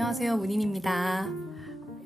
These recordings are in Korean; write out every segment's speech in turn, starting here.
안녕하세요, 문인입니다.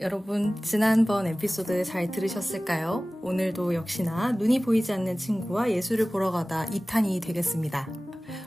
여러분, 지난번 에피소드 잘 들으셨을까요? 오늘도 역시나 눈이 보이지 않는 친구와 예술을 보러 가다 2탄이 되겠습니다.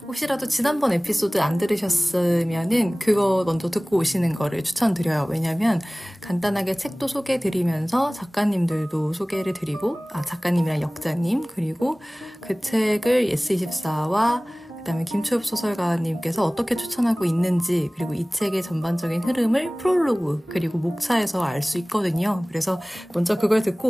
혹시라도 지난번 에피소드 안 들으셨으면은 그거 먼저 듣고 오시는 거를 추천드려요. 왜냐면 간단하게 책도 소개해 드리면서 작가님들도 소개를 드리고, 아, 작가님이랑 역자님, 그리고 그 책을 예스24와 그다음에 김초엽 소설가님께서 어떻게 추천하고 있는지 그리고 이 책의 전반적인 흐름을 프롤로그 그리고 목차에서 알 수 있거든요. 그래서 먼저 그걸 듣고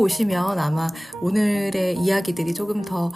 오시면 아마 오늘의 이야기들이 조금 더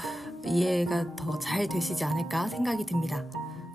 이해가 더 잘 되시지 않을까 생각이 듭니다.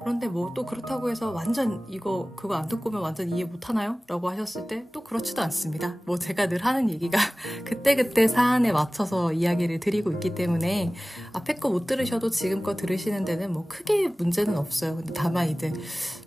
그런데 뭐 또 그렇다고 해서 완전 이거 그거 안 듣고 오면 완전 이해 못 하나요? 라고 하셨을 때 또 그렇지도 않습니다. 뭐 제가 늘 하는 얘기가 그때그때 사안에 맞춰서 이야기를 드리고 있기 때문에 앞에 거 못 들으셔도 지금 거 들으시는 데는 뭐 크게 문제는 없어요. 근데 다만 이제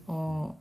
어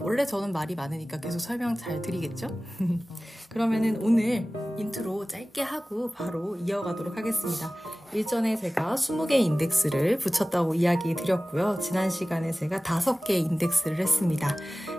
원래 저는 말이 많으니까 계속 설명 잘 드리겠죠? 그러면은 오늘 인트로 짧게 하고 바로 이어가도록 하겠습니다. 일전에 제가 20개의 인덱스를 붙였다고 이야기 드렸고요. 지난 시간에 제가 5개의 인덱스를 했습니다.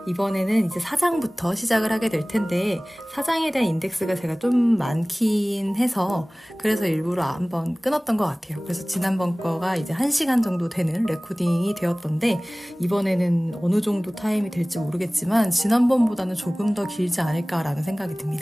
이번에는 이제 사장부터 시작을 하게 될 텐데 사장에 대한 인덱스가 제가 좀 많긴 해서 그래서 일부러 한번 끊었던 것 같아요. 그래서 지난번 거가 이제 1시간 정도 되는 레코딩이 되었던데 이번에는 어느 정도 타임이 될지 모르겠지만 지난번보다는 조금 더 길지 않을까라는 생각이 듭니다.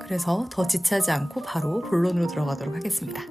그래서 더 지체하지 않고 바로 본론으로 들어가도록 하겠습니다.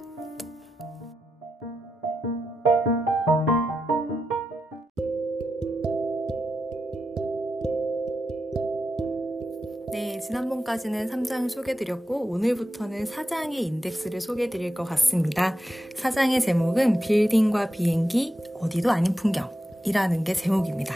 네, 지난번까지는 3장을 소개드렸고 오늘부터는 4장의 인덱스를 소개드릴 것 같습니다. 4장의 제목은 빌딩과 비행기, 어디도 아닌 풍경이라는 게 제목입니다.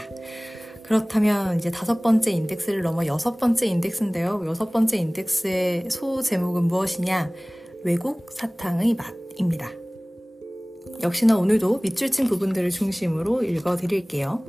그렇다면 이제 다섯 번째 인덱스를 넘어 여섯 번째 인덱스인데요. 여섯 번째 인덱스의 소 제목은 무엇이냐? 외국 사탕의 맛입니다. 역시나 오늘도 밑줄 친 부분들을 중심으로 읽어 드릴게요.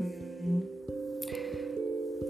음,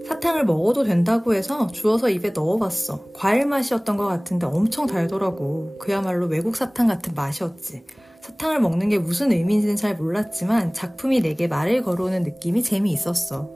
사탕을 먹어도 된다고 해서 주워서 입에 넣어봤어. 과일 맛이었던 것 같은데 엄청 달더라고. 그야말로 외국 사탕 같은 맛이었지. 사탕을 먹는 게 무슨 의미인지는 잘 몰랐지만 작품이 내게 말을 걸어오는 느낌이 재미있었어.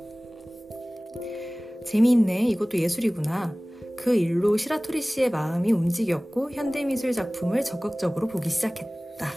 재미있네. 이것도 예술이구나. 그 일로 시라토리 씨의 마음이 움직였고 현대미술 작품을 적극적으로 보기 시작했다.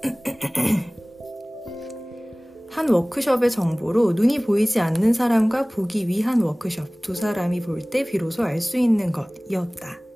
한 워크숍의 정보로 눈이 보이지 않는 사람과 보기 위한 워크숍 두 사람이 볼 때 비로소 알 수 있는 것이었다.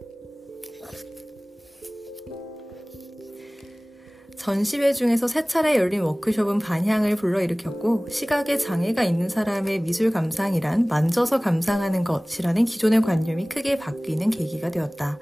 전시회 중에서 세 차례 열린 워크숍은 반향을 불러일으켰고 시각에 장애가 있는 사람의 미술 감상이란 만져서 감상하는 것이라는 기존의 관념이 크게 바뀌는 계기가 되었다.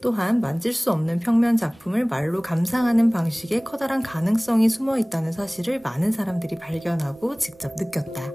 또한 만질 수 없는 평면 작품을 말로 감상하는 방식에 커다란 가능성이 숨어 있다는 사실을 많은 사람들이 발견하고 직접 느꼈다.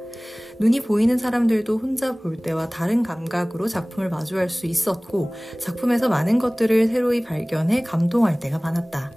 눈이 보이는 사람들도 혼자 볼 때와 다른 감각으로 작품을 마주할 수 있었고 작품에서 많은 것들을 새로이 발견해 감동할 때가 많았다.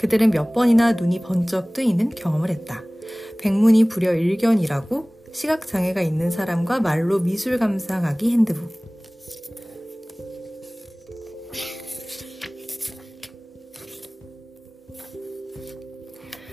그들은 몇 번이나 눈이 번쩍 뜨이는 경험을 했다. 백문이 불여 일견이라고 시각장애가 있는 사람과 말로 미술 감상하기 핸드북.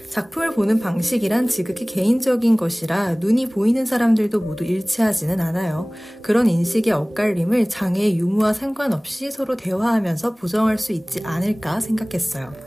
작품을 보는 방식이란 지극히 개인적인 것이라 눈이 보이는 사람들도 모두 일치하지는 않아요. 그런 인식의 엇갈림을 장애의 유무와 상관없이 서로 대화하면서 보정할 수 있지 않을까 생각했어요.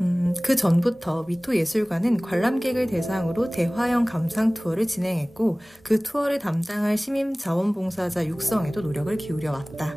음, 그 전부터 미토 예술관은 관람객을 대상으로 대화형 감상 투어를 진행했고 그 투어를 담당할 시민 자원봉사자 육성에도 노력을 기울여 왔다.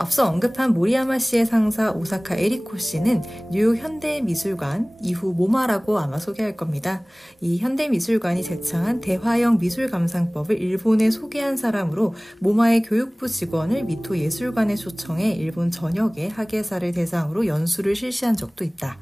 앞서 언급한 모리야마 씨의 상사 오사카 에리코 씨는 뉴욕 현대미술관 이후 모마라고 아마 소개할 겁니다. 이 현대미술관이 제창한 대화형 미술 감상법을 일본에 소개한 사람으로 모마의 교육부 직원을 미토 예술관에 초청해 일본 전역의 학예사를 대상으로 연수를 실시한 적도 있다.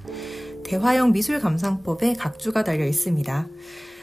대화형 미술 감상법에 각주가 달려 있습니다.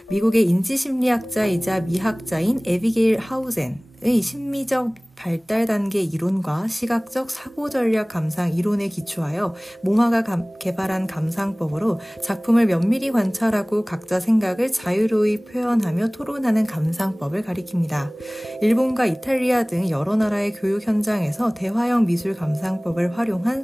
미국의 인지심리학자이자 미학자인 에비게일 하우젠의 심미적 발달 단계 이론과 시각적 사고 전략 감상 이론에 기초하여 모마가 감, 개발한 감상법으로 작품을 면밀히 관찰하고 각자 생각을 자유로이 표현하며 토론하는 감상법을 가리킵니다. 일본과 이탈리아 등 여러 나라의 교육 현장에서 대화형 미술 감상법을 활용한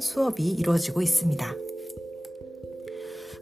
수업이 이루어지고 있습니다.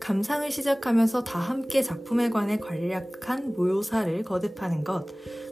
감상을 시작하면서 다 함께 작품에 관해 간략한 묘사를 거듭하는 것,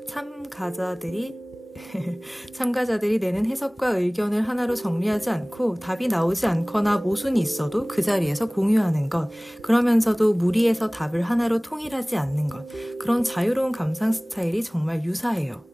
참가자들이 참가자들이 내는 해석과 의견을 하나로 정리하지 않고 답이 나오지 않거나 모순이 있어도 그 자리에서 공유하는 것, 그러면서도 무리해서 답을 하나로 통일하지 않는 것, 그런 자유로운 감상 스타일이 정말 유사해요.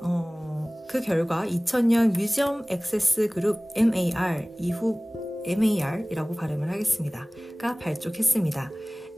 어, 그 결과 2000년 Museum Access Group MAR 이후 MAR이라고 발음을 하겠습니다.가 발족했습니다.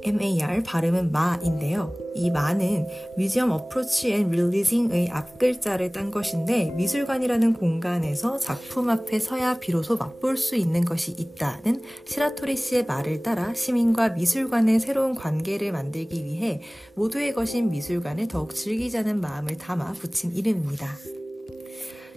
MAR 발음은 마인데요. 이 마는 Museum Approach and Releasing의 앞글자를 딴 것인데 미술관이라는 공간에서 작품 앞에 서야 비로소 맛볼 수 있는 것이 있다는 시라토리 씨의 말을 따라 시민과 미술관의 새로운 관계를 만들기 위해 모두의 것인 미술관을 더욱 즐기자는 마음을 담아 붙인 이름입니다.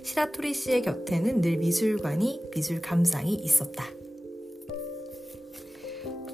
시라토리 씨의 곁에는 늘 미술관이 미술 감상이 있었다.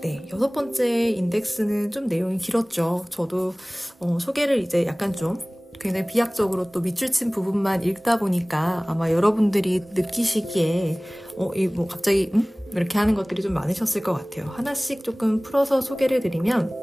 네, 여섯 번째 인덱스는 좀 내용이 길었죠. 저도 어, 소개를 이제 약간 좀 굉장히 비약적으로 또 밑줄 친 부분만 읽다 보니까 아마 여러분들이 느끼시기에 어, 이 뭐 갑자기 음? 이렇게 하는 것들이 좀 많으셨을 것 같아요. 하나씩 조금 풀어서 소개를 드리면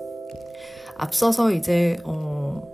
앞서서 이제 어,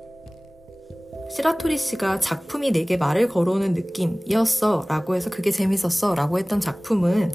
시라토리 씨가 작품이 내게 말을 걸어오는 느낌이었어 라고 해서 그게 재밌었어 라고 했던 작품은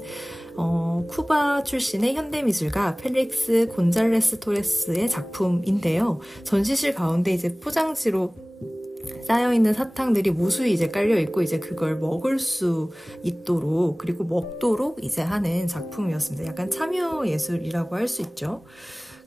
어, 쿠바 출신의 현대미술가 펠릭스 곤잘레스 토레스의 작품인데요. 전시실 가운데 이제 포장지로 쌓여있는 사탕들이 무수히 이제 깔려있고 이제 그걸 먹을 수 있도록 그리고 먹도록 이제 하는 작품이었습니다. 약간 참여 예술이라고 할 수 있죠.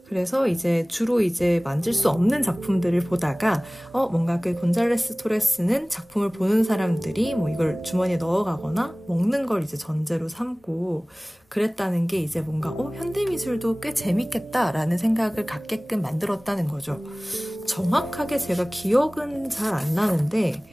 그래서 이제 주로 이제 만질 수 없는 작품들을 보다가 어 뭔가 그 곤잘레스 토레스는 작품을 보는 사람들이 뭐 이걸 주머니에 넣어가거나 먹는 걸 이제 전제로 삼고 그랬다는 게 이제 뭔가 어 현대 미술도 꽤 재밌겠다라는 생각을 갖게끔 만들었다는 거죠. 정확하게 제가 기억은 잘 안 나는데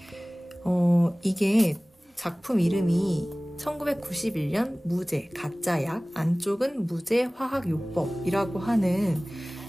어 이게 작품 이름이 1991년 무제, 가짜약, 안쪽은 무제 화학요법이라고 하는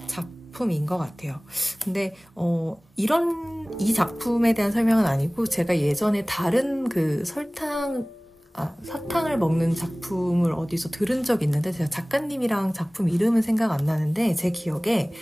작품인 것 같아요. 근데, 어, 이런, 이 작품에 대한 설명은 아니고, 제가 예전에 다른 그 설탕, 아, 사탕을 먹는 작품을 어디서 들은 적 있는데, 제가 작가님이랑 작품 이름은 생각 안 나는데, 제 기억에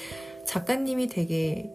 작가님이 되게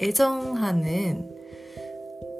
애정하는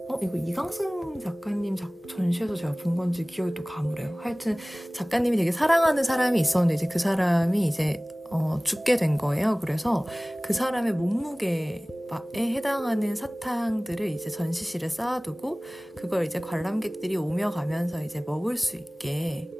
어, 이거 이강승 작가님 작, 전시에서 제가 본 건지 기억이 또 가물해요. 하여튼 작가님이 되게 사랑하는 사람이 있었는데 이제 그 사람이 이제 어, 죽게 된 거예요. 그래서 그 사람의 몸무게에 해당하는 사탕들을 이제 전시실에 쌓아두고 그걸 이제 관람객들이 오며 가면서 이제 먹을 수 있게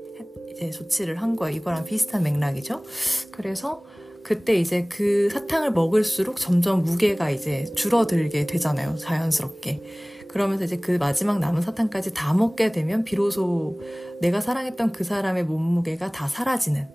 이제 조치를 한 거예요. 이거랑 비슷한 맥락이죠. 그래서 그때 이제 그 사탕을 먹을수록 점점 무게가 이제 줄어들게 되잖아요. 자연스럽게. 그러면서 이제 그 마지막 남은 사탕까지 다 먹게 되면 비로소 내가 사랑했던 그 사람의 몸무게가 다 사라지는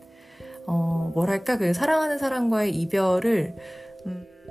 어 뭐랄까 그 사랑하는 사람과의 이별을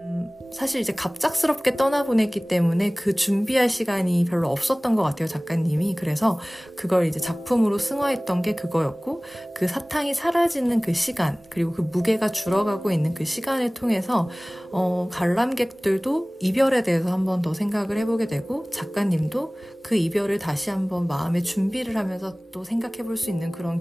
음, 사실 이제 갑작스럽게 떠나보냈기 때문에 그 준비할 시간이 별로 없었던 것 같아요, 작가님이. 그래서 그걸 이제 작품으로 승화했던 게 그거였고, 그 사탕이 사라지는 그 시간, 그리고 그 무게가 줄어가고 있는 그 시간을 통해서, 어, 관람객들도 이별에 대해서 한 번 더 생각을 해보게 되고, 작가님도 그 이별을 다시 한번 마음의 준비를 하면서 또 생각해 볼 수 있는 그런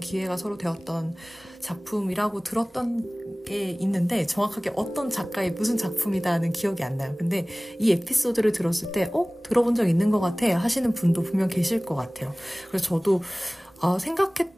기회가 서로 되었던 작품이라고 들었던 게 있는데 정확하게 어떤 작가의 무슨 작품이다는 기억이 안 나요. 근데 이 에피소드를 들었을 때, 어? 들어본 적 있는 것 같아 하시는 분도 분명 계실 것 같아요. 그래서 저도 어, 생각했,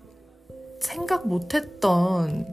생각 못했던,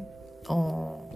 어,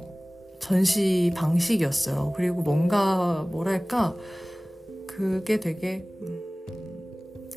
전시 방식이었어요. 그리고 뭔가, 뭐랄까, 그게 되게, 음,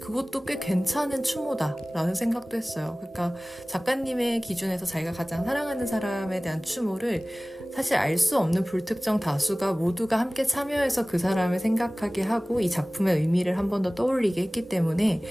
그것도 꽤 괜찮은 추모다라는 생각도 했어요. 그러니까 작가님의 기준에서 자기가 가장 사랑하는 사람에 대한 추모를 사실 알 수 없는 불특정 다수가 모두가 함께 참여해서 그 사람을 생각하게 하고 이 작품의 의미를 한 번 더 떠올리게 했기 때문에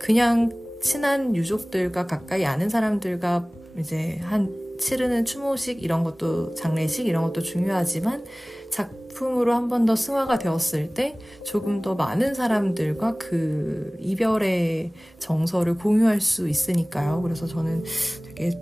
그냥 친한 유족들과 가까이 아는 사람들과 이제 한 치르는 추모식 이런 것도 장례식 이런 것도 중요하지만 작 품으로 한 번 더 승화가 되었을 때 조금 더 많은 사람들과 그 이별의 정서를 공유할 수 있으니까요. 그래서 저는 되게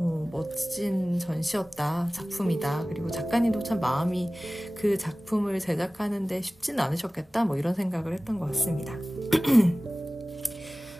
어, 멋진 전시였다, 작품이다. 그리고 작가님도 참 마음이 그 작품을 제작하는데 쉽지는 않으셨겠다, 뭐 이런 생각을 했던 것 같습니다.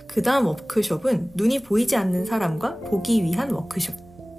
그 다음 워크숍은 눈이 보이지 않는 사람과 보기 위한 워크숍.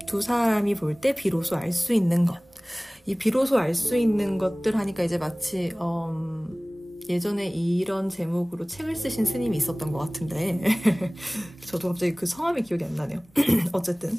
두 사람이 볼 때 비로소 알 수 있는 것. 이 비로소 알 수 있는 것들 하니까 이제 마치 음, 예전에 이런 제목으로 책을 쓰신 스님이 있었던 것 같은데 저도 갑자기 그 성함이 기억이 안 나네요. 어쨌든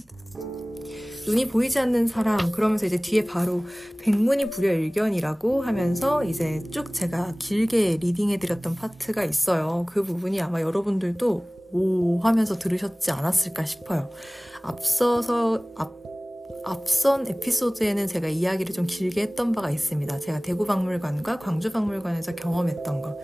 눈이 보이지 않는 사람 그러면서 이제 뒤에 바로 백문이 불여일견이라고 하면서 이제 쭉 제가 길게 리딩해드렸던 파트가 있어요. 그 부분이 아마 여러분들도 오 하면서 들으셨지 않았을까 싶어요. 앞서서 앞 앞선 에피소드에는 제가 이야기를 좀 길게 했던 바가 있습니다. 제가 대구 박물관과 광주 박물관에서 경험했던 것.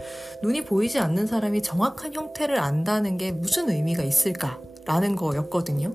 눈이 보이지 않는 사람이 정확한 형태를 안다는 게 무슨 의미가 있을까? 라는 거였거든요.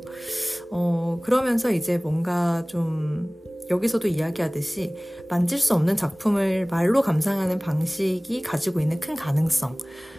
어, 그러면서 이제 뭔가 좀 여기서도 이야기하듯이 만질 수 없는 작품을 말로 감상하는 방식이 가지고 있는 큰 가능성.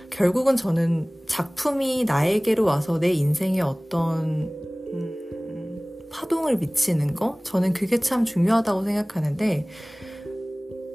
결국은 저는 작품이 나에게로 와서 내 인생에 어떤 음, 파동을 미치는 거 저는 그게 참 중요하다고 생각하는데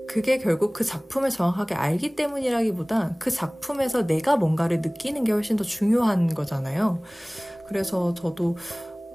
그게 결국 그 작품을 정확하게 알기 때문이라기보다 그 작품에서 내가 뭔가를 느끼는 게 훨씬 더 중요한 거잖아요. 그래서 저도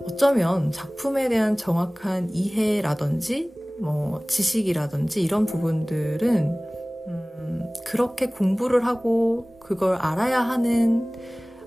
어쩌면 작품에 대한 정확한 이해라든지 뭐 지식이라든지 이런 부분들은 음, 그렇게 공부를 하고 그걸 알아야 하는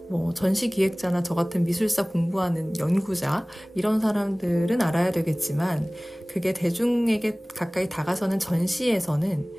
뭐 전시 기획자나 저 같은 미술사 공부하는 연구자 이런 사람들은 알아야 되겠지만 그게 대중에게 가까이 다가서는 전시에서는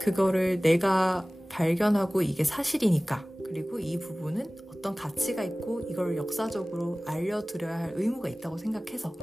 그거를 내가 발견하고 이게 사실이니까 그리고 이 부분은 어떤 가치가 있고 이걸 역사적으로 알려드려야 할 의무가 있다고 생각해서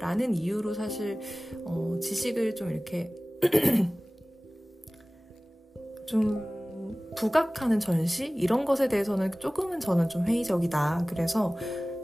라는 이유로 사실 어, 지식을 좀 이렇게 좀 부각하는 전시 이런 것에 대해서는 조금은 저는 좀 회의적이다. 그래서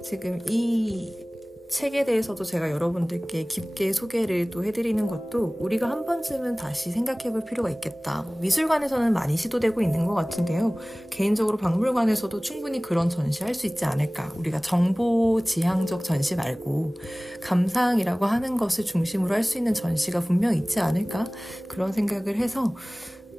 지금 이 책에 대해서도 제가 여러분들께 깊게 소개를 또 해드리는 것도 우리가 한 번쯤은 다시 생각해 볼 필요가 있겠다. 미술관에서는 많이 시도되고 있는 것 같은데요. 개인적으로 박물관에서도 충분히 그런 전시할 수 있지 않을까. 우리가 정보 지향적 전시 말고 감상이라고 하는 것을 중심으로 할 수 있는 전시가 분명 있지 않을까. 그런 생각을 해서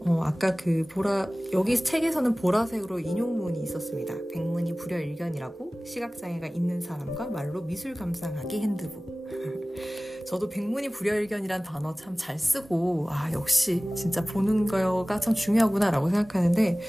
어, 아까 그 보라, 여기 책에서는 보라색으로 인용문이 있었습니다. 백문이 불여일견이라고 시각장애가 있는 사람과 말로 미술 감상하기 핸드북. 저도 백문이 불여일견이란 단어 참 잘 쓰고, 아, 역시 진짜 보는 거가 참 중요하구나라고 생각하는데,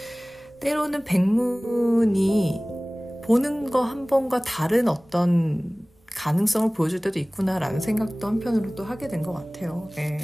때로는 백문이 보는 거 한 번과 다른 어떤 가능성을 보여줄 때도 있구나라는 생각도 한편으로 또 하게 된 것 같아요. 네.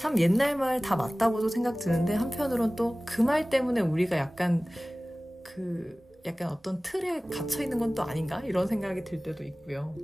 참 옛날 말 다 맞다고도 생각 드는데 한편으론 또 그 말 때문에 우리가 약간 그 약간 어떤 틀에 갇혀 있는 건 또 아닌가 이런 생각이 들 때도 있고요.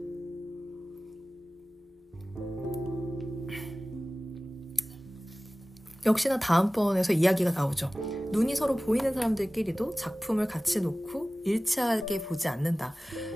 역시나 다음번에서 이야기가 나오죠. 눈이 서로 보이는 사람들끼리도 작품을 같이 놓고 일치하게 보지 않는다.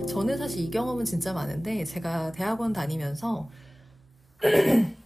저는 사실 이 경험은 진짜 많은데 제가 대학원 다니면서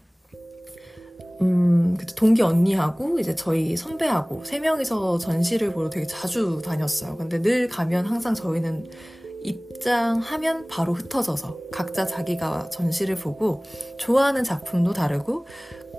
음, 동기 언니하고 이제 저희 선배하고 세 명이서 전시를 보러 되게 자주 다녔어요. 근데 늘 가면 항상 저희는 입장하면 바로 흩어져서 각자 자기가 전시를 보고 좋아하는 작품도 다르고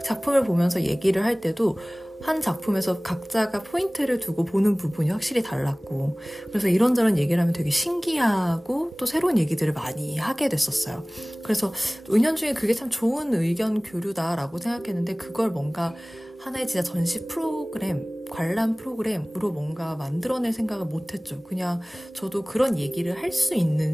작품을 보면서 얘기를 할 때도 한 작품에서 각자가 포인트를 두고 보는 부분이 확실히 달랐고 그래서 이런저런 얘기를 하면 되게 신기하고 또 새로운 얘기들을 많이 하게 됐었어요. 그래서 은연 중에 그게 참 좋은 의견 교류다라고 생각했는데 그걸 뭔가 하나의 진짜 전시 프로그램, 관람 프로그램으로 뭔가 만들어낼 생각을 못했죠. 그냥 저도 그런 얘기를 할 수 있는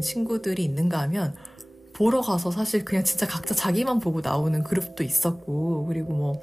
친구들이 있는가 하면 보러 가서 사실 그냥 진짜 각자 자기만 보고 나오는 그룹도 있었고 그리고 뭐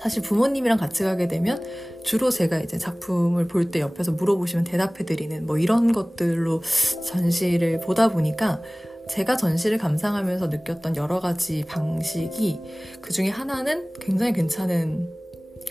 사실 부모님이랑 같이 가게 되면 주로 제가 이제 작품을 볼 때 옆에서 물어보시면 대답해드리는 뭐 이런 것들로 전시를 보다 보니까 제가 전시를 감상하면서 느꼈던 여러 가지 방식이 그 중에 하나는 굉장히 괜찮은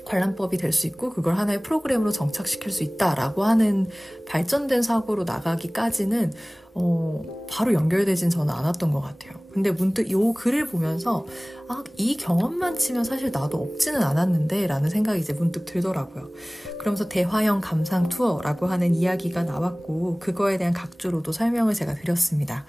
관람법이 될 수 있고 그걸 하나의 프로그램으로 정착시킬 수 있다라고 하는 발전된 사고로 나가기까지는 어, 바로 연결되진 저는 않았던 것 같아요. 근데 문득 이 글을 보면서 아, 이 경험만 치면 사실 나도 없지는 않았는데 라는 생각이 이제 문득 들더라고요. 그러면서 대화형 감상 투어라고 하는 이야기가 나왔고 그거에 대한 각주로도 설명을 제가 드렸습니다.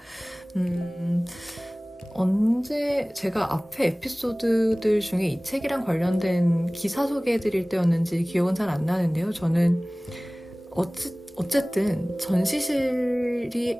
음, 언제 제가 앞에 에피소드들 중에 이 책이랑 관련된 기사 소개해 드릴 때였는지 기억은 잘 안 나는데요. 저는 어찌, 어쨌든 전시실이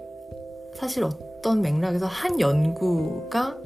사실 어떤 맥락에서 한 연구가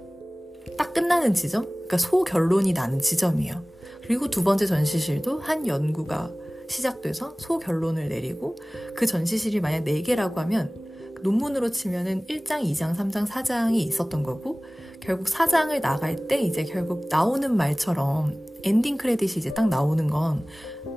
딱 끝나는 지점? 그러니까 소결론이 나는 지점이에요. 그리고 두 번째 전시실도 한 연구가 시작돼서 소결론을 내리고 그 전시실이 만약 4개라고 하면 논문으로 치면은 1장, 2장, 3장, 4장이 있었던 거고 결국 4장을 나갈 때 이제 결국 나오는 말처럼 엔딩 크레딧이 이제 딱 나오는 건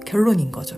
결론인 거죠.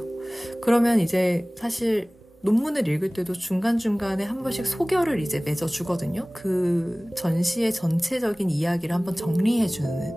그러면 이제 사실 논문을 읽을 때도 중간중간에 한 번씩 소결을 이제 맺어 주거든요. 그 전시의 전체적인 이야기를 한번 정리해 주는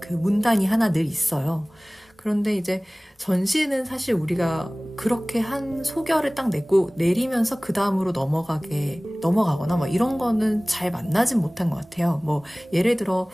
그 문단이 하나 늘 있어요. 그런데 이제 전시는 사실 우리가 그렇게 한 소결을 딱 내고 내리면서 그 다음으로 넘어가게 넘어가거나 뭐 이런 거는 잘 만나진 못한 것 같아요. 뭐 예를 들어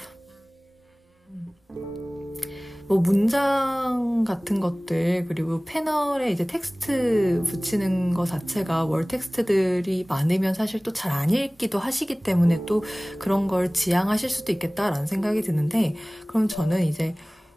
뭐 문장 같은 것들 그리고 패널에 이제 텍스트 붙이는 거 자체가 월 텍스트들이 많으면 사실 또 잘 안 읽기도 하시기 때문에 또 그런 걸 지향하실 수도 있겠다라는 생각이 드는데 그럼 저는 이제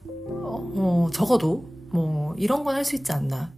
어, 어 적어도 뭐 이런 건 할 수 있지 않나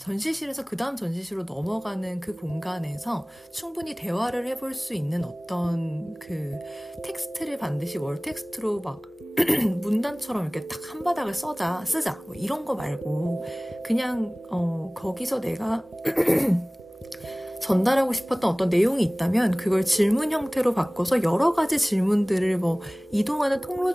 전시실에서 그 다음 전시실로 넘어가는 그 공간에서 충분히 대화를 해볼 수 있는 어떤 그 텍스트를 반드시 월 텍스트로 막 문단처럼 이렇게 딱 한 바닥을 써자 쓰자 뭐 이런 거 말고 그냥 어 거기서 내가 전달하고 싶었던 어떤 내용이 있다면 그걸 질문 형태로 바꿔서 여러 가지 질문들을 뭐 이동하는 통로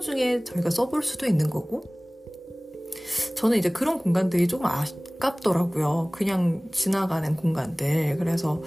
중에 저희가 써볼 수도 있는 거고 저는 이제 그런 공간들이 조금 아깝더라고요. 그냥 지나가는 공간들. 그래서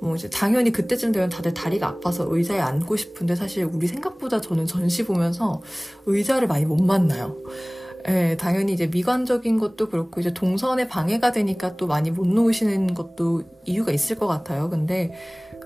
뭐 이제 당연히 그때쯤 되면 다들 다리가 아파서 의자에 앉고 싶은데 사실 우리 생각보다 저는 전시 보면서 의자를 많이 못 만나요. 예, 당연히 이제 미관적인 것도 그렇고 이제 동선에 방해가 되니까 또 많이 못 놓으시는 것도 이유가 있을 것 같아요. 근데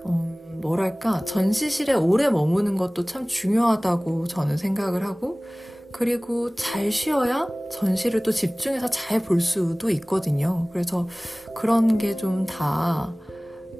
어, 뭐랄까 전시실에 오래 머무는 것도 참 중요하다고 저는 생각을 하고 그리고 잘 쉬어야 전시를 또 집중해서 잘 볼 수도 있거든요. 그래서 그런 게 좀 다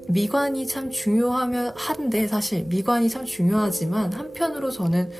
미관이 참 중요하면 한데 사실 미관이 참 중요하지만 한편으로 저는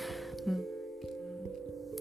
음,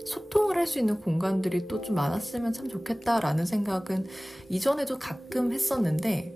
소통을 할 수 있는 공간들이 또 좀 많았으면 참 좋겠다라는 생각은 이전에도 가끔 했었는데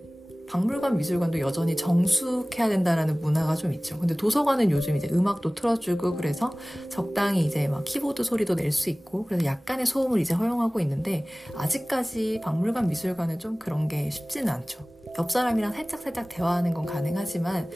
박물관, 미술관도 여전히 정숙해야 된다라는 문화가 좀 있죠. 근데 도서관은 요즘 이제 음악도 틀어주고 그래서 적당히 이제 막 키보드 소리도 낼 수 있고 그래서 약간의 소음을 이제 허용하고 있는데 아직까지 박물관, 미술관은 좀 그런 게 쉽지는 않죠. 옆 사람이랑 살짝살짝 대화하는 건 가능하지만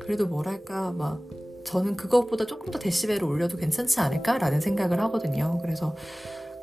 그래도 뭐랄까 막 저는 그것보다 조금 더 데시벨을 올려도 괜찮지 않을까라는 생각을 하거든요. 그래서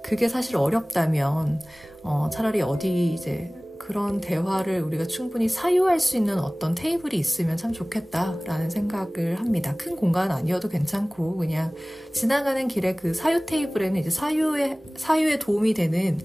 그게 사실 어렵다면 어, 차라리 어디 이제 그런 대화를 우리가 충분히 사유할 수 있는 어떤 테이블이 있으면 참 좋겠다라는 생각을 합니다. 큰 공간 아니어도 괜찮고 그냥 지나가는 길에 그 사유 테이블에는 이제 사유에 사유에 도움이 되는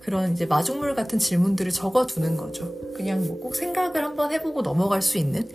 그런 이제 마중물 같은 질문들을 적어두는 거죠. 그냥 뭐 꼭 생각을 한번 해보고 넘어갈 수 있는.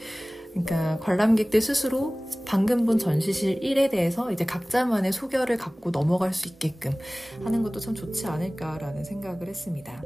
그러니까 관람객들 스스로 방금 본 전시실 1에 대해서 이제 각자만의 소결을 갖고 넘어갈 수 있게끔 하는 것도 참 좋지 않을까라는 생각을 했습니다.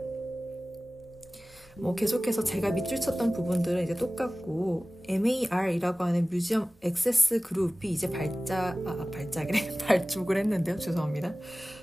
뭐 계속해서 제가 밑줄 쳤던 부분들은 이제 똑같고 MAR이라고 하는 뮤지엄 액세스 그룹이 이제 발자 아 발작이래. 발족을 했는데요. 죄송합니다.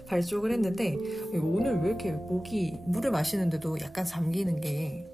발족을 했는데 오늘 왜 이렇게 목이 물을 마시는데도 약간 잠기는 게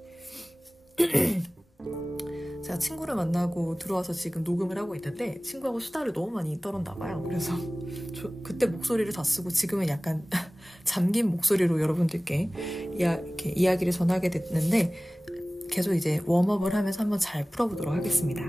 제가 친구를 만나고 들어와서 지금 녹음을 하고 있는데 친구하고 수다를 너무 많이 떨었나 봐요. 그래서 저, 그때 목소리를 다 쓰고 지금은 약간 잠긴 목소리로 여러분들께 이야, 이렇게 이야기를 전하게 됐는데 계속 이제 웜업을 하면서 한번 잘 풀어보도록 하겠습니다.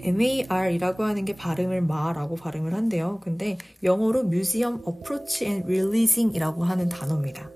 MAR이라고 하는 게 발음을 마라고 발음을 한대요. 근데 영어로 Museum Approach and Releasing이라고 하는 단어입니다.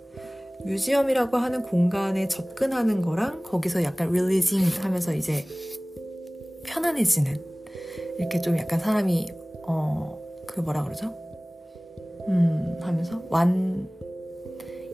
뮤지엄이라고 하는 공간에 접근하는 거랑 거기서 약간 releasing 하면서 이제 편안해지는 이렇게 좀 약간 사람이 어 그 뭐라 그러죠? 음 하면서 완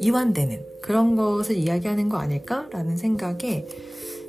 이완되는 그런 것을 이야기하는 거 아닐까라는 생각에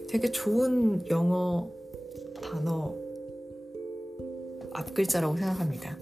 되게 좋은 영어 단어 앞글자라고 생각합니다.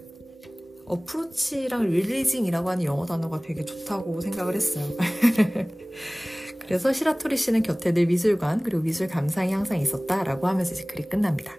어프로치랑 릴리징이라고 하는 영어 단어가 되게 좋다고 생각을 했어요. 그래서 시라토리 씨는 곁에 늘 미술관 그리고 미술 감상이 항상 있었다라고 하면서 이제 글이 끝납니다.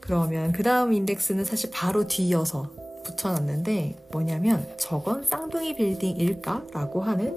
그러면 그 다음 인덱스는 사실 바로 뒤이어서 붙여놨는데 뭐냐면 저건 쌍둥이 빌딩일까? 라고 하는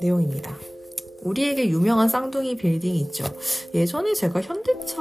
내용입니다. 우리에게 유명한 쌍둥이 빌딩이 있죠. 예전에 제가 현대차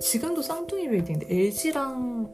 지금도 쌍둥이 빌딩인데 LG랑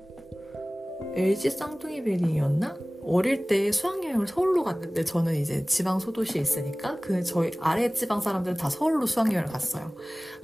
LG 쌍둥이 빌딩이었나? 어릴 때 수학여행을 서울로 갔는데 저는 이제 지방 소도시에 있으니까 그 저희 아래 지방 사람들은 다 서울로 수학여행을 갔어요.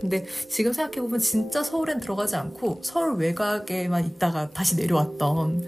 근데 지금 생각해보면 진짜 서울엔 들어가지 않고 서울 외곽에만 있다가 다시 내려왔던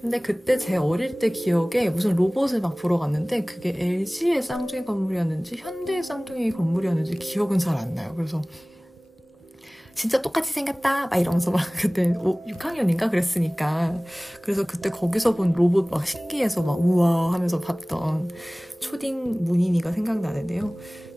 근데 그때 제 어릴 때 기억에 무슨 로봇을 막 보러 갔는데 그게 LG의 쌍둥이 건물이었는지 현대의 쌍둥이 건물이었는지 기억은 잘 안 나요. 그래서 진짜 똑같이 생겼다 막 이러면서 막 그때 6학년인가 그랬으니까 그래서 그때 거기서 본 로봇 막 신기해서 막 우와 하면서 봤던 초딩 문인이가 생각나는데요.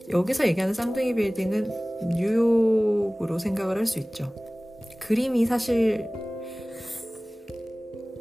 여기서 얘기하는 쌍둥이 빌딩은 뉴욕으로 생각을 할 수 있죠. 그림이 사실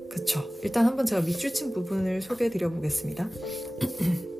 그쵸. 일단 한번 제가 밑줄 친 부분을 소개해 드려 보겠습니다.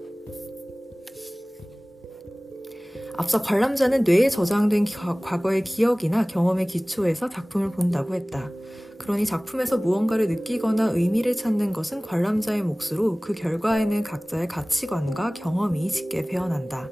앞서 관람자는 뇌에 저장된 과거의 기억이나 경험의 기초에서 작품을 본다고 했다. 그러니 작품에서 무언가를 느끼거나 의미를 찾는 것은 관람자의 몫으로 그 결과에는 각자의 가치관과 경험이 짙게 배어난다.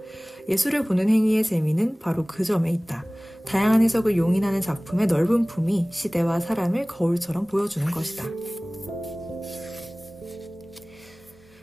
예술을 보는 행위의 재미는 바로 그 점에 있다. 다양한 해석을 용인하는 작품의 넓은 품이 시대와 사람을 거울처럼 보여주는 것이다.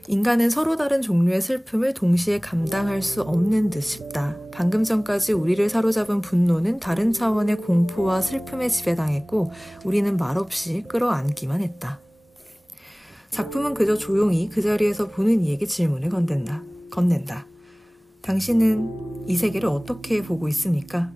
인간은 서로 다른 종류의 슬픔을 동시에 감당할 수 없는 듯 싶다. 방금 전까지 우리를 사로잡은 분노는 다른 차원의 공포와 슬픔에 지배당했고 우리는 말없이 끌어안기만 했다. 작품은 그저 조용히 그 자리에서 보는 이에게 질문을 건넨다. 건넨다. 당신은 이 세계를 어떻게 보고 있습니까?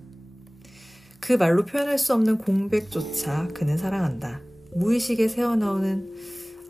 그 말로 표현할 수 없는 공백조차 그는 사랑한다. 무의식에 새어나오는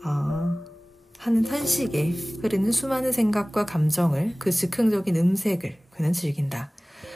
아 하는 탄식에 흐르는 수많은 생각과 감정을 그 즉흥적인 음색을 그는 즐긴다.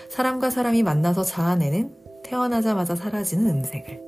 사람과 사람이 만나서 자아내는 태어나자마자 사라지는 음색을.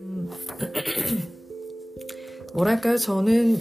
음, 뭐랄까요? 저는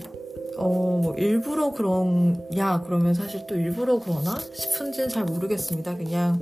어, 뭐 일부러 그런야 그러면 사실 또 일부러 그러나 싶은지는 잘 모르겠습니다. 그냥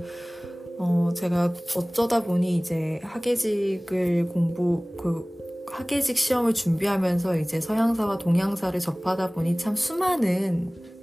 어, 제가 어쩌다 보니 이제 학예직을 공부 그 학예직 시험을 준비하면서 이제 서양사와 동양사를 접하다 보니 참 수많은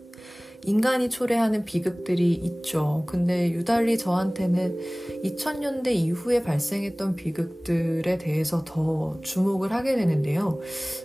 인간이 초래하는 비극들이 있죠. 근데 유달리 저한테는 2000년대 이후에 발생했던 비극들에 대해서 더 주목을 하게 되는데요.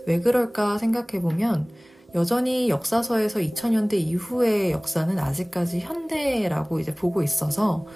왜 그럴까 생각해보면 여전히 역사서에서 2000년대 이후의 역사는 아직까지 현대라고 이제 보고 있어서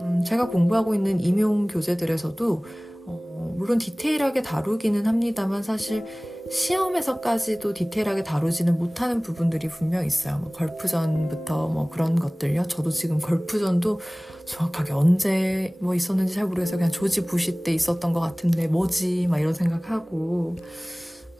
음, 제가 공부하고 있는 임용 교재들에서도 어, 물론 디테일하게 다루기는 합니다만 사실 시험에서까지도 디테일하게 다루지는 못하는 부분들이 분명 있어요. 뭐 걸프전부터 뭐 그런 것들요. 저도 지금 걸프전도 정확하게 언제 뭐 있었는지 잘 모르겠어요. 그냥 조지 부시 때 있었던 것 같은데 뭐지 막 이런 생각하고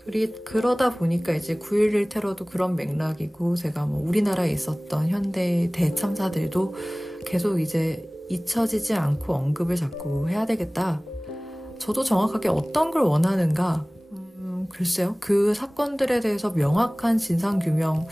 그리, 그러다 보니까 이제 9.11 테러도 그런 맥락이고 제가 뭐 우리나라에 있었던 현대 대참사들도 계속 이제 잊혀지지 않고 언급을 자꾸 해야 되겠다. 저도 정확하게 어떤 걸 원하는가, 음, 글쎄요. 그 사건들에 대해서 명확한 진상규명,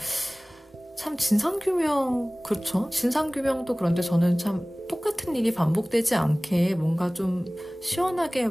참 진상규명, 그렇죠. 진상규명도 그런데 저는 참 똑같은 일이 반복되지 않게 뭔가 좀 시원하게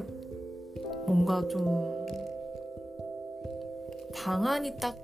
뭔가 좀 방안이 딱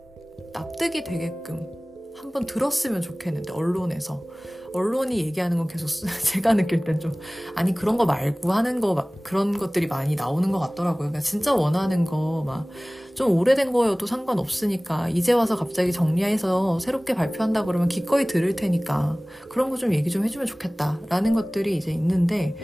납득이 되게끔 한번 들었으면 좋겠는데, 언론에서. 언론이 얘기하는 건 계속 제가 느낄 땐 좀 아니 그런 거 말고 하는 거 그런 것들이 많이 나오는 것 같더라고요. 그러니까 진짜 원하는 거 막 좀 오래된 거여도 상관없으니까 이제 와서 갑자기 정리해서 새롭게 발표한다 그러면 기꺼이 들을 테니까 그런 거 좀 얘기 좀 해주면 좋겠다라는 것들이 이제 있는데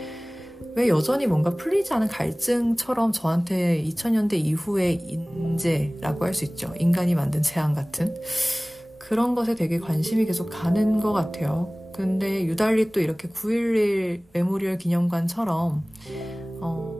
왜 여전히 뭔가 풀리지 않은 갈증처럼 저한테 2000년대 이후의 인재라고 할 수 있죠. 인간이 만든 재앙 같은 그런 것에 되게 관심이 계속 가는 것 같아요. 근데 유달리 또 이렇게 9.11 Memorial 기념관처럼 어,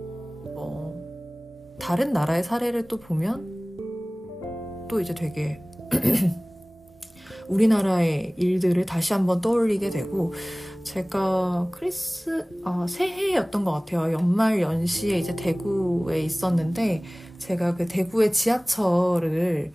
뭐 다른 나라의 사례를 또 보면 또 이제 되게 우리나라의 일들을 다시 한번 떠올리게 되고 제가 크리스 아, 새해였던 것 같아요. 연말 연시에 이제 대구에 있었는데 제가 그 대구의 지하철을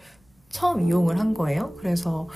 처음 이용을 한 거예요. 그래서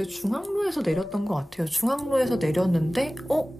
그때 중앙로에서 내렸던 것 같아요. 중앙로에서 내렸는데, 어?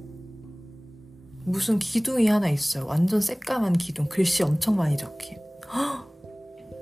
무슨 기둥이 하나 있어요. 완전 새까만 기둥. 글씨 엄청 많이 적힌.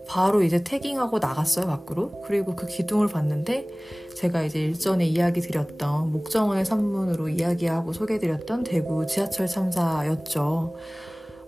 바로 이제 태깅하고 나갔어요, 밖으로. 그리고 그 기둥을 봤는데, 제가 이제 일전에 이야기 드렸던 목정원의 산문으로 이야기하고 소개드렸던 대구 지하철 참사였죠.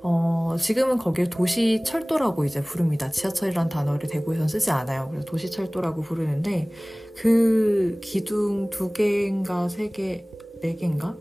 어, 지금은 거길 도시 철도라고 이제 부릅니다. 지하철이란 단어를 대구에선 쓰지 않아요. 그래서 도시 철도라고 부르는데, 그 기둥 두 개인가 세 개, 네 개인가?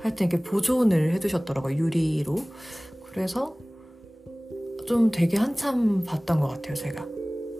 하여튼 이렇게 보존을 해두셨더라고요. 유리로. 그래서 좀 되게 한참 봤던 것 같아요, 제가.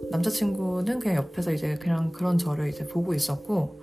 남자친구는 그냥 옆에서 이제 그냥 그런 저를 이제 보고 있었고,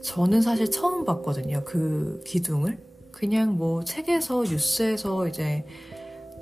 저는 사실 처음 봤거든요. 그 기둥을. 그냥 뭐 책에서, 뉴스에서 이제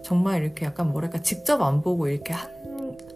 정말 이렇게 약간 뭐랄까 직접 안 보고 이렇게 한,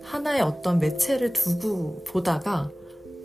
하나의 어떤 매체를 두고 보다가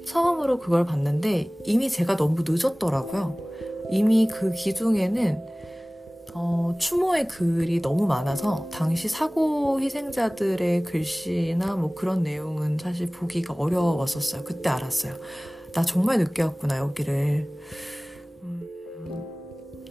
처음으로 그걸 봤는데 이미 제가 너무 늦었더라고요. 이미 그 기둥에는 어, 추모의 글이 너무 많아서 당시 사고 희생자들의 글씨나 뭐 그런 내용은 사실 보기가 어려웠었어요. 그때 알았어요. 나 정말 늦게 왔구나 여기를.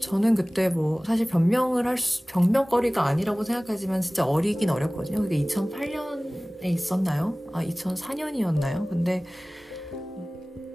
저는 그때 뭐 사실 변명을 할 수, 변명거리가 아니라고 생각하지만 진짜 어리긴 어렸거든요. 그게 2008년에 있었나요? 아, 2004년이었나요? 근데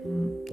음,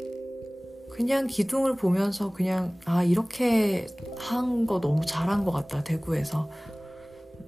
그냥 기둥을 보면서 그냥 아 이렇게 한 거 너무 잘한 것 같다 대구에서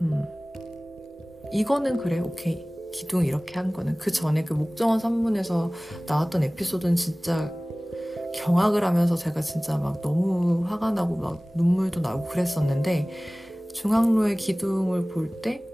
음, 이거는 그래 오케이 기둥 이렇게 한 거는 그 전에 그 목정원 산문에서 나왔던 에피소드는 진짜 경악을 하면서 제가 진짜 막 너무 화가 나고 막 눈물도 나고 그랬었는데 중앙로의 기둥을 볼 때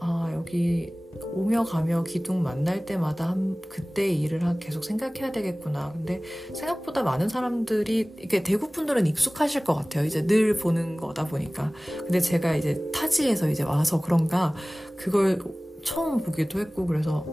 아 여기 오며 가며 기둥 만날 때마다 한 그때 일을 계속 생각해야 되겠구나. 근데 생각보다 많은 사람들이 이게 대구 분들은 익숙하실 것 같아요. 이제 늘 보는 거다 보니까. 근데 제가 이제 타지에서 이제 와서 그런가 그걸 처음 보기도 했고 그래서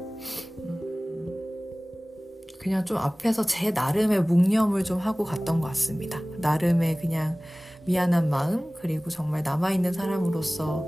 그냥 좀 앞에서 제 나름의 묵념을 좀 하고 갔던 것 같습니다. 나름의 그냥 미안한 마음, 그리고 정말 남아있는 사람으로서,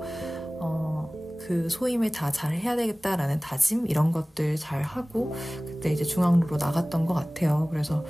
어, 그 소임을 다 잘 해야 되겠다라는 다짐, 이런 것들 잘 하고, 그때 이제 중앙로로 나갔던 것 같아요. 그래서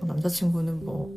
남자친구는 뭐,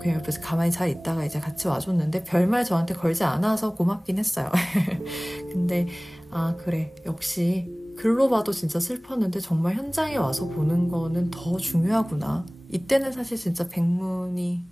그냥 옆에서 가만히 잘 있다가 이제 같이 와줬는데 별말 저한테 걸지 않아서 고맙긴 했어요. 근데, 아, 그래. 역시 글로 봐도 진짜 슬펐는데 정말 현장에 와서 보는 거는 더 중요하구나. 이때는 사실 진짜 백문이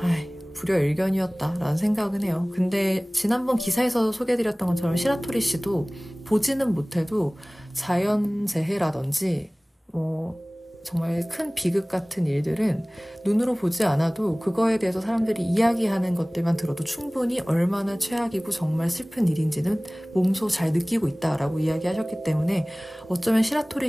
아이, 불여일견이었다라는 생각은 해요. 근데 지난번 기사에서 소개해드렸던 것처럼 시라토리 씨도 보지는 못해도 자연재해라든지 뭐 정말 큰 비극 같은 일들은 눈으로 보지 않아도 그거에 대해서 사람들이 이야기하는 것들만 들어도 충분히 얼마나 최악이고 정말 슬픈 일인지는 몸소 잘 느끼고 있다라고 이야기하셨기 때문에 어쩌면 시라토리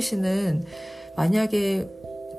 씨는 만약에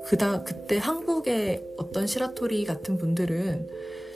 그다 그때 한국의 어떤 시라토리 같은 분들은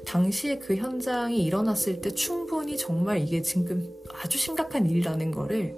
당시에 그 현장이 일어났을 때 충분히 정말 이게 지금 아주 심각한 일이라는 거를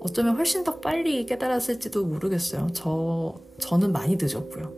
어쩌면 훨씬 더 빨리 깨달았을지도 모르겠어요. 저, 저는 많이 늦었고요.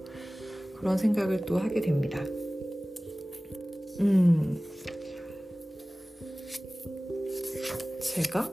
그런 생각을 또 하게 됩니다. 음. 제가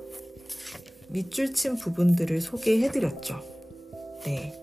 밑줄 친 부분들을 소개해드렸죠. 네.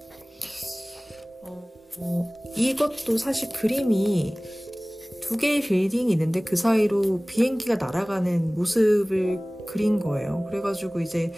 어, 어, 이것도 사실 그림이 두 개의 빌딩이 있는데 그 사이로 비행기가 날아가는 모습을 그린 거예요. 그래가지고 이제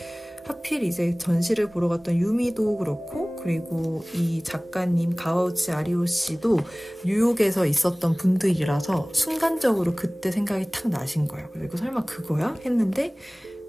하필 이제 전시를 보러 갔던 유미도 그렇고 그리고 이 작가님 가우치 아리오 씨도 뉴욕에서 있었던 분들이라서 순간적으로 그때 생각이 탁 나신 거예요. 그리고 설마 그거야? 했는데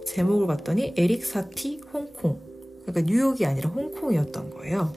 제목을 봤더니 에릭 사티 홍콩. 그러니까 뉴욕이 아니라 홍콩이었던 거예요.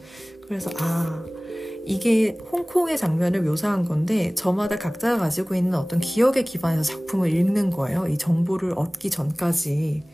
그래서 아 이게 홍콩의 장면을 묘사한 건데 저마다 각자가 가지고 있는 어떤 기억에 기반해서 작품을 읽는 거예요. 이 정보를 얻기 전까지.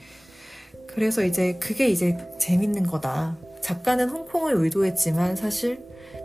그래서 이제 그게 이제 재밌는 거다. 작가는 홍콩을 의도했지만 사실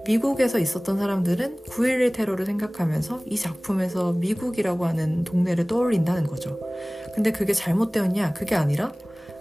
미국에서 있었던 사람들은 9.11 테러를 생각하면서 이 작품에서 미국이라고 하는 동네를 떠올린다는 거죠. 근데 그게 잘못되었냐? 그게 아니라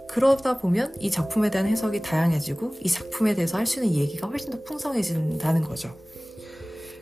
그러다 보면 이 작품에 대한 해석이 다양해지고 이 작품에 대해서 할 수 있는 얘기가 훨씬 더 풍성해진다는 거죠.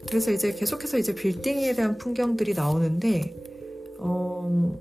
그래서 이제 계속해서 이제 빌딩에 대한 풍경들이 나오는데, 어,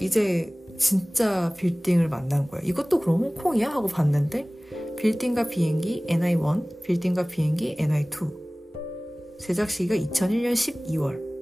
이제 진짜 빌딩을 만난 거예요. 이것도 그럼 홍콩이야? 하고 봤는데 빌딩과 비행기 NI1, 빌딩과 비행기 NI2 제작 시기가 2001년 12월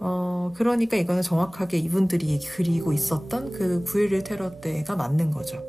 어, 그러니까 이거는 정확하게 이분들이 그리고 있었던 그 9.11 테러 때가 맞는 거죠.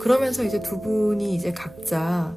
그러면서 이제 두 분이 이제 각자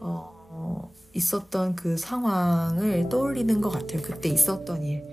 어, 있었던 그 상황을 떠올리는 것 같아요. 그때 있었던 일.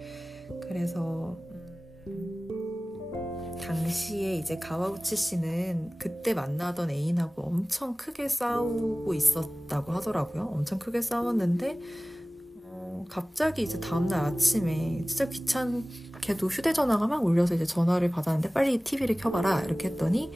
그래서 당시에 이제 가와우치 씨는 그때 만나던 애인하고 엄청 크게 싸우고 있었다고 하더라고요. 엄청 크게 싸웠는데 어, 갑자기 이제 다음날 아침에 진짜 귀찮게도 휴대전화가 막 울려서 이제 전화를 받았는데 빨리 TV를 켜봐라 이렇게 했더니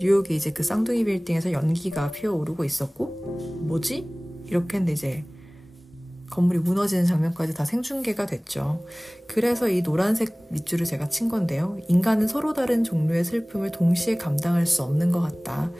뉴욕에 이제 그 쌍둥이 빌딩에서 연기가 피어오르고 있었고 뭐지? 이렇게 했는데 이제 건물이 무너지는 장면까지 다 생중계가 됐죠. 그래서 이 노란색 밑줄을 제가 친 건데요. 인간은 서로 다른 종류의 슬픔을 동시에 감당할 수 없는 것 같다.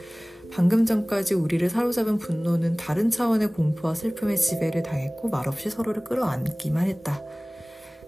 방금 전까지 우리를 사로잡은 분노는 다른 차원의 공포와 슬픔의 지배를 당했고 말없이 서로를 끌어안기만 했다.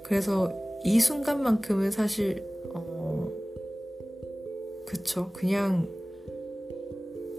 그래서 이 순간만큼은 사실 어 그쵸 그냥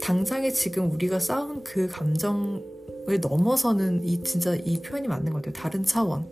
당장에 지금 우리가 싸운 그 감정 을 넘어서는 이 진짜 이 표현이 맞는 것 같아요. 다른 차원.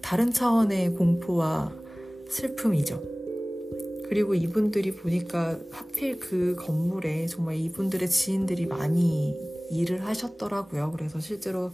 다른 차원의 공포와 슬픔이죠. 그리고 이분들이 보니까 하필 그 건물에 정말 이분들의 지인들이 많이 일을 하셨더라고요. 그래서 실제로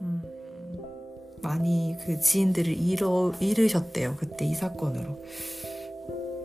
음, 많이 그 지인들을 잃어, 잃으셨대요. 그때 이 사건으로.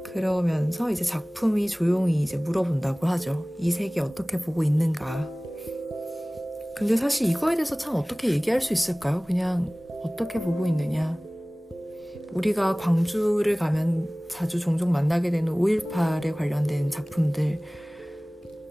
그러면서 이제 작품이 조용히 이제 물어본다고 하죠. 이 세계 어떻게 보고 있는가. 근데 사실 이거에 대해서 참 어떻게 얘기할 수 있을까요? 그냥 어떻게 보고 있느냐. 우리가 광주를 가면 자주 종종 만나게 되는 5.18에 관련된 작품들.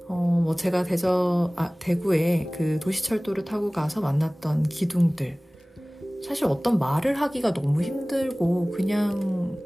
어, 뭐 제가 대저, 아, 대구에 그 도시철도를 타고 가서 만났던 기둥들. 사실 어떤 말을 하기가 너무 힘들고 그냥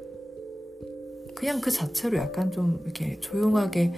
그냥 그 자체로 약간 좀 이렇게 조용하게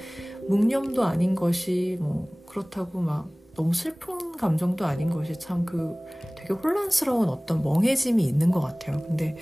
묵념도 아닌 것이 뭐 그렇다고 막 너무 슬픈 감정도 아닌 것이 참 그 되게 혼란스러운 어떤 멍해짐이 있는 것 같아요. 근데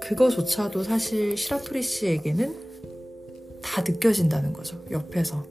그거조차도 사실 시라토리 씨에게는 다 느껴진다는 거죠. 옆에서.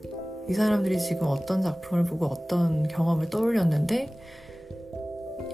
이 사람들이 지금 어떤 작품을 보고 어떤 경험을 떠올렸는데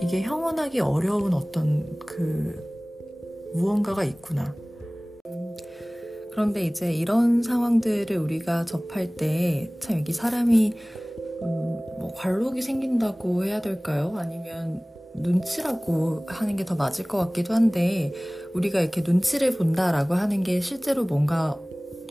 이게 형언하기 어려운 어떤 그 무언가가 있구나. 그런데 이제 이런 상황들을 우리가 접할 때 참 여기 사람이 음, 뭐 관록이 생긴다고 해야 될까요? 아니면 눈치라고 하는 게 더 맞을 것 같기도 한데 우리가 이렇게 눈치를 본다라고 하는 게 실제로 뭔가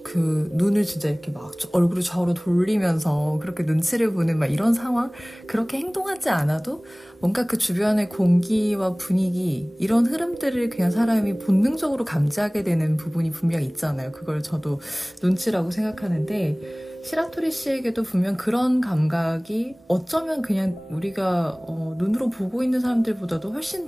그 눈을 진짜 이렇게 막 얼굴을 좌우로 돌리면서 그렇게 눈치를 보는 막 이런 상황 그렇게 행동하지 않아도 뭔가 그 주변의 공기와 분위기 이런 흐름들을 그냥 사람이 본능적으로 감지하게 되는 부분이 분명 있잖아요. 그걸 저도 눈치라고 생각하는데 시라토리 씨에게도 분명 그런 감각이 어쩌면 그냥 우리가 어, 눈으로 보고 있는 사람들보다도 훨씬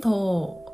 더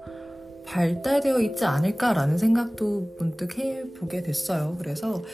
발달되어 있지 않을까라는 생각도 문득 해보게 됐어요. 그래서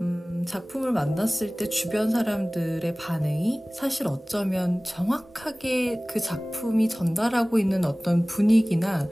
음, 작품을 만났을 때 주변 사람들의 반응이 사실 어쩌면 정확하게 그 작품이 전달하고 있는 어떤 분위기나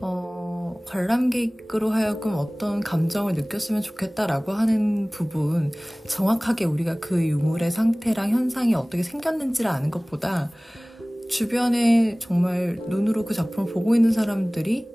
어, 관람객으로 하여금 어떤 감정을 느꼈으면 좋겠다라고 하는 부분, 정확하게 우리가 그 유물의 상태랑 현상이 어떻게 생겼는지를 아는 것보다 주변에 정말 눈으로 그 작품을 보고 있는 사람들이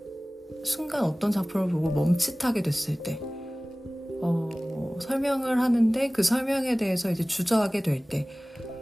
순간 어떤 작품을 보고 멈칫하게 됐을 때, 어, 설명을 하는데 그 설명에 대해서 이제 주저하게 될 때,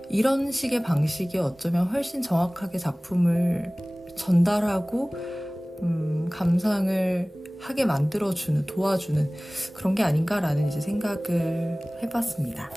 이런 식의 방식이 어쩌면 훨씬 정확하게 작품을 전달하고 음, 감상을 하게 만들어주는, 도와주는 그런 게 아닌가라는 이제 생각을 해봤습니다.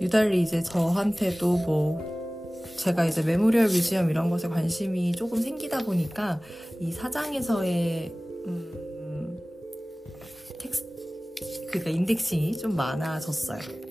유달리 이제 저한테도 뭐 제가 이제 memorial museum 이런 것에 관심이 조금 생기다 보니까 이 사장에서의 음, 텍스 그러니까 indexing이 좀 많아졌어요.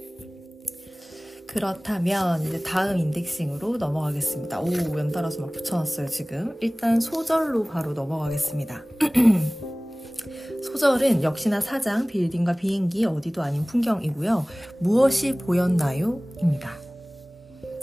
그렇다면 다음 인덱싱으로 넘어가겠습니다. 오, 연달아서 막 붙여놨어요, 지금. 일단 소절로 바로 넘어가겠습니다. 소절은 역시나 사장, 빌딩과 비행기, 어디도 아닌 풍경이고요. 무엇이 보였나요? 입니다.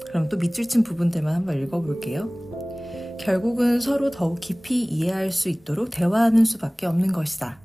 그럼 또 밑줄 친 부분들만 한번 읽어볼게요. 결국은 서로 더욱 깊이 이해할 수 있도록 대화하는 수밖에 없는 것이다.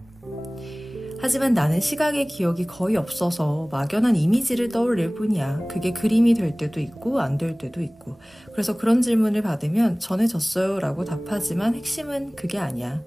하지만 나는 시각의 기억이 거의 없어서 막연한 이미지를 떠올릴 뿐이야. 그게 그림이 될 때도 있고 안 될 때도 있고. 그래서 그런 질문을 받으면 전해졌어요 라고 답하지만 핵심은 그게 아니야.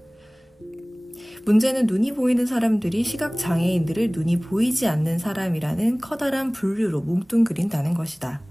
문제는 눈이 보이는 사람들이 시각 장애인들을 눈이 보이지 않는 사람이라는 커다란 분류로 뭉뚱그린다는 것이다.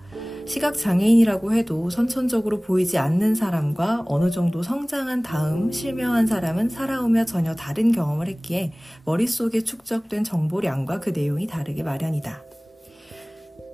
시각장애인이라고 해도 선천적으로 보이지 않는 사람과 어느 정도 성장한 다음 실명한 사람은 살아오며 전혀 다른 경험을 했기에 머릿속에 축적된 정보량과 그 내용이 다르게 마련이다.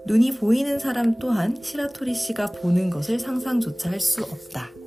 눈이 보이는 사람 또한 시라토리 씨가 보는 것을 상상조차 할 수 없다.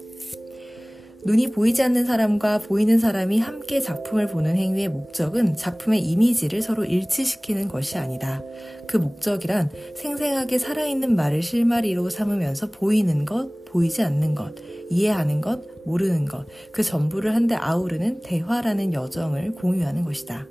눈이 보이지 않는 사람과 보이는 사람이 함께 작품을 보는 행위의 목적은 작품의 이미지를 서로 일치시키는 것이 아니다. 그 목적이란 생생하게 살아있는 말을 실마리로 삼으면서 보이는 것, 보이지 않는 것, 이해하는 것, 모르는 것, 그 전부를 한데 아우르는 대화라는 여정을 공유하는 것이다.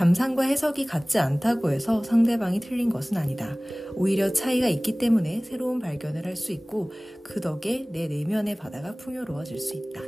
감상과 해석이 같지 않다고 해서 상대방이 틀린 것은 아니다. 오히려 차이가 있기 때문에 새로운 발견을 할 수 있고 그 덕에 내 내면의 바다가 풍요로워질 수 있다.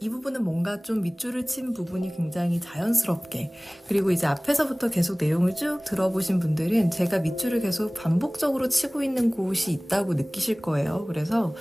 이 부분은 뭔가 좀 밑줄을 친 부분이 굉장히 자연스럽게 그리고 이제 앞에서부터 계속 내용을 쭉 들어보신 분들은 제가 밑줄을 계속 반복적으로 치고 있는 곳이 있다고 느끼실 거예요. 그래서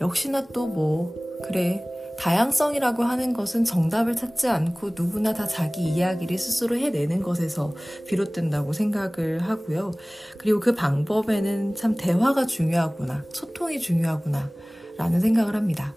역시나 또 뭐 그래 다양성이라고 하는 것은 정답을 찾지 않고 누구나 다 자기 이야기를 스스로 해내는 것에서 비롯된다고 생각을 하고요. 그리고 그 방법에는 참 대화가 중요하구나, 소통이 중요하구나, 라는 생각을 합니다.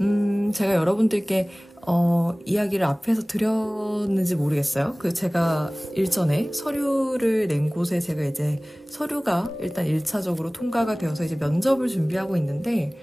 음, 제가 여러분들께 어, 이야기를 앞에서 드렸는지 모르겠어요. 그 제가 일전에 서류를 낸 곳에 제가 이제 서류가 일단 1차적으로 통과가 되어서 이제 면접을 준비하고 있는데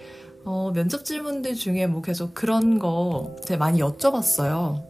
어, 면접 질문들 중에 뭐 계속 그런 거 제가 많이 여쭤봤어요.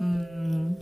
음,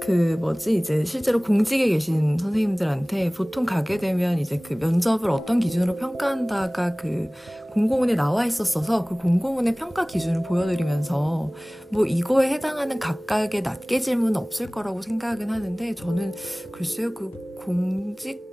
그 뭐지 이제 실제로 공직에 계신 선생님들한테 보통 가게 되면 이제 그 면접을 어떤 기준으로 평가한다가 그 공고문에 나와 있었어서 그 공고문의 평가 기준을 보여드리면서 뭐 이거에 해당하는 각각의 낱개 질문은 없을 거라고 생각은 하는데 저는 글쎄요 그 공직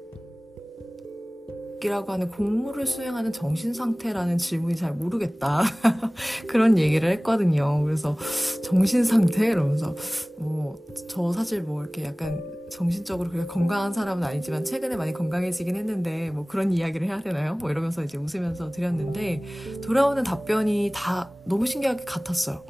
이라고 하는 공무를 수행하는 정신 상태라는 질문이 잘 모르겠다. 그런 얘기를 했거든요. 그래서 정신 상태 이러면서 뭐 저 사실 뭐 이렇게 약간 정신적으로 그렇게 건강한 사람은 아니지만 최근에 많이 건강해지긴 했는데 뭐 그런 이야기를 해야 되나요? 뭐 이러면서 이제 웃으면서 드렸는데 돌아오는 답변이 다 너무 신기하게 같았어요.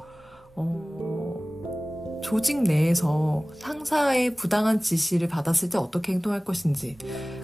어, 조직 내에서 상사의 부당한 지시를 받았을 때 어떻게 행동할 것인지,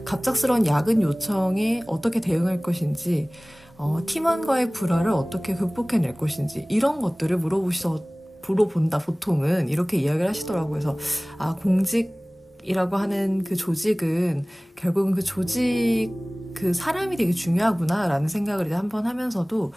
갑작스러운 야근 요청에 어떻게 대응할 것인지, 어, 팀원과의 불화를 어떻게 극복해낼 것인지, 이런 것들을 물어보셔, 물어본다, 보통은. 이렇게 이야기를 하시더라고요. 그래서, 아, 공직이라고 하는 그 조직은 결국은 그 조직, 그 사람이 되게 중요하구나라는 생각을 이제 한번 하면서도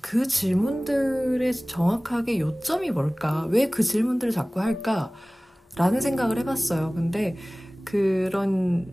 그 질문들의 정확하게 요점이 뭘까? 왜 그 질문들을 자꾸 할까? 라는 생각을 해봤어요. 근데 그런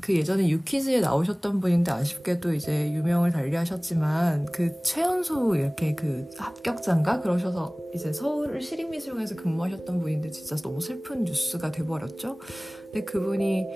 그 예전에 유퀴즈에 나오셨던 분인데 아쉽게도 이제 유명을 달리하셨지만 그 최연소 이렇게 그 합격자인가 그러셔서 이제 서울 시립미술관에서 근무하셨던 분인데 진짜 너무 슬픈 뉴스가 돼버렸죠. 근데 그분이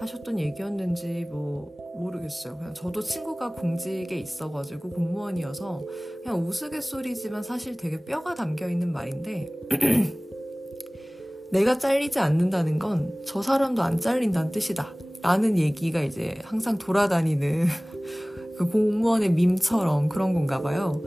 하셨던 얘기였는지 뭐 모르겠어요. 그냥 저도 친구가 공직에 있어가지고 공무원이어서 그냥 우스갯소리지만 사실 되게 뼈가 담겨 있는 말인데 내가 잘리지 않는다는 건 저 사람도 안 잘린다는 뜻이다. 라는 얘기가 이제 항상 돌아다니는 그 공무원의 밈처럼 그런 건가 봐요.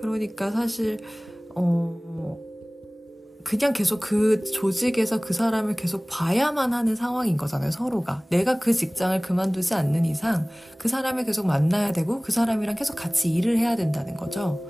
그러니까 사실, 어, 그냥 계속 그 조직에서 그 사람을 계속 봐야만 하는 상황인 거잖아요, 서로가. 내가 그 직장을 그만두지 않는 이상 그 사람을 계속 만나야 되고 그 사람이랑 계속 같이 일을 해야 된다는 거죠.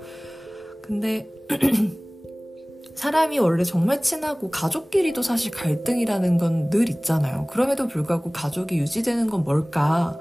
근데 사람이 원래 정말 친하고 가족끼리도 사실 갈등이라는 건 늘 있잖아요. 그럼에도 불구하고 가족이 유지되는 건 뭘까?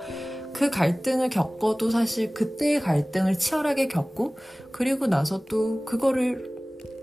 그 갈등을 겪어도 사실 그때의 갈등을 치열하게 겪고 그리고 나서 또 그거를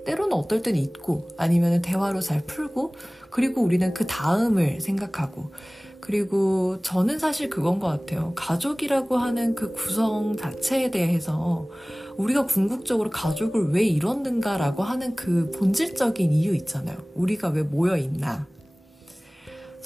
때로는 어떨 때는 잊고 아니면 대화로 잘 풀고 그리고 우리는 그 다음을 생각하고 그리고 저는 사실 그건 것 같아요. 가족이라고 하는 그 구성 자체에 대해서 우리가 궁극적으로 가족을 왜 이뤘는가라고 하는 그 본질적인 이유 있잖아요. 우리가 왜 모여 있나.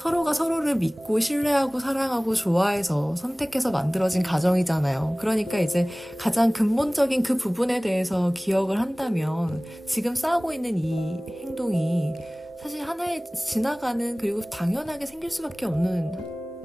서로가 서로를 믿고 신뢰하고 사랑하고 좋아해서 선택해서 만들어진 가정이잖아요. 그러니까 이제 가장 근본적인 그 부분에 대해서 기억을 한다면 지금 싸우고 있는 이 행동이 사실 하나의 지나가는 그리고 당연하게 생길 수밖에 없는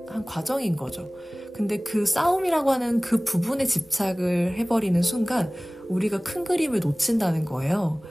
한 과정인 거죠. 근데 그 싸움이라고 하는 그 부분에 집착을 해버리는 순간 우리가 큰 그림을 놓친다는 거예요.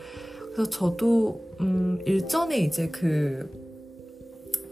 그래서 저도 음 일전에 이제 그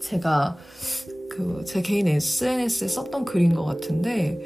제가 그그제 개인 SNS에 썼던 글인 것 같은데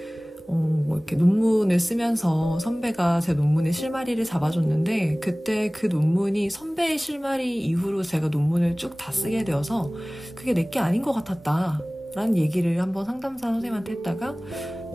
어, 뭐 이렇게 논문을 쓰면서 선배가 제 논문의 실마리를 잡아줬는데 그때 그 논문이 선배의 실마리 이후로 제가 논문을 쭉 다 쓰게 되어서 그게 내게 아닌 것 같았다. 라는 얘기를 한번 상담사 선생님한테 했다가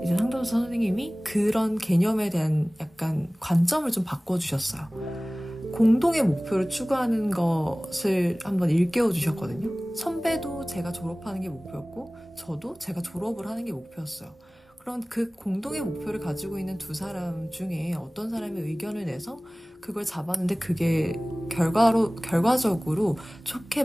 이제 상담사 선생님이 그런 개념에 대한 약간 관점을 좀 바꿔주셨어요. 공동의 목표를 추구하는 것을 한번 일깨워 주셨거든요. 선배도 제가 졸업하는 게 목표였고, 저도 제가 졸업을 하는 게 목표였어요. 그런 그 공동의 목표를 가지고 있는 두 사람 중에 어떤 사람이 의견을 내서 그걸 잡았는데 그게 결과로 결과적으로 좋게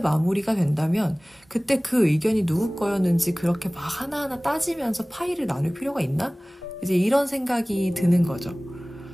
마무리가 된다면 그때 그 의견이 누구 거였는지 그렇게 막 하나하나 따지면서 파일을 나눌 필요가 있나? 이제 이런 생각이 드는 거죠.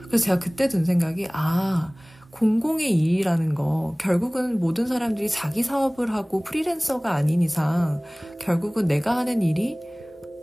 그래서 제가 그때 든 생각이 아 공공의 일이라는 거 결국은 모든 사람들이 자기 사업을 하고 프리랜서가 아닌 이상 결국은 내가 하는 일이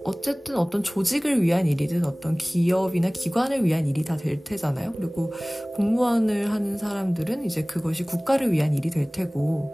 어쨌든 어떤 조직을 위한 일이든 어떤 기업이나 기관을 위한 일이 다 될 테잖아요. 그리고 공무원을 하는 사람들은 이제 그것이 국가를 위한 일이 될 테고.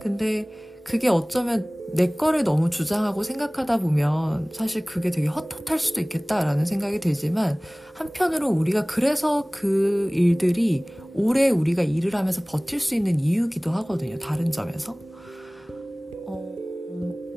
근데 그게 어쩌면 내 거를 너무 주장하고 생각하다 보면 사실 그게 되게 헛헛할 수도 있겠다라는 생각이 들지만 한편으로 우리가 그래서 그 일들이 오래 우리가 일을 하면서 버틸 수 있는 이유기도 하거든요. 다른 점에서.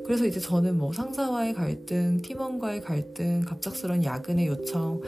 그래서 이제 저는 뭐 상사와의 갈등, 팀원과의 갈등, 갑작스런 야근의 요청,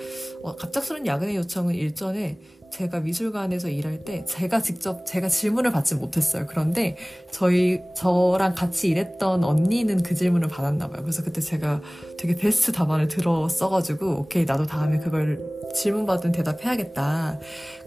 어, 갑작스런 야근의 요청은 일전에 제가 미술관에서 일할 때 제가 직접 제가 질문을 받지 못했어요. 그런데 저희 저랑 같이 일했던 언니는 그 질문을 받았나 봐요. 그래서 그때 제가 되게 베스트 답안을 들었어가지고 오케이 나도 다음에 그걸 질문 받은 대답해야겠다.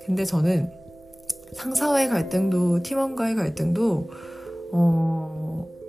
근데 저는 상사와의 갈등도 팀원과의 갈등도 어.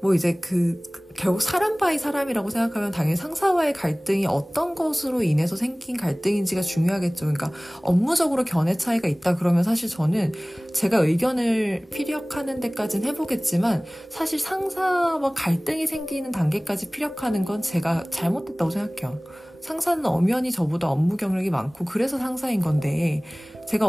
뭐 이제 그 결국 사람 by 사람이라고 생각하면 당연히 상사와의 갈등이 어떤 것으로 인해서 생긴 갈등인지가 중요하겠죠. 그러니까 업무적으로 견해 차이가 있다 그러면 사실 저는 제가 의견을 피력하는 데까지는 해보겠지만 사실 상사와 갈등이 생기는 단계까지 피력하는 건 제가 잘못됐다고 생각해요. 상사는 엄연히 저보다 업무 경력이 많고 그래서 상사인 건데 제가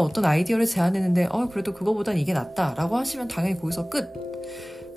어떤 아이디어를 제안했는데 어 그래도 그거보단 이게 낫다라고 하시면 당연히 거기서 끝.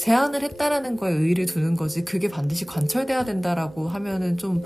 제안을 했다라는 거에 의의를 두는 거지 그게 반드시 관철돼야 된다라고 하면은 좀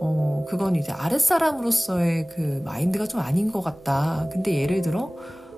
어, 그건 이제 아랫사람으로서의 그 마인드가 좀 아닌 것 같다. 근데 예를 들어,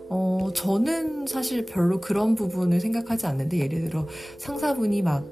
어, 저는 사실 별로 그런 부분을 생각하지 않는데, 예를 들어 상사분이 막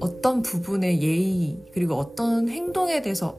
어떤 부분의 예의, 그리고 어떤 행동에 대해서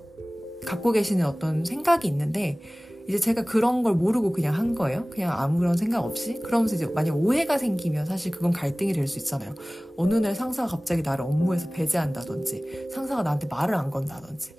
갖고 계시는 어떤 생각이 있는데, 이제 제가 그런 걸 모르고 그냥 한 거예요. 그냥 아무런 생각 없이. 그러면서 이제 만약 오해가 생기면 사실 그건 갈등이 될 수 있잖아요. 어느 날 상사가 갑자기 나를 업무에서 배제한다든지, 상사가 나한테 말을 안 건다든지.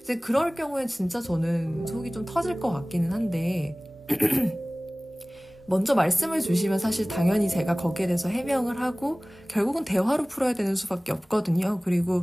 이제 그럴 경우에 진짜 저는 속이 좀 터질 것 같기는 한데, 먼저 말씀을 주시면 사실 당연히 제가 거기에 대해서 해명을 하고 결국은 대화로 풀어야 되는 수밖에 없거든요. 그리고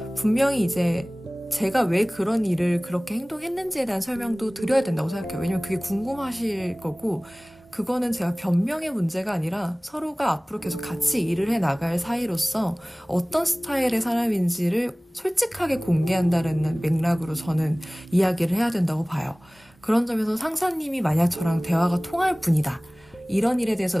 분명히 이제 제가 왜 그런 일을 그렇게 행동했는지에 대한 설명도 드려야 된다고 생각해요. 왜냐면 그게 궁금하실 거고, 그거는 제가 변명의 문제가 아니라 서로가 앞으로 계속 같이 일을 해 나갈 사이로서 어떤 스타일의 사람인지를 솔직하게 공개한다는 맥락으로 저는 이야기를 해야 된다고 봐요. 그런 점에서 상사님이 만약 저랑 대화가 통할 분이다. 이런 일에 대해서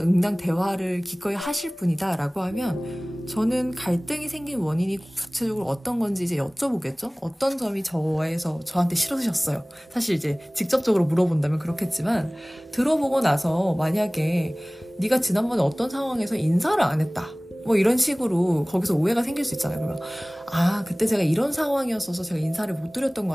응당 대화를 기꺼이 하실 분이다 라고 하면 저는 갈등이 생긴 원인이 구체적으로 어떤 건지 이제 여쭤보겠죠? 어떤 점이 저에서 저한테 싫으셨어요? 사실 이제 직접적으로 물어본다면 그렇겠지만 들어보고 나서 만약에 네가 지난번에 어떤 상황에서 인사를 안 했다. 뭐 이런 식으로 거기서 오해가 생길 수 있잖아요. 그러면 아 그때 제가 이런 상황이었어서 제가 인사를 못 드렸던 것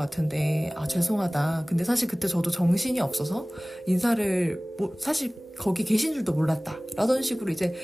같은데 아 죄송하다. 근데 사실 그때 저도 정신이 없어서 인사를 뭐 사실 거기 계신 줄도 몰랐다. 라던 식으로 이제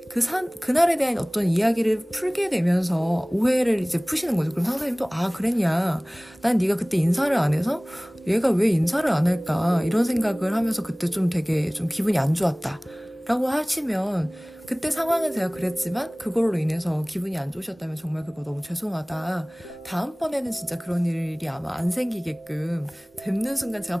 그 산, 그날에 대한 어떤 이야기를 풀게 되면서 오해를 이제 푸시는 거죠. 그럼 상사님도, 아, 그랬냐. 난 네가 그때 인사를 안 해서 얘가 왜 인사를 안 할까. 이런 생각을 하면서 그때 좀 되게 좀 기분이 안 좋았다. 라고 하시면 그때 상황은 제가 그랬지만 그걸로 인해서 기분이 안 좋으셨다면 정말 그거 너무 죄송하다. 다음번에는 진짜 그런 일이 아마 안 생기게끔 뵙는 순간 제가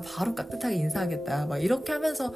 바로 깍듯하게 인사하겠다. 막 이렇게 하면서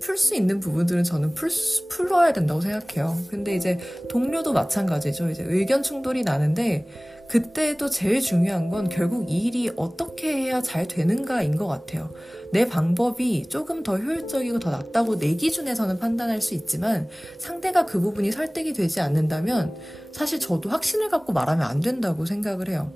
풀 수 있는 부분들은 저는 풀, 풀어야 된다고 생각해요. 근데 이제 동료도 마찬가지죠. 이제 의견 충돌이 나는데 그때도 제일 중요한 건 결국 이 일이 어떻게 해야 잘 되는가인 것 같아요. 내 방법이 조금 더 효율적이고 더 낫다고 내 기준에서는 판단할 수 있지만 상대가 그 부분이 설득이 되지 않는다면 사실 저도 확신을 갖고 말하면 안 된다고 생각을 해요.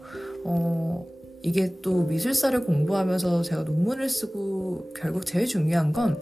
어, 이게 또 미술사를 공부하면서 제가 논문을 쓰고 결국 제일 중요한 건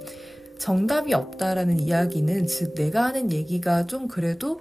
정답이 없다라는 이야기는 즉 내가 하는 얘기가 좀 그래도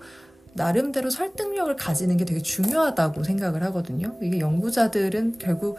나름대로 설득력을 가지는 게 되게 중요하다고 생각을 하거든요. 이게 연구자들은 결국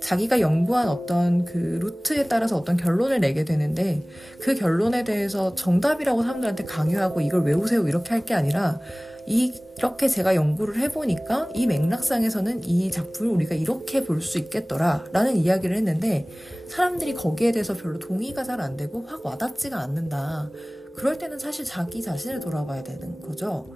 자기가 연구한 어떤 그 루트에 따라서 어떤 결론을 내게 되는데 그 결론에 대해서 정답이라고 사람들한테 강요하고 이걸 외우세요 이렇게 할 게 아니라 이렇게 제가 연구를 해보니까 이 맥락상에서는 이 작품을 우리가 이렇게 볼 수 있겠더라 라는 이야기를 했는데 사람들이 거기에 대해서 별로 동의가 잘 안 되고 확 와닿지가 않는다. 그럴 때는 사실 자기 자신을 돌아봐야 되는 거죠.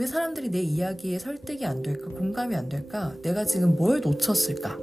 왜 사람들이 내 이야기에 설득이 안 될까? 공감이 안 될까? 내가 지금 뭘 놓쳤을까?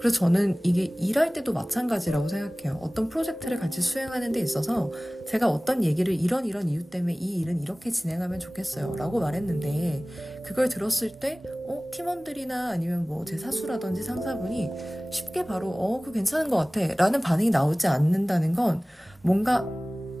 그래서 저는 이게 일할 때도 마찬가지라고 생각해요. 어떤 프로젝트를 같이 수행하는 데 있어서 제가 어떤 얘기를 이런 이런 이유 때문에 이 일은 이렇게 진행하면 좋겠어요. 라고 말했는데 그걸 들었을 때 어, 팀원들이나 아니면 뭐 제 사수라든지 상사분이 쉽게 바로 어, 그거 괜찮은 것 같아. 라는 반응이 나오지 않는다는 건 뭔가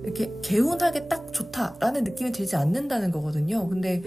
이렇게 개운하게 딱 좋다라는 느낌이 들지 않는다는 거거든요. 근데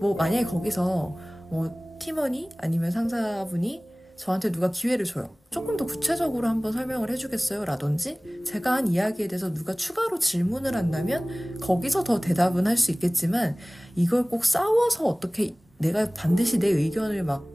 뭐 만약에 거기서 뭐 팀원이 아니면 상사분이 저한테 누가 기회를 줘요. 조금 더 구체적으로 한번 설명을 해주겠어요? 라든지 제가 한 이야기에 대해서 누가 추가로 질문을 한다면 거기서 더 대답은 할 수 있겠지만 이걸 꼭 싸워서 어떻게 내가 반드시 내 의견을 막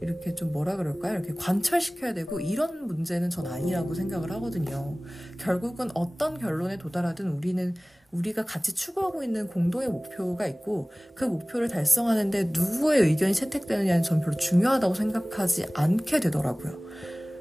이렇게 좀 뭐라 그럴까요? 이렇게 관철시켜야 되고 이런 문제는 전 아니라고 생각을 하거든요. 결국은 어떤 결론에 도달하든 우리는 우리가 같이 추구하고 있는 공동의 목표가 있고 그 목표를 달성하는데 누구의 의견이 채택되느냐는 전 별로 중요하다고 생각하지 않게 되더라고요.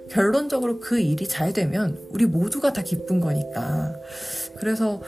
결론적으로 그 일이 잘 되면 우리 모두가 다 기쁜 거니까. 그래서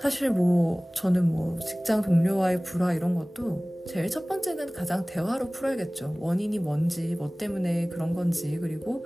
사실 뭐 저는 뭐 직장 동료와의 불화 이런 것도 제일 첫 번째는 가장 대화로 풀어야겠죠. 원인이 뭔지, 뭐 때문에 그런 건지, 그리고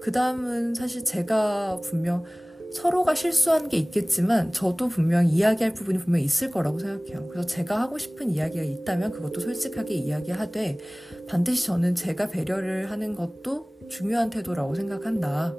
그 다음은 사실 제가 분명 서로가 실수한 게 있겠지만 저도 분명 이야기할 부분이 분명 있을 거라고 생각해요. 그래서 제가 하고 싶은 이야기가 있다면 그것도 솔직하게 이야기하되 반드시 저는 제가 배려를 하는 것도 중요한 태도라고 생각한다.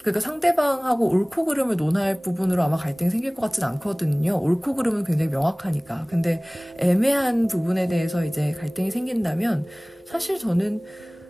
그러니까 상대방하고 옳고 그름을 논할 부분으로 아마 갈등이 생길 것 같진 않거든요. 옳고 그름은 굉장히 명확하니까. 근데 애매한 부분에 대해서 이제 갈등이 생긴다면 사실 저는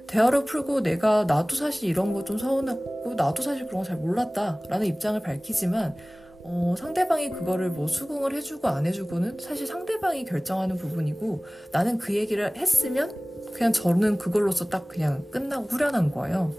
대화를 풀고 내가 나도 사실 이런 거 좀 서운했고 나도 사실 그런 거 잘 몰랐다라는 입장을 밝히지만 어, 상대방이 그거를 뭐 수긍을 해주고 안 해주고는 사실 상대방이 결정하는 부분이고 나는 그 얘기를 했으면 그냥 저는 그걸로서 딱 그냥 끝나고 후련한 거예요.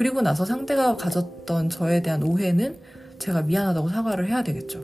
그리고 나서 상대가 가졌던 저에 대한 오해는 제가 미안하다고 사과를 해야 되겠죠.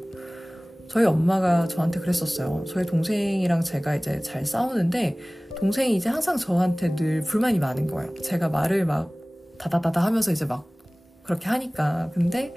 저희 엄마가 저한테 그랬었어요. 저희 동생이랑 제가 이제 잘 싸우는데 동생이 이제 항상 저한테 늘 불만이 많은 거예요. 제가 말을 막 다다다다 하면서 이제 막 그렇게 하니까. 근데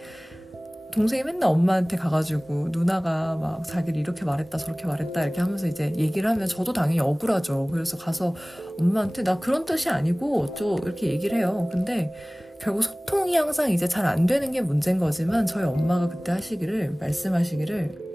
동생이 맨날 엄마한테 가가지고 누나가 막 자기를 이렇게 말했다 저렇게 말했다 이렇게 하면서 이제 얘기를 하면 저도 당연히 억울하죠. 그래서 가서 엄마한테 나 그런 뜻이 아니고 어쩌 이렇게 얘기를 해요. 근데 결국 소통이 항상 이제 잘 안 되는 게 문제인 거지만 저희 엄마가 그때 하시기를 말씀하시기를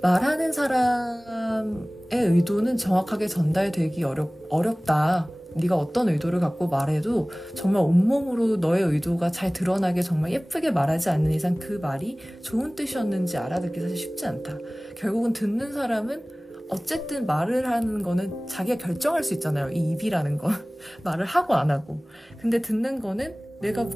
말하는 사람의 의도는 정확하게 전달되기 어렵, 어렵다. 네가 어떤 의도를 갖고 말해도 정말 온몸으로 너의 의도가 잘 드러나게 정말 예쁘게 말하지 않는 이상 그 말이 좋은 뜻이었는지 알아듣기 사실 쉽지 않다. 결국은 듣는 사람은 어쨌든 말을 하는 거는 자기가 결정할 수 있잖아요. 이 입이라는 건. 말을 하고 안 하고. 근데 듣는 거는 내가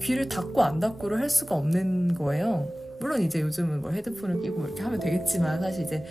귀를 닫고 안 닫고를 할 수가 없는 거예요. 물론 이제 요즘은 뭐 헤드폰을 끼고 이렇게 하면 되겠지만 사실 이제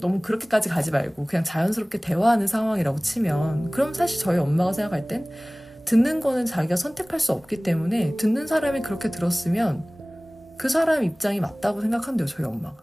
너무 그렇게까지 가지 말고 그냥 자연스럽게 대화하는 상황이라고 치면 그럼 사실 저희 엄마가 생각할 땐 듣는 거는 자기가 선택할 수 없기 때문에 듣는 사람이 그렇게 들었으면 그 사람 입장이 맞다고 생각한대요 저희 엄마가.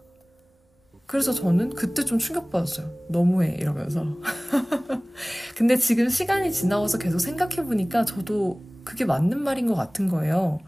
그래서 저는 그때 좀 충격받았어요. 너무해 이러면서. 근데 지금 시간이 지나서 계속 생각해보니까 저도 그게 맞는 말인 것 같은 거예요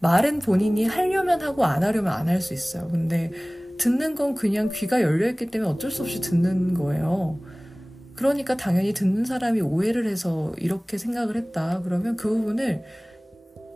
말은 본인이 하려면 하고 안 하려면 안 할 수 있어요. 근데 듣는 건 그냥 귀가 열려있기 때문에 어쩔 수 없이 듣는 거예요. 그러니까 당연히 듣는 사람이 오해를 해서 이렇게 생각을 했다. 그러면 그 부분을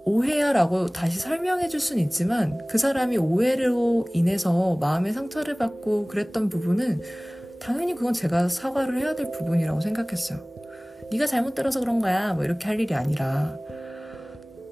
오해야 라고 다시 설명해 줄 수는 있지만 그 사람이 오해로 인해서 마음의 상처를 받고 그랬던 부분은 당연히 그건 제가 사과를 해야 될 부분이라고 생각했어요. 네가 잘못 들어서 그런 거야. 뭐 이렇게 할 일이 아니라.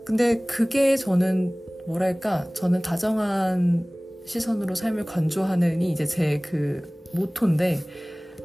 근데 그게 저는 뭐랄까 저는 다정한 시선으로 삶을 건조하는이 이제 제 그 모토인데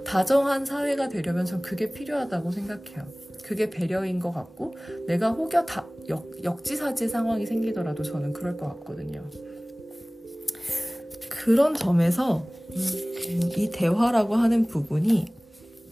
다정한 사회가 되려면 전 그게 필요하다고 생각해요. 그게 배려인 것 같고 내가 혹여 다 역, 역지사지 상황이 생기더라도 저는 그럴 것 같거든요. 그런 점에서 음, 이 대화라고 하는 부분이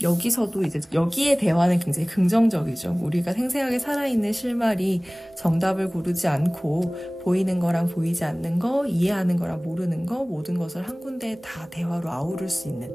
여기서도 이제 여기에 대화는 굉장히 긍정적이죠. 우리가 생생하게 살아있는 실말이 정답을 고르지 않고 보이는 거랑 보이지 않는 거, 이해하는 거랑 모르는 거, 모든 것을 한 군데에 다 대화로 아우를 수 있는.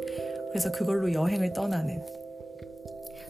그래서 그걸로 여행을 떠나는.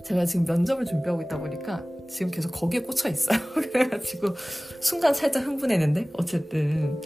제가 지금 면접을 준비하고 있다 보니까 지금 계속 거기에 꽂혀 있어요. 그래가지고 순간 살짝 흥분했는데 어쨌든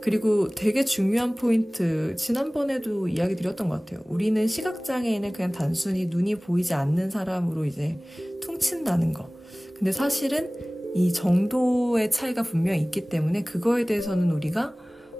그리고 되게 중요한 포인트 지난번에도 이야기 드렸던 것 같아요. 우리는 시각장애인을 그냥 단순히 눈이 보이지 않는 사람으로 이제 퉁친다는 거. 근데 사실은 이 정도의 차이가 분명히 있기 때문에 그거에 대해서는 우리가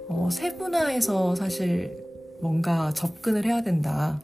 어, 세분화해서 사실 뭔가 접근을 해야 된다.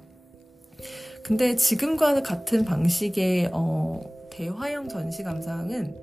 근데 지금과 같은 방식의 어, 대화형 전시 감상은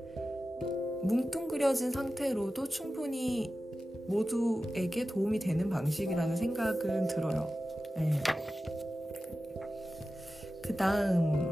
뭉뚱그려진 상태로도 충분히 모두에게 도움이 되는 방식이라는 생각은 들어요. 네. 그 다음,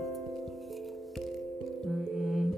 음,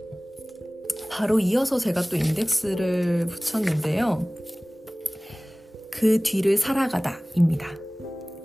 바로 이어서 제가 또 인덱스를 붙였는데요. 그 뒤를 살아가다입니다.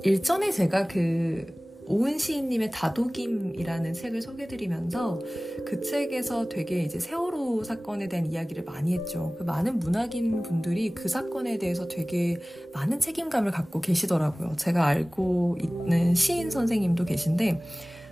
일전에 제가 그 오은 시인님의 다독임이라는 책을 소개드리면서 그 책에서 되게 이제 세월 호 사건에 대한 이야기를 많이 했죠. 그 많은 문학인 분들이 그 사건에 대해서 되게 많은 책임감을 갖고 계시더라고요. 제가 알고 있는 시인 선생님도 계신데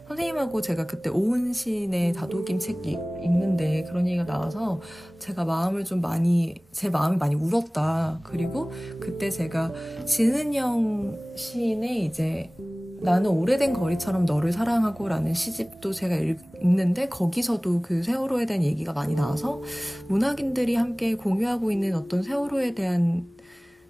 선생님하고 제가 그때 오은 시인의 다독임 책 읽는데 그런 얘기가 나와서 제가 마음을 좀 많이 제 마음이 많이 울었다. 그리고 그때 제가 진은영 시인의 이제 나는 오래된 거리처럼 너를 사랑하고 라는 시집도 제가 읽는데 거기서도 그 세월호에 대한 얘기가 많이 나와서 문학인들이 함께 공유하고 있는 어떤 세월호에 대한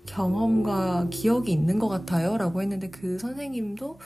경험과 기억이 있는 것 같아요 라고 했는데 그 선생님도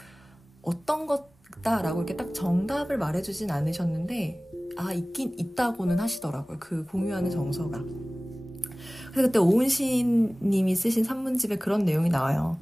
어떤 것다 라고 이렇게 딱 정답을 말해주진 않으셨는데 아 있긴 있다고는 하시더라고요 그 공유하는 정서가. 그래서 그때 오은 시인님이 쓰신 산문집에 그런 내용이 나와요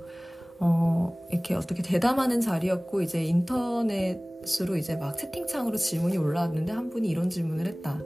어, 이렇게 어떻게 대담하는 자리였고, 이제 인터넷으로 이제 막 채팅창으로 질문이 올라왔는데 한 분이 이런 질문을 했다.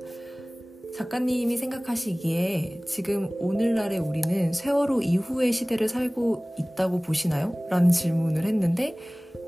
작가님이 생각하시기에 지금 오늘날의 우리는 세월호 이후의 시대를 살고 있다고 보시나요? 라는 질문을 했는데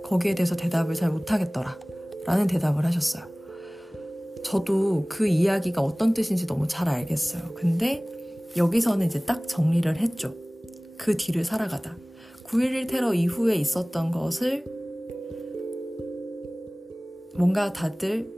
거기에 대해서 대답을 잘 못하겠더라. 라는 대답을 하셨어요. 저도 그 이야기가 어떤 뜻인지 너무 잘 알겠어요. 근데 여기서는 이제 딱 정리를 했죠. 그 뒤를 살아가다. 9.11 테러 이후에 있었던 것을 뭔가 다들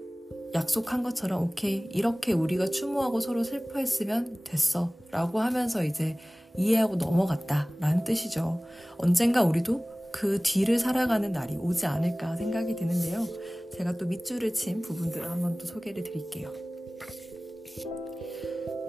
약속한 것처럼 오케이 이렇게 우리가 추모하고 서로 슬퍼했으면 됐어 라고 하면서 이제 이해하고 넘어갔다 라는 뜻이죠. 언젠가 우리도 그 뒤를 살아가는 날이 오지 않을까 생각이 드는데요. 제가 또 밑줄을 친 부분들을 한번 또 소개를 드릴게요.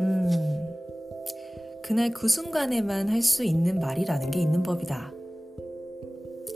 음 그날 그 순간에만 할 수 있는 말이라는 게 있는 법이다.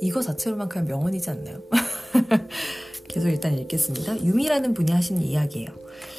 이거 자체로만 그냥 명언이지 않나요? 계속 일단 읽겠습니다. 유미라는 분이 하신 이야기예요.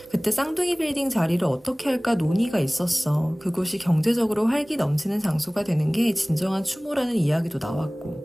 그때 쌍둥이 빌딩 자리를 어떻게 할까 논의가 있었어. 그곳이 경제적으로 활기 넘치는 장소가 되는 게 진정한 추모라는 이야기도 나왔고.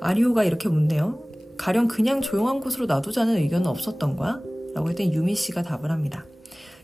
아리오가 이렇게 묻네요. 가령 그냥 조용한 곳으로 놔두자는 의견은 없었던 거야? 라고 했더니 유미 씨가 답을 합니다.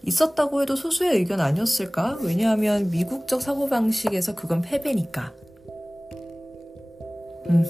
있었다고 해도 소수의 의견 아니었을까? 왜냐하면 미국적 사고방식에서 그건 패배니까. 음.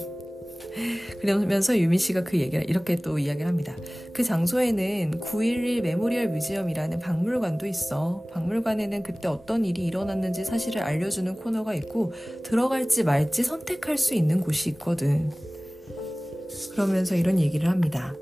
그러면서 유미 씨가 그 얘기를 이렇게 또 이야기를 합니다. 그 장소에는 9.11 Memorial Museum이라는 박물관도 있어. 박물관에는 그때 어떤 일이 일어났는지 사실을 알려주는 코너가 있고 들어갈지 말지 선택할 수 있는 곳이 있거든. 그러면서 이런 얘기를 합니다.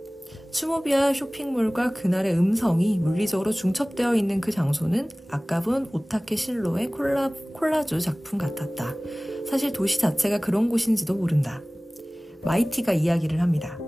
추모비아 쇼핑몰과 그날의 음성이 물리적으로 중첩되어 있는 그 장소는 아까 본 오타케 실로의 콜라, 콜라주 작품 같았다. 사실 도시 자체가 그런 곳인지도 모른다. 마이티가 이야기를 합니다.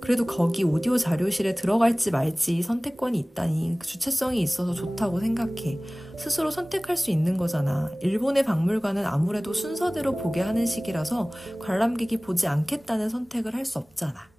그래도 거기 오디오 자료실에 들어갈지 말지 선택권이 있다니 그 주체성이 있어서 좋다고 생각해. 스스로 선택할 수 있는 거잖아. 일본의 박물관은 아무래도 순서대로 보게 하는 식이라서 관람객이 보지 않겠다는 선택을 할 수 없잖아.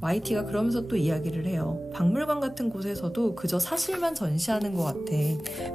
YT가 그러면서 또 이야기를 해요. 박물관 같은 곳에서도 그저 사실만 전시하는 것 같아.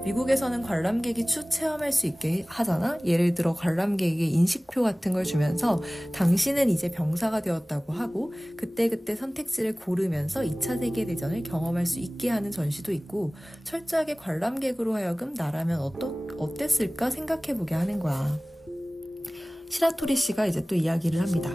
미국에서는 관람객이 추 체험할 수 있게 하잖아? 예를 들어 관람객에게 인식표 같은 걸 주면서 당신은 이제 병사가 되었다고 하고 그때그때 선택지를 고르면서 2차 세계대전을 경험할 수 있게 하는 전시도 있고 철저하게 관람객으로 하여금 나라면 어떠, 어땠을까 생각해보게 하는 거야. 시라토리 씨가 이제 또 이야기를 합니다.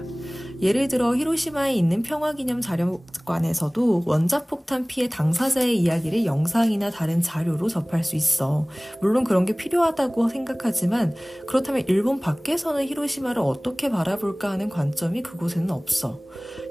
예를 들어 히로시마에 있는 평화기념 자료관에서도 원자폭탄 피해 당사자의 이야기를 영상이나 다른 자료로 접할 수 있어. 물론 그런 게 필요하다고 생각하지만 그렇다면 일본 밖에서는 히로시마를 어떻게 바라볼까 하는 관점이 그곳에는 없어.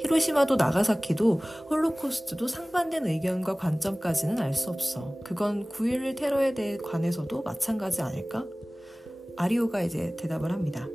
히로시마도 나가사키도 홀로코스트도 상반된 의견과 관점까지는 알 수 없어. 그건 9.11 테러에 대해 관해서도 마찬가지 아닐까? 아리오가 이제 대답을 합니다.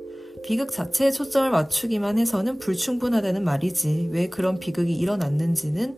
비극 자체에 초점을 맞추기만 해서는 불충분하다는 말이지. 왜 그런 비극이 일어났는지는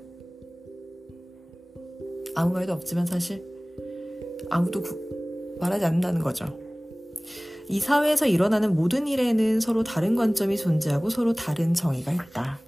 아무 말도 없지만 사실 아무도 구, 말하지 않는다는 거죠. 이 사회에서 일어나는 모든 일에는 서로 다른 관점이 존재하고 서로 다른 정의가 있다.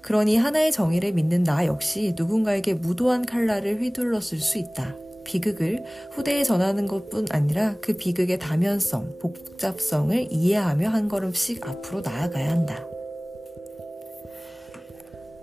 그러니 하나의 정의를 믿는 나 역시 누군가에게 무도한 칼날을 휘둘렀을 수 있다. 비극을 후대에 전하는 것뿐 아니라 그 비극의 다면성, 복잡성을 이해하며 한 걸음씩 앞으로 나아가야 한다.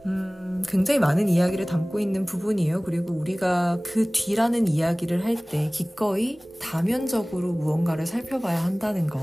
음, 굉장히 많은 이야기를 담고 있는 부분이에요. 그리고 우리가 그 뒤라는 이야기를 할 때 기꺼이 다면적으로 무언가를 살펴봐야 한다는 거.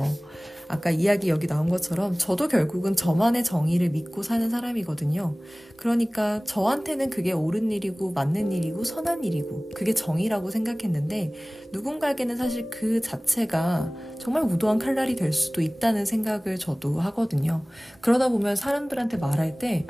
아까 이야기 여기 나온 것처럼 저도 결국은 저만의 정의를 믿고 사는 사람이거든요. 그러니까 저한테는 그게 옳은 일이고 맞는 일이고 선한 일이고 그게 정의라고 생각했는데 누군가에게는 사실 그 자체가 정말 무도한 칼날이 될 수도 있다는 생각을 저도 하거든요. 그러다 보면 사람들한테 말할 때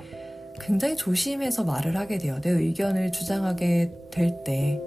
굉장히 조심해서 말을 하게 돼요. 내 의견을 주장하게 될 때.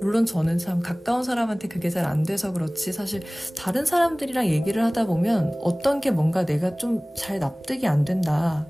물론 저는 참 가까운 사람한테 그게 잘 안 돼서 그렇지 사실 다른 사람들이랑 얘기를 하다 보면 어떤 게 뭔가 내가 좀 잘 납득이 안 된다.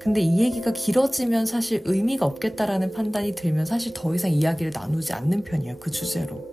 근데 이 얘기가 길어지면 사실 의미가 없겠다라는 판단이 들면 사실 더 이상 이야기를 나누지 않는 편이에요. 그 주제로.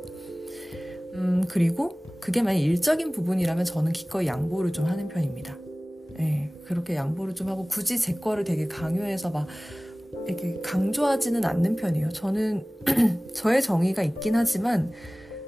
음, 그리고 그게 만약 일적인 부분이라면 저는 기꺼이 양보를 좀 하는 편입니다. 네, 그렇게 양보를 좀 하고 굳이 제 거를 되게 강요해서 막 이렇게 강조하지는 않는 편이에요. 저는 저의 정의가 있긴 하지만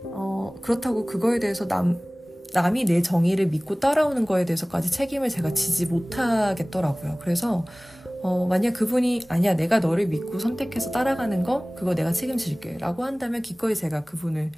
어, 그렇다고 그거에 대해서 남 남이 내 정의를 믿고 따라오는 거에 대해서까지 책임을 제가 지지 못하겠더라고요. 그래서 어, 만약 그분이 아니야 내가 너를 믿고 선택해서 따라가는 거 그거 내가 책임질게 라고 한다면 기꺼이 제가 그분을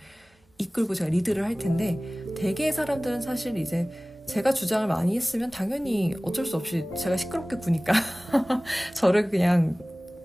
이끌고 제가 리드를 할 텐데 대개의 사람들은 사실 이제 제가 주장을 많이 했으면 당연히 어쩔 수 없이 제가 시끄럽게 구니까 저를 그냥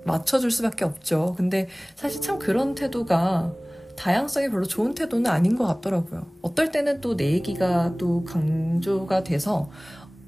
맞춰줄 수밖에 없죠. 근데 사실 참 그런 태도가 다양성이 별로 좋은 태도는 아닌 것 같더라고요. 어떨 때는 또 내 얘기가 또 강조가 돼서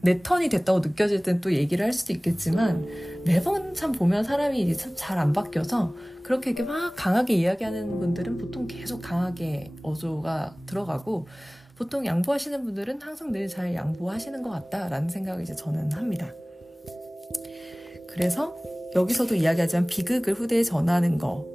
내 턴이 됐다고 느껴질 땐 또 얘기를 할 수도 있겠지만 매번 참 보면 사람이 참 잘 안 바뀌어서 그렇게 이렇게 막 강하게 이야기하는 분들은 보통 계속 강하게 어조가 들어가고 보통 양보하시는 분들은 항상 늘 잘 양보하시는 것 같다라는 생각을 이제 저는 합니다. 그래서 여기서도 이야기하지만 비극을 후대에 전하는 거,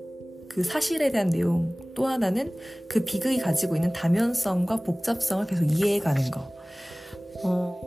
그 사실에 대한 내용 또 하나는 그 비극이 가지고 있는 다면성과 복잡성을 계속 이해해가는 거. 어,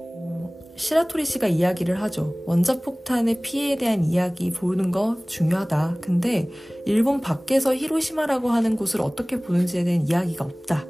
시라토리 씨가 이야기를 하죠. 원자폭탄의 피해에 대한 이야기 보는 거 중요하다. 근데 일본 밖에서 히로시마라고 하는 곳을 어떻게 보는지에 대한 이야기가 없다.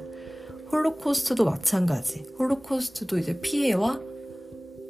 홀로코스트도 마찬가지. 홀로코스트도 이제 피해와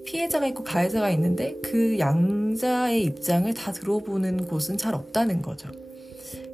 피해자가 있고 가해자가 있는데 그 양자의 입장을 다 들어보는 곳은 잘 없다는 거죠.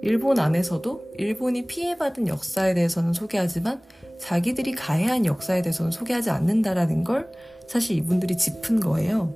일본 안에서도 일본이 피해받은 역사에 대해서는 소개하지만 자기들이 가해한 역사에 대해서는 소개하지 않는다라는 걸 사실 이분들이 짚은 거예요.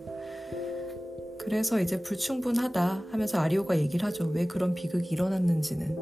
그래서 이제 불충분하다 하면서 아리오가 얘기를 하죠. 왜 그런 비극이 일어났는지는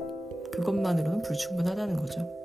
그것만으로는 불충분하다는 거죠.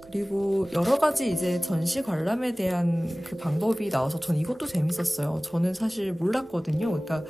그리고 여러 가지 이제 전시 관람에 대한 그 방법이 나와서 전 이것도 재밌었어요. 저는 사실 몰랐거든요. 그러니까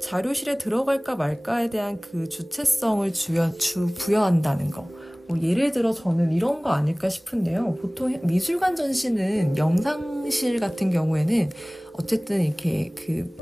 자료실에 들어갈까 말까에 대한 그 주체성을 주여, 주, 부여한다는 거. 뭐 예를 들어 저는 이런 거 아닐까 싶은데요. 보통 미술관 전시는 영상실 같은 경우에는 어쨌든 이렇게 그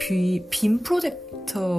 빔 프로젝터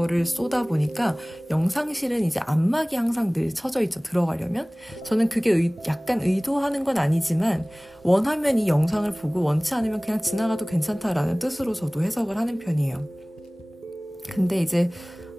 를 쏘다 보니까 영상실은 이제 안막이 항상 늘 쳐져 있죠. 들어가려면. 저는 그게 의, 약간 의도하는 건 아니지만 원하면 이 영상을 보고 원치 않으면 그냥 지나가도 괜찮다라는 뜻으로 저도 해석을 하는 편이에요. 근데 이제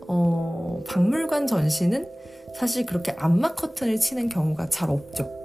어, 박물관 전시는 사실 그렇게 안막 커튼을 치는 경우가 잘 없죠.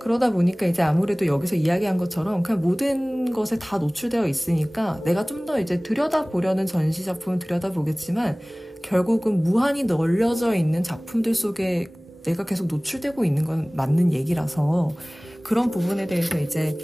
그러다 보니까 이제 아무래도 여기서 이야기한 것처럼 그냥 모든 것에 다 노출되어 있으니까 내가 좀 더 이제 들여다보려는 전시 작품을 들여다보겠지만 결국은 무한히 널려져 있는 작품들 속에 내가 계속 노출되고 있는 건 맞는 얘기라서 그런 부분에 대해서 이제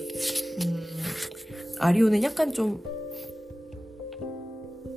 음, 아리오는 약간 좀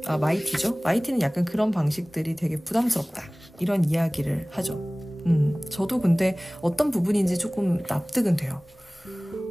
아, 마이티죠. 마이티는 약간 그런 방식들이 되게 부담스럽다. 이런 이야기를 하죠. 음, 저도 근데 어떤 부분인지 조금 납득은 돼요.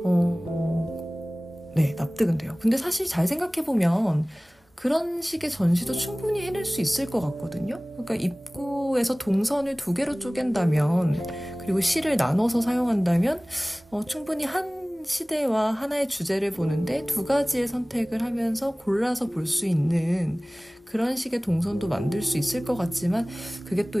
어, 어, 네, 납득은 돼요. 근데 사실 잘 생각해보면 그런 식의 전시도 충분히 해낼 수 있을 것 같거든요. 그러니까 입구에서 동선을 두 개로 쪼갠다면, 그리고 시를 나눠서 사용한다면, 어, 충분히 한 시대와 하나의 주제를 보는데 두 가지의 선택을 하면서 골라서 볼 수 있는 그런 식의 동선도 만들 수 있을 것 같지만 그게 또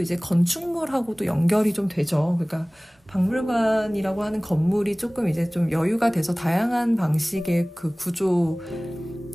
이제 건축물하고도 연결이 좀 되죠. 그러니까 박물관이라고 하는 건물이 조금 이제 좀 여유가 돼서 다양한 방식의 그 구조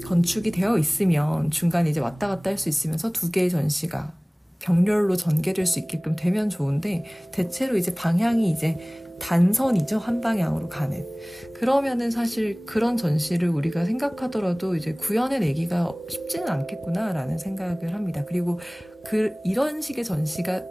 건축이 되어 있으면 중간에 이제 왔다 갔다 할 수 있으면서 두 개의 전시가 병렬로 전개될 수 있게끔 되면 좋은데 대체로 이제 방향이 이제 단선이죠. 한 방향으로 가는. 그러면은 사실 그런 전시를 우리가 생각하더라도 이제 구현해내기가 쉽지는 않겠구나라는 생각을 합니다. 그리고 그, 이런 식의 전시가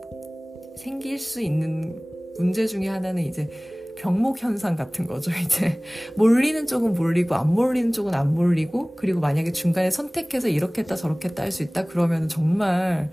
생길 수 있는 문제 중에 하나는 이제 병목 현상 같은 거죠. 이제 몰리는 쪽은 몰리고 안 몰리는 쪽은 안 몰리고 그리고 만약에 중간에 선택해서 이렇게 했다 저렇게 했다 할 수 있다 그러면 정말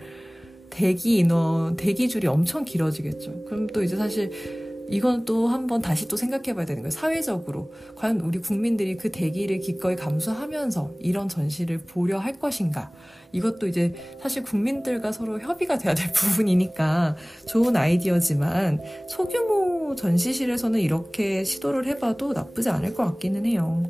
대기 인원 대기 줄이 엄청 길어지겠죠. 그럼 또 이제 사실 이건 또 한번 다시 또 생각해 봐야 되는 거예요. 사회적으로. 과연 우리 국민들이 그 대기를 기꺼이 감수하면서 이런 전시를 보려 할 것인가. 이것도 이제 사실 국민들과 서로 협의가 돼야 될 부분이니까 좋은 아이디어지만 소규모 전시실에서는 이렇게 시도를 해봐도 나쁘지 않을 것 같기는 해요.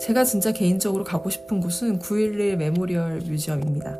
제가 진짜 개인적으로 가고 싶은 곳은 9.11 Memorial Museum입니다.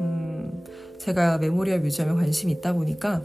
음, 제가 memorial museum에 관심이 있다 보니까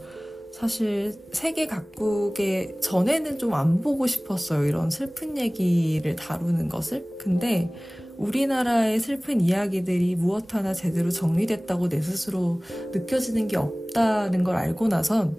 사실 세계 각국에 전에는 좀 안 보고 싶었어요. 이런 슬픈 얘기를 다루는 것을. 근데 우리나라의 슬픈 이야기들이 무엇 하나 제대로 정리됐다고 내 스스로 느껴지는 게 없다는 걸 알고 나선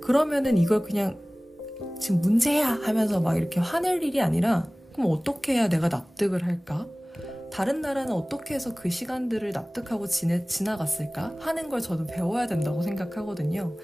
그러면은 이걸 그냥 지금 문제야 하면서 막 이렇게 화낼 일이 아니라 그럼 어떻게 해야 내가 납득을 할까? 다른 나라는 어떻게 해서 그 시간들을 납득하고 지내, 지나갔을까 하는 걸 저도 배워야 된다고 생각하거든요.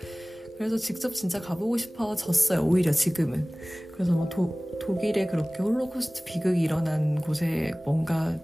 그래서 직접 진짜 가보고 싶어졌어요. 오히려 지금은. 그래서 뭐 도, 독일에 그렇게 홀로코스트 비극이 일어난 곳에 뭔가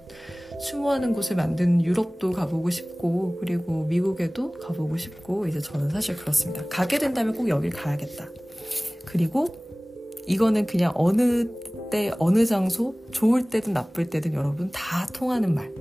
추모하는 곳을 만든 유럽도 가보고 싶고 그리고 미국에도 가보고 싶고 이제 저는 사실 그렇습니다. 가게 된다면 꼭 여길 가야겠다. 그리고 이거는 그냥 어느 때 어느 장소 좋을 때든 나쁠 때든 여러분 다 통하는 말.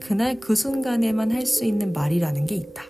그날 그 순간에만 할 수 있는 말이라는 게 있다.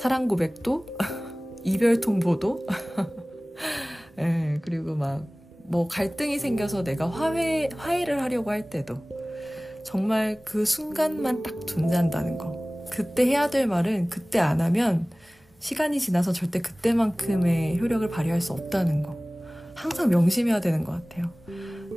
사랑 고백도 이별 통보도 예, 그리고 막 뭐 갈등이 생겨서 내가 화해 화해를 하려고 할 때도 정말 그 순간만 딱 존재한다는 거. 그때 해야 될 말은 그때 안 하면 시간이 지나서 절대 그때만큼의 효력을 발휘할 수 없다는 거. 항상 명심해야 되는 것 같아요.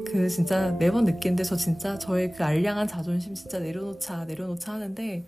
그 진짜 매번 느끼는데 저 진짜 저의 그 알량한 자존심 진짜 내려놓자 내려놓자 하는데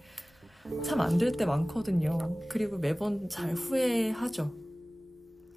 참 안 될 때 많거든요. 그리고 매번 잘 후회하죠.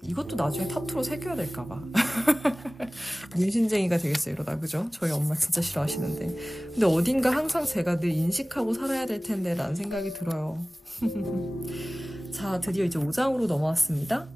이것도 나중에 타투로 새겨야 될까봐. 문신쟁이가 되겠어요, 이러다, 그죠? 저희 엄마 진짜 싫어하시는데. 근데 어딘가 항상 제가 늘 인식하고 살아야 될 텐데, 라는 생각이 들어요. 자, 드디어 이제 5장으로 넘어왔습니다.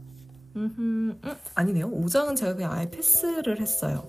음, 아니네요. 5장은 제가 그냥 아예 패스를 했어요.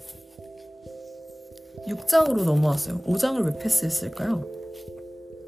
6장으로 넘어왔어요. 5장을 왜 패스했을까요?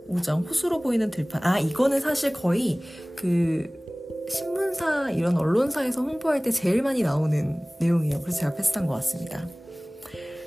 5장 호수로 보이는 들판. 아, 이거는 사실 거의 그 신문사 이런 언론사에서 홍보할 때 제일 많이 나오는 내용이에요. 그래서 제가 패스한 것 같습니다.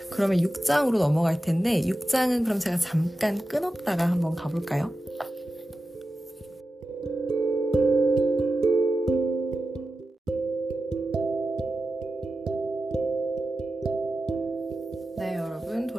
그러면 6장으로 넘어갈 텐데 6장은 그럼 제가 잠깐 끊었다가 한번 가볼까요?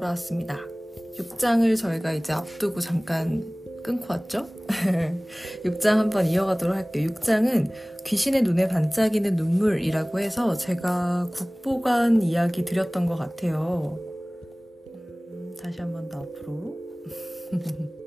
돌아왔습니다. 6장을 저희가 이제 앞두고 잠깐 끊고 왔죠? 6장 한번 이어가도록 할게요. 6장은 귀신의 눈에 반짝이는 눈물이라고 해서 제가 국보관 이야기 드렸던 것 같아요. 음, 다시 한번 더 앞으로.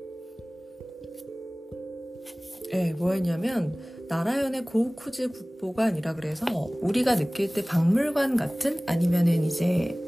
네, 뭐였냐면 나라연의 고우쿠즈 국보관이라 그래서 우리가 느낄 때 박물관 같은 아니면은 이제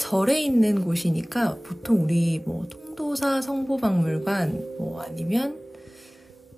절에 있는 곳이니까 보통 우리 뭐 통도사 성보박물관 뭐 아니면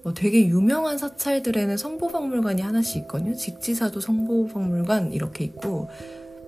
뭐 되게 유명한 사찰들에는 성보박물관이 하나씩 있거든요. 직지사도 성보박물관 이렇게 있고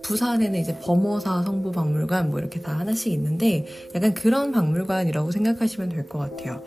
부산에는 이제 범어사 성보박물관 뭐 이렇게 다 하나씩 있는데 약간 그런 박물관이라고 생각하시면 될 것 같아요.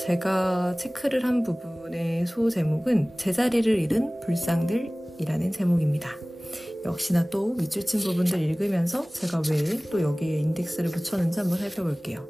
제가 체크를 한 부분의 소 제목은 제자리를 잃은 불상들이라는 제목입니다. 역시나 또 밑줄 친 부분들 읽으면서 제가 왜 또 여기에 인덱스를 붙였는지 한번 살펴볼게요.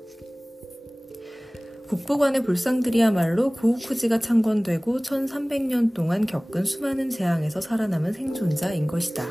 국보관의 불상들이야말로 고우쿠지가 창건되고 1300년 동안 겪은 수많은 재앙에서 살아남은 생존자인 것이다.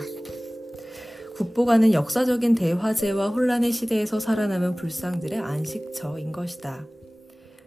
국보관은 역사적인 대화재와 혼란의 시대에서 살아남은 불상들의 안식처인 것이다.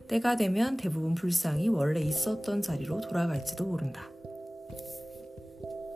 때가 되면 대부분 불상이 원래 있었던 자리로 돌아갈지도 모른다.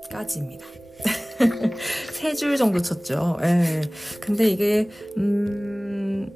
까지입니다. 세 줄 정도 쳤죠. 예. 근데 이게, 음,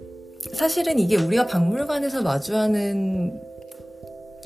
사실은 이게 우리가 박물관에서 마주하는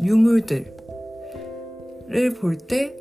유물들을 볼 때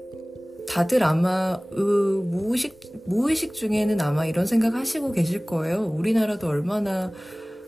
다들 아마 그 무의식 무의식 중에는 아마 이런 생각 하시고 계실 거예요. 우리나라도 얼마나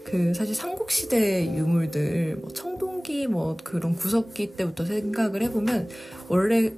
그 사실 삼국 시대 유물들 뭐 청동기 뭐 그런 구석기 때부터 생각을 해보면 원래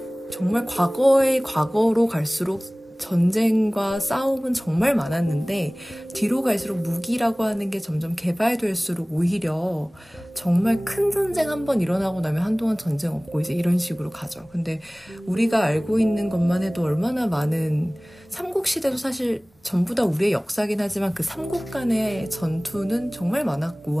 정말 과거의 과거로 갈수록 전쟁과 싸움은 정말 많았는데 뒤로 갈수록 무기라고 하는 게 점점 개발될수록 오히려 정말 큰 전쟁 한 번 일어나고 나면 한동안 전쟁 없고 이제 이런 식으로 가죠. 근데 우리가 알고 있는 것만 해도 얼마나 많은 삼국 시대도 사실 전부 다 우리의 역사긴 하지만 그 삼국 간의 전투는 정말 많았고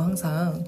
항상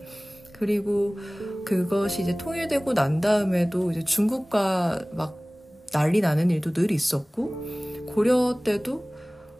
그리고 그것이 이제 통일되고 난 다음에도 이제 중국과 막 난리 나는 일도 늘 있었고 고려 때도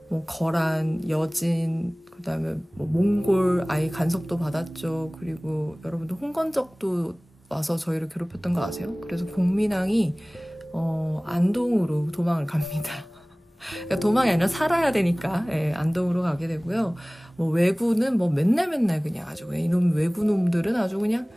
뭐 거란, 여진, 그다음에 뭐 몽골 아이 간섭도 받았죠. 그리고 여러분들 홍건적도 와서 저희를 괴롭혔던 거 아세요? 그래서 공민왕이 어, 안동으로 도망을 갑니다. 그러니까 도망이 아니라 살아야 되니까 예, 안동으로 가게 되고요. 뭐 외구는 뭐 맨날 맨날 그냥 아주 그냥 이놈 외구 놈들은 아주 그냥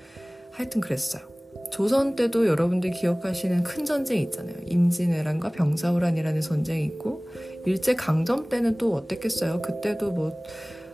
하여튼 그랬어요. 조선 때도 여러분들 기억하시는 큰 전쟁이 있잖아요. 임진왜란과 병사호란이라는 전쟁이 있고 일제 강점 때는 또 어땠겠어요? 그때도 뭐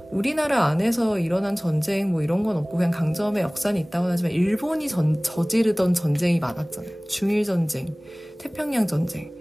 우리나라 안에서 일어난 전쟁 뭐 이런 건 없고 그냥 강점의 역사는 있다고 하지만 일본이 전, 저지르던 전쟁이 많았잖아요. 중일 전쟁, 태평양 전쟁.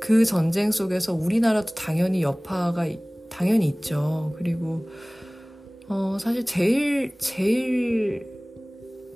그 전쟁 속에서 우리나라도 당연히 여파가 당연히 있죠. 그리고 어 사실 제일 제일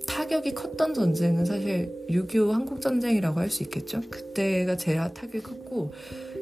타격이 컸던 전쟁은 사실 6.25 한국전쟁이라고 할 수 있겠죠. 그때가 제일 타격이 컸고,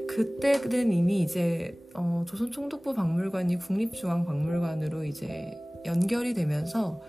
그때는 이미 이제, 어, 조선총독부 박물관이 국립중앙박물관으로 이제 연결이 되면서,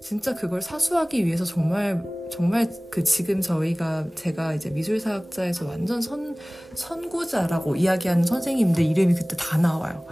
진짜 그걸 사수하기 위해서 정말, 정말 그 지금 저희가, 제가 이제 미술사학자에서 완전 선, 선구자라고 이야기하는 선생님들 이름이 그때 다 나와요.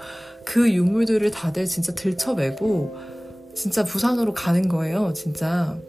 그 유물들을 다들 진짜 들춰매고, 진짜 부산으로 가는 거예요, 진짜.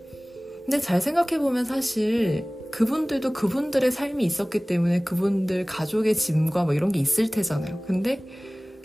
근데 잘 생각해보면 사실 그분들도 그분들의 삶이 있었기 때문에 그분들 가족의 짐과 뭐 이런 게 있을 테잖아요. 근데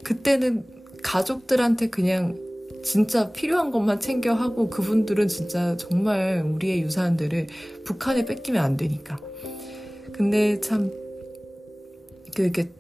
그때는 가족들한테 그냥 진짜 필요한 것만 챙겨 하고 그분들은 진짜 정말 우리의 유산들을 북한에 뺏기면 안 되니까. 근데 참, 그, 이렇게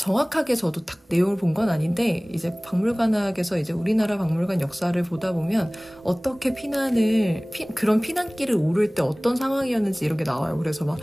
정확하게 저도 딱 내용을 본 건 아닌데 이제 박물관학에서 이제 우리나라 박물관 역사를 보다 보면 어떻게 피난을 피, 그런 피난길을 오를 때 어떤 상황이었는지 이런 게 나와요. 그래서 막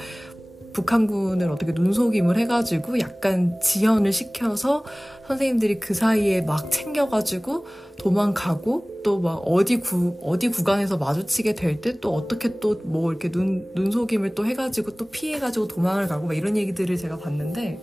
북한군을 어떻게 눈속임을 해가지고 약간 지연을 시켜서 선생님들이 그 사이에 막 챙겨가지고 도망가고 또 막 어디 구 어디 구간에서 마주치게 될 때 또 어떻게 또 뭐 이렇게 눈 눈속임을 또 해가지고 또 피해가지고 도망을 가고 막 이런 얘기들을 제가 봤는데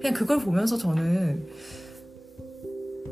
그냥 그걸 보면서 저는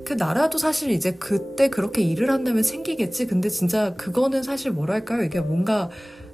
그 나라도 사실 이제 그때 그렇게 일을 한다면 생기겠지. 근데 진짜 그거는 사실 뭐랄까요? 이게 뭔가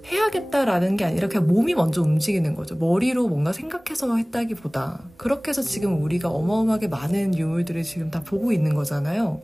해야겠다라는 게 아니라 그냥 몸이 먼저 움직이는 거죠. 머리로 뭔가 생각해서 했다기보다. 그렇게 해서 지금 우리가 어마어마하게 많은 유물들을 지금 다 보고 있는 거잖아요.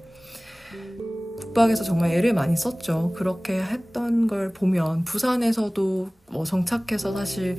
북박에서 정말 애를 많이 썼죠. 그렇게 했던 걸 보면 부산에서도 뭐 정착해서 사실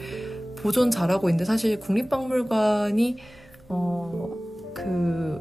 보존 잘하고 있는데 사실 국립박물관이 어 그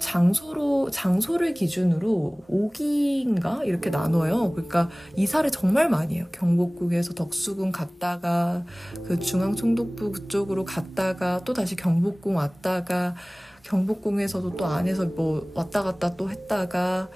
장소로 장소를 기준으로 5기인가 이렇게 나눠요. 그러니까 이사를 정말 많이 해요. 경복궁에서 덕수궁 갔다가 그 중앙총독부 그쪽으로 갔다가 또 다시 경복궁 왔다가 경복궁에서도 또 안에서 뭐 왔다 갔다 또 했다가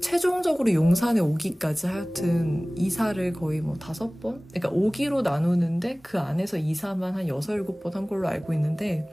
최종적으로 용산에 오기까지 하여튼 이사를 거의 뭐 다섯 번? 그러니까 오기로 나누는데 그 안에서 이사만 한 여섯 일곱 번 한 걸로 알고 있는데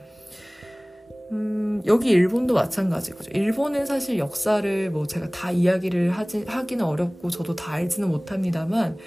음, 여기 일본도 마찬가지고 일본은 사실 역사를 뭐 제가 다 이야기를 하지, 하기는 어렵고 저도 다 알지는 못합니다만,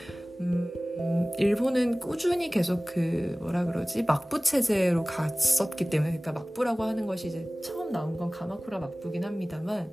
음, 일본은 꾸준히 계속 그 뭐라 그러지? 막부 체제로 갔었기 때문에 그러니까 막부라고 하는 것이 이제 처음 나온 건 가마쿠라 막부긴 합니다만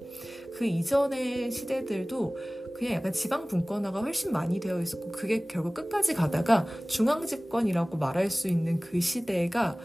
그 이전의 시대들도 그냥 약간 지방 분권화가 훨씬 많이 되어 있었고 그게 결국 끝까지 가다가 중앙 집권이라고 말할 수 있는 그 시대가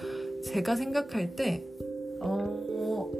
제가 생각할 때 어,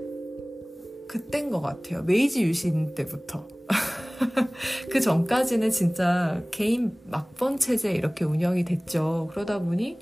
그땐 것 같아요. 메이지 유신 때부터. 그 전까지는 진짜 개인 막번 체제 이렇게 운영이 됐죠. 그러다 보니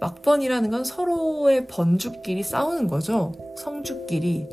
막번이라는 건 서로의 번주끼리 싸우는 거죠. 성주끼리.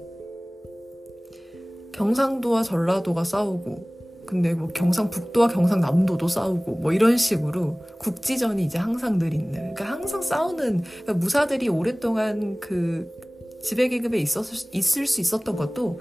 경상도와 전라도가 싸우고, 근데 뭐 경상북도와 경상남도도 싸우고, 뭐 이런 식으로 국지전이 이제 항상 늘 있는. 그러니까 항상 싸우는, 그러니까 무사들이 오랫동안 그 지배계급에 있었, 있을 수 있었던 것도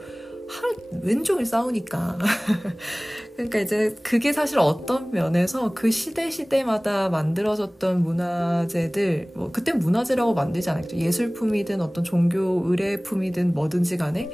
하, 왼종일 싸우니까. 그러니까 이제 그게 사실 어떤 면에서 그 시대 시대마다 만들어졌던 문화재들, 뭐 그때 문화재라고 만들지 않았죠. 예술품이든 어떤 종교 의례품이든 뭐든지 간에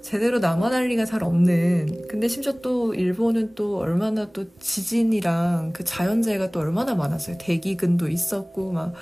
제대로 남아날 리가 잘 없는. 근데 심지어 또 일본은 또 얼마나 또 지진이랑 그 자연재해가 또 얼마나 많았어요. 대기근도 있었고 막.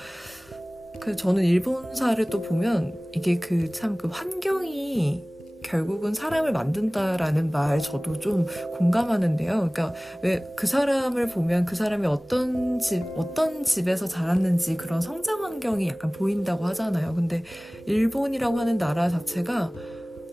그 저는 일본사를 또 보면 이게 그 참그 그 환경이 결국은 사람을 만든다라는 말 저도 좀 공감하는데요. 그러니까 왜 그 사람을 보면 그 사람이 어떤 집, 어떤 집에서 자랐는지 그런 성장 환경이 약간 보인다고 하잖아요. 근데 일본이라고 하는 나라 자체가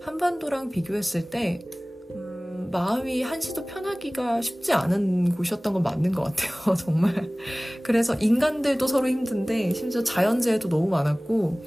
한반도랑 비교했을 때 마음이 한시도 편하기가 쉽지 않은 곳이었던 건 맞는 것 같아요. 정말. 그래서 인간들도 서로 힘든데 심지어 자연재해도 너무 많았고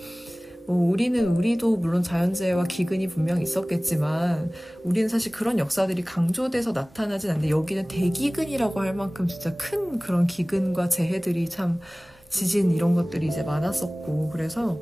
뭐 우리는 우리도 물론 자연재해와 기근이 분명 있었겠지만 우리는 사실 그런 역사들이 강조돼서 나타나진 않는데 여기는 대기근이라고 할 만큼 진짜 큰 그런 기근과 재해들이 참 지진 이런 것들이 이제 많았었고 그래서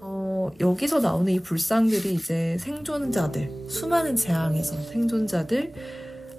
어, 여기서 나오는 이 불상들이 이제 생존자들, 수많은 재앙에서 생존자들,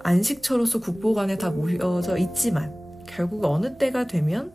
안식처로서 국보관에 다 모여져 있지만, 결국 어느 때가 되면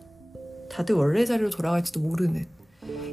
다들 원래 자리로 돌아갈지도 모르는.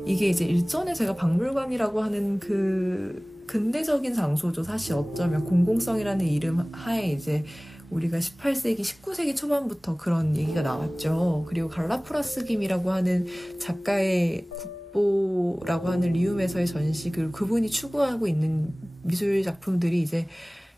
이게 이제 일전에 제가 박물관이라고 하는 그 근대적인 장소죠. 사실 어쩌면 공공성이라는 이름 하에 이제 우리가 18세기, 19세기 초반부터 그런 얘기가 나왔죠. 그리고 갈라프라스 김이라고 하는 작가의 박보라고 하는 리움에서의 전시 그 그분이 추구하고 있는 미술 작품들이 이제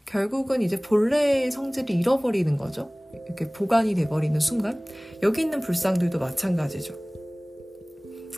결국은 이제 본래의 성질을 잃어버리는 거죠. 이렇게 보관이 돼버리는 순간 여기 있는 불상들도 마찬가지죠.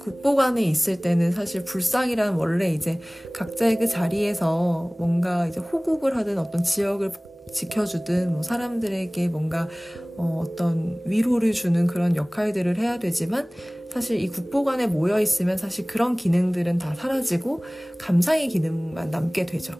국보관에 있을 때는 사실 불상이란 원래 이제 각자의 그 자리에서 뭔가 이제 호국을 하든 어떤 지역을 지켜주든 뭐 사람들에게 뭔가 어, 어떤 위로를 주는 그런 역할들을 해야 되지만 사실 이 국보관에 모여 있으면 사실 그런 기능들은 다 사라지고 감상의 기능만 남게 되죠.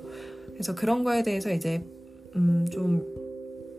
그래서 그런 거에 대해서 이제 음, 좀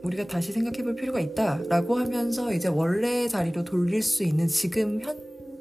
우리가 다시 생각해 볼 필요가 있다라고 하면서 이제 원래 자리로 돌릴 수 있는 지금 현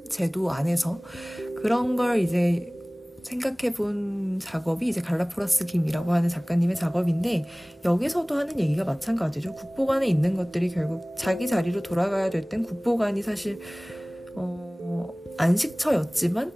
제도 안에서 그런 걸 이제 생각해 본 작업이 이제 갈라포라스 김이라고 하는 작가님의 작업인데 여기서도 하는 얘기가 마찬가지죠. 국보관에 있는 것들이 결국 자기 자리로 돌아가야 될 땐 국보관이 사실 어, 안식처였지만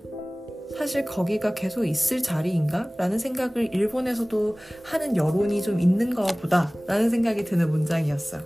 사실 거기가 계속 있을 자리인가? 라는 생각을 일본에서도 하는 여론이 좀 있는 가 보다 라는 생각이 드는 문장이었어요.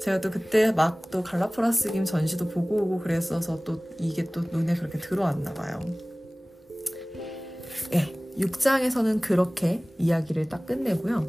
제가 또 그때 막 또 갈라포라스 김 전시도 보고 오고 그랬어서 또 이게 또 눈에 그렇게 들어왔나 봐요. 네, 6장에서는 그렇게 이야기를 딱 끝내고요.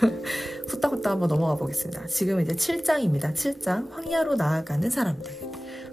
후딱후딱 한번 넘어가 보겠습니다. 지금 이제 7장입니다. 7장 황야로 나아가는 사람들.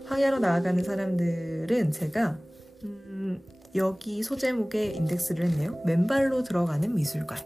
황야로 나아가는 사람들은 제가 음, 여기 소제목에 인덱스를 했네요. 맨발로 들어가는 미술관.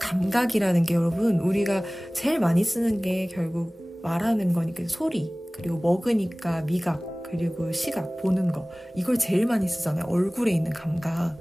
감각이라는 게 여러분 우리가 제일 많이 쓰는 게 결국 말하는 거니까 소리 그리고 먹으니까 미각 그리고 시각 보는 거. 이걸 제일 많이 쓰잖아요. 얼굴에 있는 감각.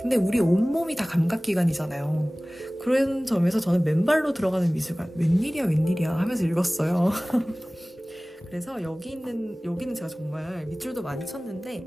근데 우리 온몸이 다 감각기관이잖아요. 그런 점에서 저는 맨발로 들어가는 미술관 웬일이야 웬일이야 하면서 읽었어요. 그래서 여기 있는 여기는 제가 정말 밑줄도 많이 쳤는데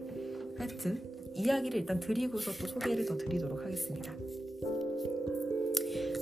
하여튼 이야기를 일단 드리고서 또 소개를 더 드리도록 하겠습니다.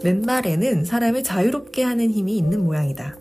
맨발에는 사람을 자유롭게 하는 힘이 있는 모양이다.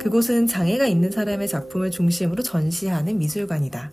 그곳은 장애가 있는 사람의 작품을 중심으로 전시하는 미술관이다.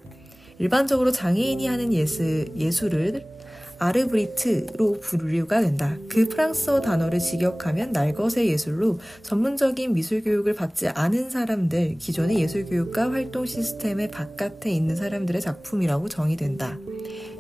일반적으로 장애인이 하는 예수, 예술을 아르브리트로 분류가 된다. 그 프랑스어 단어를 직역하면 날것의 예술로 전문적인 미술 교육을 받지 않은 사람들, 기존의 예술 교육과 활동 시스템의 바깥에 있는 사람들의 작품이라고 정의된다.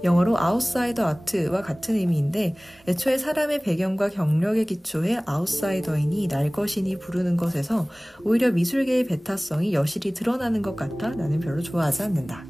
영어로 아웃사이더 아트와 같은 의미인데 애초에 사람의 배경과 경력에 기초해 아웃사이더인이 날것이니 부르는 것에서 오히려 미술계의 배타성이 여실히 드러나는 것 같아 나는 별로 좋아하지 않는다.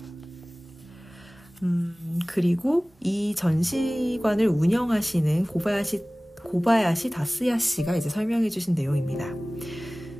음, 그리고 이 전시관을 운영하시는 고바야시, 고바야시 다스야 씨가 이제 설명해 주신 내용입니다.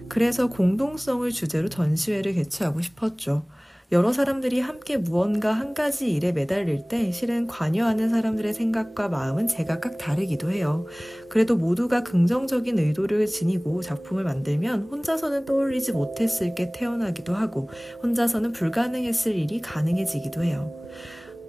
그래서 공동성을 주제로 전시회를 개최하고 싶었죠. 여러 사람들이 함께 무언가 한 가지 일에 매달릴 때 실은 관여하는 사람들의 생각과 마음은 제각각 다르기도 해요. 그래도 모두가 긍정적인 의도를 지니고 작품을 만들면 혼자서는 떠올리지 못했을 게 태어나기도 하고 혼자서는 불가능했을 일이 가능해지기도 해요.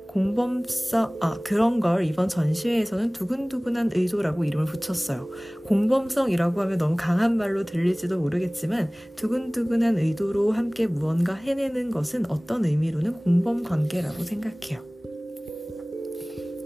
공범성, 아, 그런 걸 이번 전시회에서는 두근두근한 의도라고 이름을 붙였어요. 공범성이라고 하면 너무 강한 말로 들릴지도 모르겠지만, 두근두근한 의도로 함께 무언가 해내는 것은 어떤 의미로는 공범 관계라고 생각해요.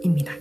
입니다.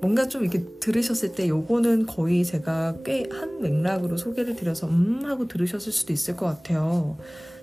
뭔가 좀 이렇게 들으셨을 때 요거는 거의 제가 꽤 한 맥락으로 소개를 드려서 음 하고 들으셨을 수도 있을 것 같아요.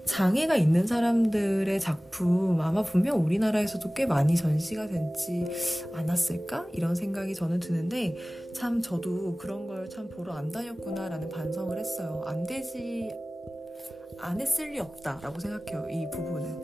장애가 있는 사람들의 작품 아마 분명 우리나라에서도 꽤 많이 전시가 되지 않았을까? 이런 생각이 저는 드는데 참 저도 그런 걸 참 보러 안 다녔구나라는 반성을 했어요. 안 되지, 안 했을 리 없다라고 생각해요. 이 부분은.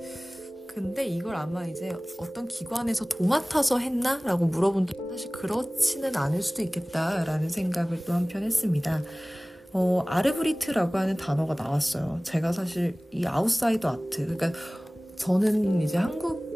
근데 이걸 아마 이제 어떤 기관에서 도맡아서 했나? 라고 물어본다면 사실 그렇지는 않을 수도 있겠다라는 생각을 또 한편 했습니다. 어, art brut라고 하는 단어가 나왔어요. 제가 사실 이 outsider art, 그러니까 저는 이제 한국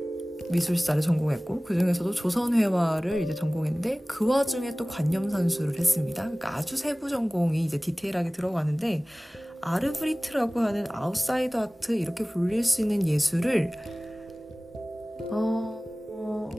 미술사를 전공했고 그 중에서도 조선회화를 이제 전공했는데 그 와중에 또 관념산수를 했습니다. 그러니까 아주 세부 전공이 이제 디테일하게 들어가는데 아르브리트라고 하는 아웃사이더 아트 이렇게 불릴 수 있는 예술을 어, 어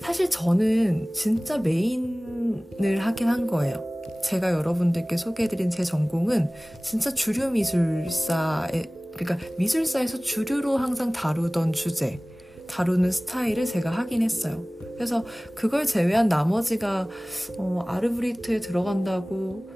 사실 저는 진짜 메인을 하긴 한 거예요. 제가 여러분들께 소개해드린 제 전공은 진짜 주류 미술사에 그러니까 미술사에서 주류로 항상 다루던 주제, 다루는 스타일을 제가 하긴 했어요. 그래서 그걸 제외한 나머지가 어, 아르브리트에 들어간다고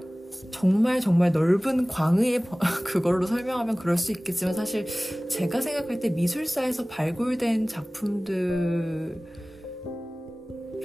정말 정말 넓은 광의의 그걸로 설명하면 그럴 수 있겠지만 사실 제가 생각할 때 미술사에서 발굴된 작품들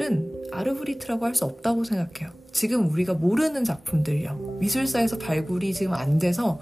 은 아르브리트라고 할 수 없다고 생각해요. 지금 우리가 모르는 작품들요. 미술사에서 발굴이 지금 안 돼서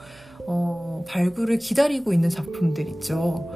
어, 발굴을 기다리고 있는 작품들 있죠.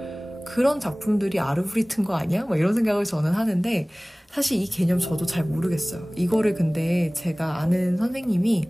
그런 작품들이 아르브리트인 거 아니야? 뭐 이런 생각을 저는 하는데 사실 이 개념 저도 잘 모르겠어요. 이거를 근데 제가 아는 선생님이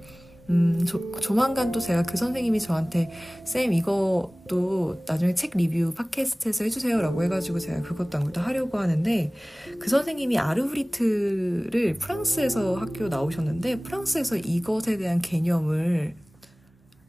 음, 조, 조만간 또 제가 그 선생님이 저한테 쌤 이것도 나중에 책 리뷰 팟캐스트에서 해주세요라고 해가지고 제가 그것도 아무것도 하려고 하는데 그 선생님이 아르브리트를 프랑스에서 학교 나오셨는데 프랑스에서 이것에 대한 개념을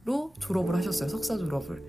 로 졸업을 하셨어요 석사 졸업을.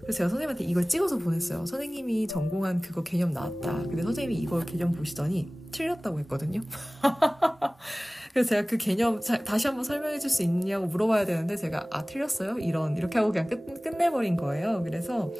그래서 제가 선생님한테 이걸 찍어서 보냈어요. 선생님이 전공한 그거 개념 나왔다. 근데 선생님이 이걸 개념 보시더니 틀렸다고 했거든요 그래서 제가 그 개념 다시 한번 설명해 줄 수 있냐고 물어봐야 되는데 제가 아 틀렸어요? 이런 이렇게 하고 그냥 끝, 끝내버린 거예요. 그래서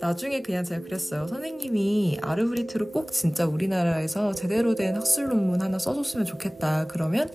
나중에 그냥 제가 그랬어요. 선생님이 아르브리트로 꼭 진짜 우리나라에서 제대로 된 학술 논문 하나 써줬으면 좋겠다. 그러면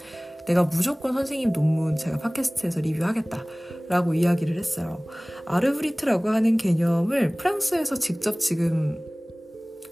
내가 무조건 선생님 논문 제가 팟캐스트에서 리뷰하겠다. 라고 이야기를 했어요. 아르브리트라고 하는 개념을 프랑스에서 직접 지금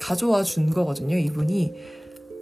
가져와 준 거거든요 이분이.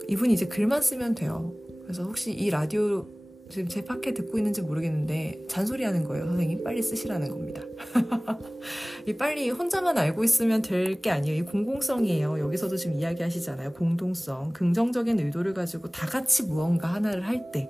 이분이 이제 글만 쓰면 돼요 그래서 혹시 이 라디오 지금 제 팟캐 듣고 있는지 모르겠는데 잔소리 하는 거예요, 선생님. 빨리 쓰시라는 겁니다. 이 빨리 혼자만 알고 있으면 될 게 아니에요. 이 공공성이에요. 여기서도 지금 이야기하시잖아요. 공동성. 긍정적인 의도를 가지고 다 같이 무언가 하나를 할 때.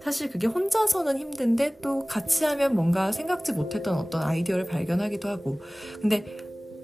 사실 그게 혼자서는 힘든데 또 같이 하면 뭔가 생각지 못했던 어떤 아이디어를 발견하기도 하고 근데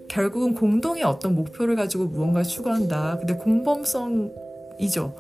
결국은 공동의 어떤 목표를 가지고 무언가를 추구한다. 근데 공범성이죠.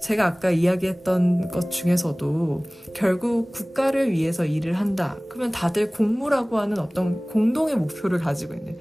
제가 아까 이야기했던 것 중에서도 결국 국가를 위해서 일을 한다. 그러면 다들 공무라고 하는 어떤 공동의 목표를 가지고 있는.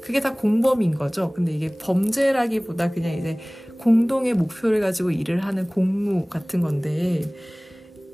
그게 다 공범인 거죠. 근데 이게 범죄라기보다 그냥 이제 공동의 목표를 가지고 일을 하는 공무 같은 건데,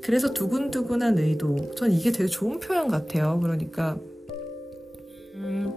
그래서 두근두근한 의도. 전 이게 되게 좋은 표현 같아요. 그러니까, 음,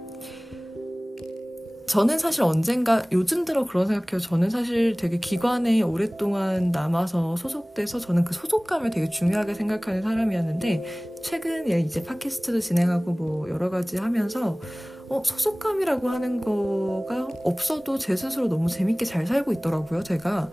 저는 사실 언젠가 요즘 들어 그런 생각해요. 저는 사실 되게 기관에 오랫동안 남아서 소속돼서 저는 그 소속감을 되게 중요하게 생각하는 사람이었는데 최근에 이제 팟캐스트도 진행하고 뭐 여러 가지 하면서 어, 소속감이라고 하는 거가 없어도 제 스스로 너무 재밌게 잘 살고 있더라고요, 제가.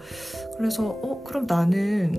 그래서, 어, 그럼 나는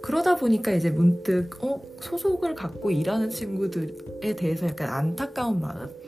그러다 보니까 이제 문득, 어, 소속을 갖고 일하는 친구들에 대해서 약간 안타까운 마음.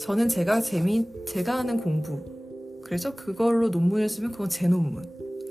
저는 제가 재미, 제가 하는 공부. 그래서 그걸로 논문을 쓰면 그건 제 논문.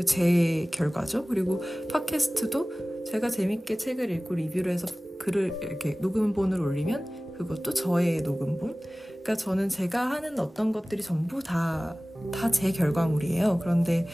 제 결과죠. 그리고 팟캐스트도 제가 재밌게 책을 읽고 리뷰를 해서 글을 이렇게 녹음본을 올리면 그것도 저의 녹음본. 그러니까 저는 제가 하는 어떤 것들이 전부 다, 다 제 결과물이에요. 그런데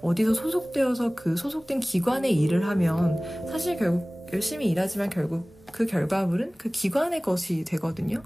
어디서 소속되어서 그 소속된 기관에 일을 하면 사실 결국 열심히 일하지만 결국 그 결과물은 그 기관의 것이 되거든요.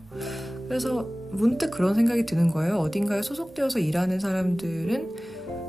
그래서 문득 그런 생각이 드는 거예요. 어딘가에 소속되어서 일하는 사람들은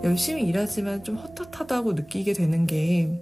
열심히 일하지만 좀 헛헛하다고 느끼게 되는 게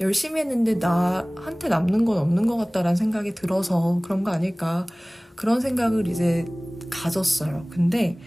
열심히 했는데 나한테 남는 건 없는 것 같다라는 생각이 들어서 그런 거 아닐까 그런 생각을 이제 가졌어요. 근데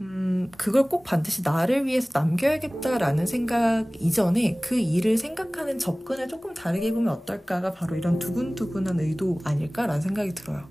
음, 그걸 꼭 반드시 나를 위해서 남겨야겠다라는 생각 이전에 그 일을 생각하는 접근을 조금 다르게 보면 어떨까가 바로 이런 두근두근한 의도 아닐까라는 생각이 들어요.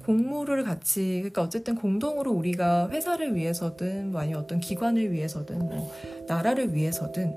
공모를 같이, 그러니까 어쨌든 공동으로 우리가 회사를 위해서든, 뭐 아니면 어떤 기관을 위해서든, 뭐, 나라를 위해서든,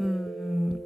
음,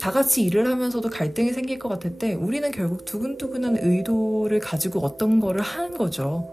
다 같이 일을 하면서도 갈등이 생길 것 같을 때, 우리는 결국 두근두근한 의도를 가지고 어떤 거를 하는 거죠.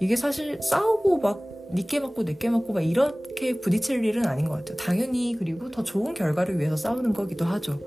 이게 사실 싸우고 막 니께 맞고 내께 맞고 막 이렇게 부딪힐 일은 아닌 것 같아요. 당연히 그리고 더 좋은 결과를 위해서 싸우는 거기도 하죠.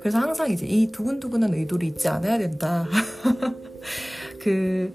그래서 항상 이제 이 두근두근한 의도를 잊지 않아야 된다. 그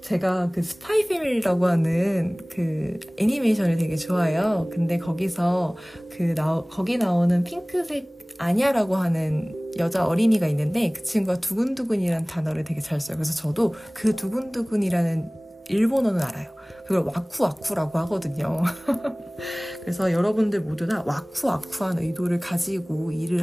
제가 그 스파이 패밀리라고 하는 그 애니메이션을 되게 좋아해요. 근데 거기서 그 나, 거기 나오는 핑크색 아냐라고 하는 여자 어린이가 있는데 그 친구가 두근두근이라는 단어를 되게 잘 써요. 그래서 저도 그 두근두근이라는 일본어는 알아요. 그걸 와쿠와쿠라고 하거든요. 그래서 여러분들 모두 다 와쿠와쿠한 의도를 가지고 일을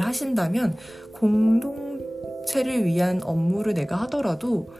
하신다면 공동체를 위한 업무를 내가 하더라도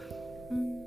음,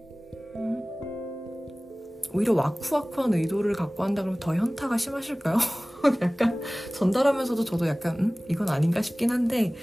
오히려 와쿠와쿠한 의도를 갖고 한다 그러면 더 현타가 심하실까요? 약간 전달하면서도 저도 약간 음? 이건 아닌가 싶긴 한데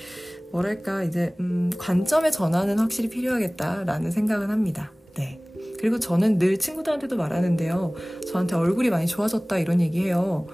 뭐랄까 이제 음, 관점의 전환은 확실히 필요하겠다라는 생각은 합니다. 네. 그리고 저는 늘 친구들한테도 말하는데요. 저한테 얼굴이 많이 좋아졌다 이런 얘기해요.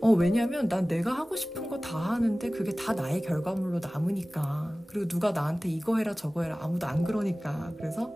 어, 왜냐면 난 내가 하고 싶은 거 다 하는데 그게 다 나의 결과물로 남으니까. 그리고 누가 나한테 이거 해라 저거 해라 아무도 안 그러니까. 그래서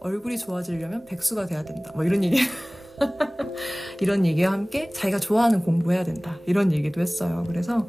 얼굴이 좋아지려면 백수가 돼야 된다. 뭐 이런 얘기. 이런 얘기와 함께 자기가 좋아하는 공부해야 된다. 이런 얘기도 했어요. 그래서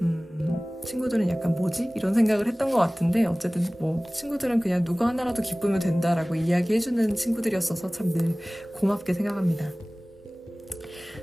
음, 친구들은 약간 뭐지? 이런 생각을 했던 것 같은데 어쨌든 뭐 친구들은 그냥 누구 하나라도 기쁘면 된다라고 이야기해주는 친구들이었어서 참 늘 고맙게 생각합니다.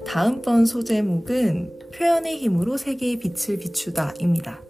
다음번 소제목은 표현의 힘으로 세계의 빛을 비추다입니다.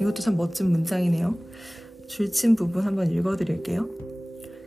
이것도 참 멋진 문장이네요. 줄친 부분 한번 읽어드릴게요.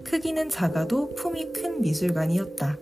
크기는 작아도 품이 큰 미술관이었다.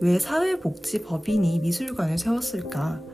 왜 사회복지법인이 미술관을 세웠을까?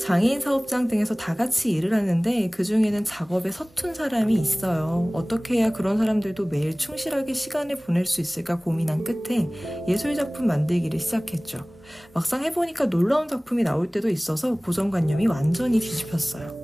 장애인 사업장 등에서 다 같이 일을 하는데 그 중에는 작업에 서툰 사람이 있어요. 어떻게 해야 그런 사람들도 매일 충실하게 시간을 보낼 수 있을까 고민한 끝에 예술 작품 만들기를 시작했죠. 막상 해보니까 놀라운 작품이 나올 때도 있어서 고정관념이 완전히 뒤집혔어요.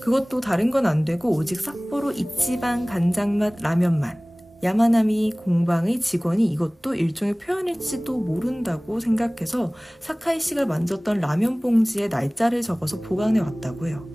그것도 다른 건 안 되고 오직 삿포로 입지방 간장맛 라면만 야마나미 공방의 직원이 이것도 일종의 표현일지도 모른다고 생각해서 사카이 씨가 만졌던 라면 봉지에 날짜를 적어서 보관해 왔다고 해요.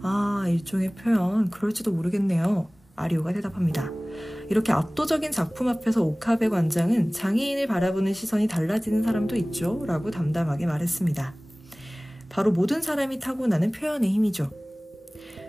아, 일종의 표현. 그럴지도 모르겠네요. 아리오가 대답합니다. 이렇게 압도적인 작품 앞에서 오카베 관장은 장애인을 바라보는 시선이 달라지는 사람도 있죠. 라고 담담하게 말했습니다. 바로 모든 사람이 타고나는 표현의 힘이죠.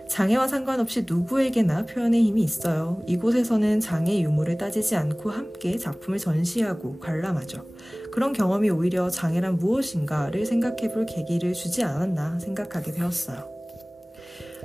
장애와 상관없이 누구에게나 표현의 힘이 있어요. 이곳에서는 장애 유무를 따지지 않고 함께 작품을 전시하고 관람하죠. 그런 경험이 오히려 장애란 무엇인가를 생각해 볼 계기를 주지 않았나 생각하게 되었어요.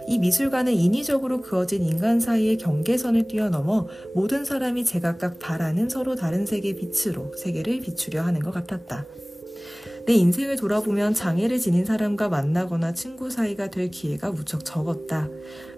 이 미술관은 인위적으로 그어진 인간 사이의 경계선을 뛰어넘어 모든 사람이 제각각 바라는 서로 다른 색의 빛으로 세계를 비추려 하는 것 같았다. 내 인생을 돌아보면 장애를 지닌 사람과 만나거나 친구 사이가 될 기회가 무척 적었다.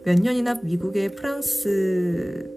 몇 년이나 미국의 프랑스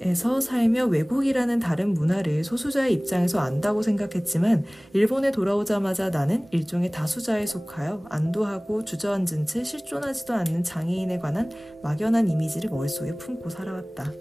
에서 살며 외국이라는 다른 문화를 소수자의 입장에서 안다고 생각했지만 일본에 돌아오자마자 나는 일종의 다수자에 속하여 안도하고 주저앉은 채 실존하지도 않는 장애인에 관한 막연한 이미지를 머릿속에 품고 살아왔다.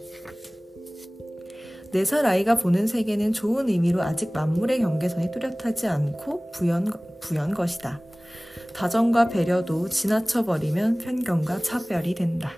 4살 아이가 보는 세계는 좋은 의미로 아직 만물의 경계선이 뚜렷하지 않고 부연, 부연 것이다. 다정과 배려도 지나쳐버리면 편견과 차별이 된다.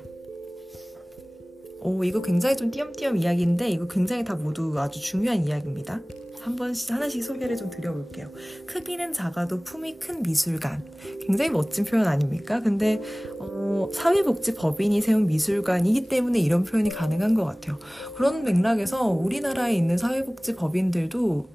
오, 이거 굉장히 좀 띄엄띄엄 이야기인데 이거 굉장히 다 모두 아주 중요한 이야기입니다. 한 번씩 하나씩 소개를 좀 드려볼게요. 크기는 작아도 품이 큰 미술관. 굉장히 멋진 표현 아닙니까? 근데 어, 사회복지법인이 세운 미술관이기 때문에 이런 표현이 가능한 것 같아요. 그런 맥락에서 우리나라에 있는 사회복지법인들도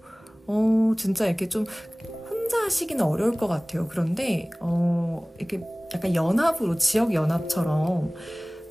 어, 진짜 이렇게 좀 혼자 하시기는 어려울 것 같아요. 그런데 어, 이렇게 약간 연합으로 지역 연합처럼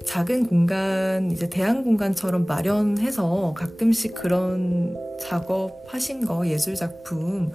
작은 공간, 이제 대안 공간처럼 마련해서 가끔씩 그런 작업하신 거, 예술 작품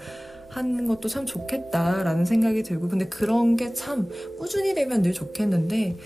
하는 것도 참 좋겠다라는 생각이 들고, 근데 그런 게 참 꾸준히 되면 늘 좋겠는데,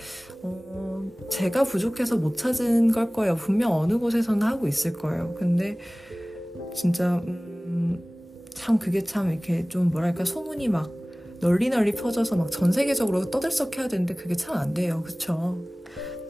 어, 제가 부족해서 못 찾은 걸 거예요. 분명 어느 곳에서는 하고 있을 거예요. 근데 진짜, 음, 참 그게 참 이렇게 좀 뭐랄까 소문이 막 널리 널리 퍼져서 막 전 세계적으로 떠들썩해야 되는데 그게 참 안 돼요. 그쵸?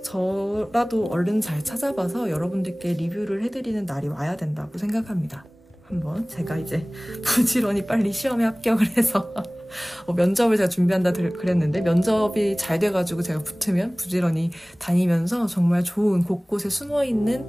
저라도 얼른 잘 찾아봐서 여러분들께 리뷰를 해드리는 날이 와야 된다고 생각합니다. 한번 제가 이제 부지런히 빨리 시험에 합격을 해서 어, 면접을 제가 준비한다 그랬는데 면접이 잘 돼가지고 제가 붙으면 부지런히 다니면서 정말 좋은 곳곳에 숨어 있는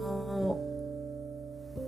어,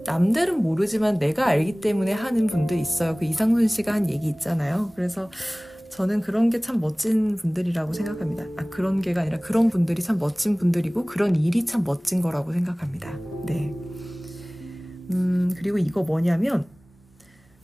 남들은 모르지만 내가 알기 때문에 하는 분들 있어요. 그 이상순 씨가 한 얘기 있잖아요. 그래서 저는 그런 게 참 멋진 분들이라고 생각합니다. 아, 그런 게가 아니라 그런 분들이 참 멋진 분들이고 그런 일이 참 멋진 거라고 생각합니다. 네. 음, 그리고 이거 뭐냐면,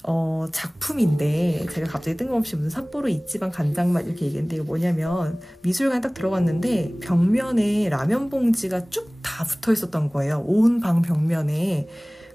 어, 작품인데, 제가 갑자기 뜬금없이 무슨 삿포로 이지방 간장맛 이렇게 얘기했는데, 이거 뭐냐면, 미술관에 딱 들어갔는데, 벽면에 라면 봉지가 쭉 다 붙어 있었던 거예요. 온 방 벽면에.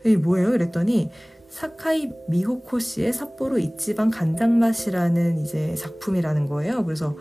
이게 뭐예요? 그랬더니, 사카이 미호코 씨의 삿포로 이치방 간장맛이라는 이제 작품이라는 거예요. 그래서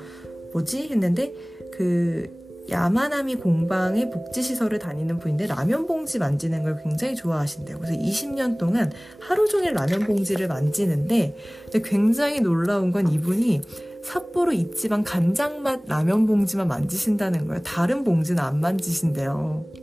뭐지 했는데 그 야마나미 공방의 복지시설을 다니는 분인데 라면 봉지 만지는 걸 굉장히 좋아하신대요. 그래서 20년 동안 하루 종일 라면 봉지를 만지는데 굉장히 놀라운 건 이분이 삿포로 이치방 간장맛 라면 봉지만 만지신다는 거예요. 다른 봉지는 안 만지신대요.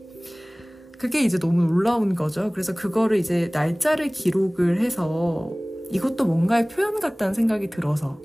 그게 이제 너무 놀라운 거죠. 그래서 그거를 이제 날짜를 기록을 해서 이것도 뭔가의 표현 같다는 생각이 들어서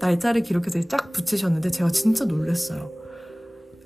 날짜를 기록해서 쫙 붙이셨는데 제가 진짜 놀랐어요.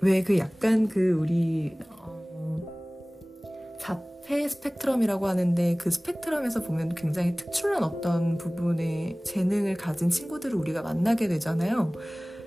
왜 그 약간 그 우리 어, 자폐 스펙트럼이라고 하는데 그 스펙트럼에서 보면 굉장히 특출난 어떤 부분의 재능을 가진 친구들을 우리가 만나게 되잖아요.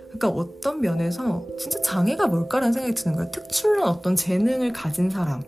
그러니까 어떤 면에서 진짜 장애가 뭘까라는 생각이 드는 거예요. 특출난 어떤 재능을 가진 사람.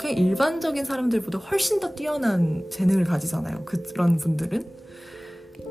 그냥 일반적인 사람들보다 훨씬 더 뛰어난 재능을 가지잖아요. 그런 분들은.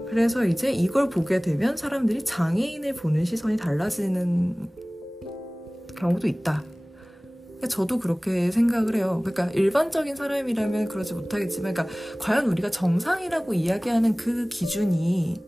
그래서 이제 이걸 보게 되면 사람들이 장애인을 보는 시선이 달라지는 경우도 있다. 그러니까 저도 그렇게 생각을 해요. 그러니까 일반적인 사람이라면 그러지 못하겠지만, 그러니까 과연 우리가 정상이라고 이야기하는 그 기준이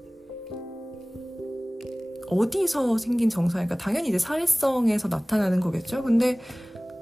어디서 생긴 정상일까? 당연히 이제 사회성에서 나타나는 거겠죠. 근데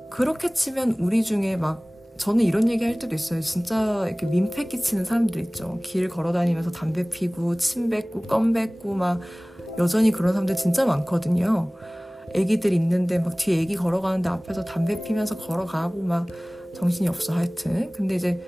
그렇게 치면 우리 중에 막 저는 이런 얘기 할 때도 있어요. 진짜 이렇게 민폐 끼치는 사람들 있죠. 길 걸어 다니면서 담배 피고, 침 뱉고, 껌 뱉고, 막 여전히 그런 사람들 진짜 많거든요. 애기들 있는데 막 뒤에 애기 걸어가는데 앞에서 담배 피면서 걸어가고 막 정신이 없어 하여튼. 근데 이제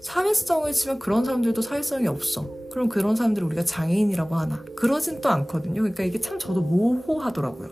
사회성을 치면 그런 사람들도 사회성이 없어. 그럼 그런 사람들을 우리가 장애인이라고 하나? 그러진 또 않거든요. 그러니까 이게 참 저도 모호하더라고요.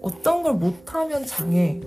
어떤 걸 못하면 장애,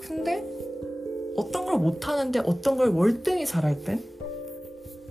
근데 어떤 걸 못하는데 어떤 걸 월등히 잘할 땐?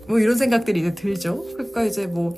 뭐 이런 생각들이 이제 들죠. 그러니까 이제 뭐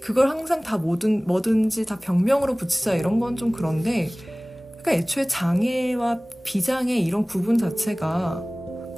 그걸 항상 다 뭐든 뭐든지 다 병명으로 붙이자 이런 건 좀 그런데 그러니까 애초에 장애와 비장애 이런 구분 자체가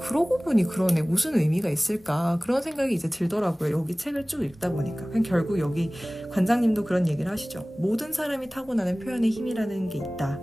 그러고 보니 그러네. 무슨 의미가 있을까? 그런 생각이 이제 들더라고요. 여기 책을 쭉 읽다 보니까. 결국 여기 관장님도 그런 얘기를 하시죠. 모든 사람이 타고나는 표현의 힘이라는 게 있다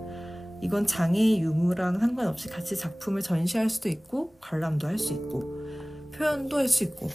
이건 장애의 유무랑 상관없이 같이 작품을 전시할 수도 있고 관람도 할 수 있고 표현도 할 수 있고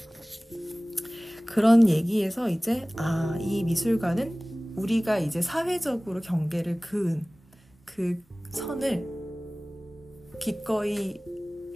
그런 얘기에서 이제 아 이 미술관은 우리가 이제 사회적으로 경계를 그은 그 선을 기꺼이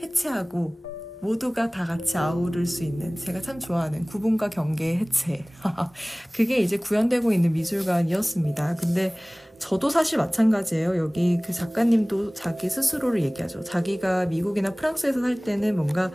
해체하고 모두가 다 같이 아우를 수 있는 제가 참 좋아하는 구분과 경계의 해체 그게 이제 구현되고 있는 미술관이었습니다. 근데 저도 사실 마찬가지예요. 여기 그 작가님도 자기 스스로를 얘기하죠. 자기가 미국이나 프랑스에서 살 때는 뭔가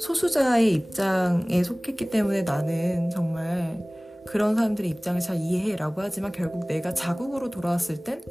소수자의 입장에 속했기 때문에 나는 정말 그런 사람들의 입장을 잘 이해해라고 하지만 결국 내가 자국으로 돌아왔을 땐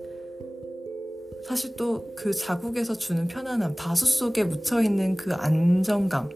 사실 또 그 자국에서 주는 편안함, 다수 속에 묻혀있는 그 안정감,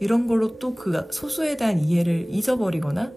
이런 걸로 또 그 소수에 대한 이해를 잊어버리거나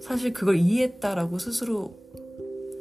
사실 그걸 이해했다라고 스스로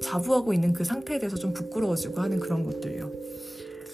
자부하고 있는 그 상태에 대해서 좀 부끄러워지고 하는 그런 것들요.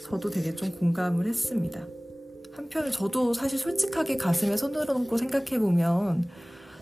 저도 되게 좀 공감을 했습니다. 한편 저도 사실 솔직하게 가슴에 손을 얹고 생각해보면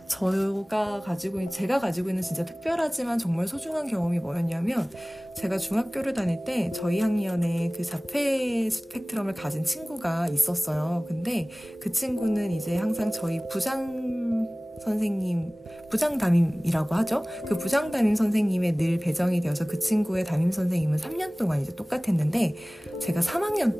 저가 가지고 제가 가지고 있는 진짜 특별하지만 정말 소중한 경험이 뭐였냐면 제가 중학교를 다닐 때 저희 학년에 그 자폐 스펙트럼을 가진 친구가 있었어요. 근데 그 친구는 이제 항상 저희 부장 선생님 부장 담임이라고 하죠. 그 부장 담임 선생님의 늘 배정이 되어서 그 친구의 담임 선생님은 3년 동안 이제 똑같았는데 제가 3학년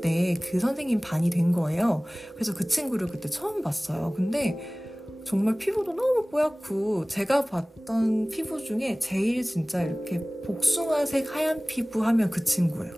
때 그 선생님 반이 된 거예요. 그래서 그 친구를 그때 처음 봤어요. 근데 정말 피부도 너무 뽀얗고 제가 봤던 피부 중에 제일 진짜 이렇게 복숭아색 하얀 피부 하면 그 친구예요.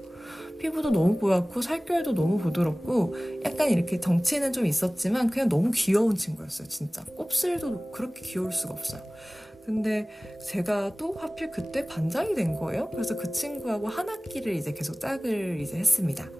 피부도 너무 뽀얗고 살결도 너무 부드럽고 약간 이렇게 덩치는 좀 있었지만 그냥 너무 귀여운 친구였어요. 진짜 곱슬도 그렇게 귀여울 수가 없어요. 근데 제가 또 하필 그때 반장이 된 거예요. 그래서 그 친구하고 한 학기를 이제 계속 짝을 이제 했습니다.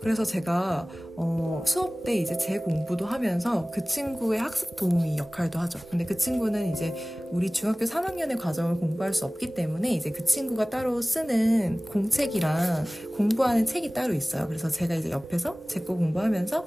그래서 제가 어, 수업 때 이제 제 공부도 하면서 그 친구의 학습 도우미 역할도 하죠. 근데 그 친구는 이제 우리 중학교 3학년의 과정을 공부할 수 없기 때문에 이제 그 친구가 따로 쓰는 공책이랑 공부하는 책이 따로 있어요. 그래서 제가 이제 옆에서 제 거 공부하면서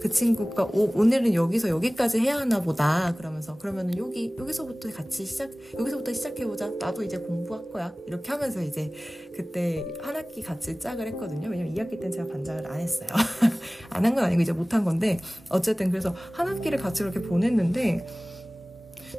그 친구가 오, 오늘은 여기서 여기까지 해야 하나 보다 그러면서 그러면은 여기 여기서부터 같이 시작 여기서부터 시작해 보자. 나도 이제 공부할 거야. 이렇게 하면서 이제 그때 한 학기 같이 짝을 했거든요. 왜냐면 2학기 때는 제가 반장을 안 했어요. 안 한 건 아니고 이제 못한 건데 어쨌든 그래서 한 학기를 같이 이렇게 보냈는데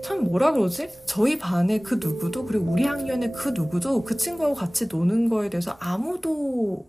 참 뭐라 그러지? 저희 반에 그 누구도 그리고 우리 학년에 그 누구도 그 친구하고 같이 노는 거에 대해서 아무도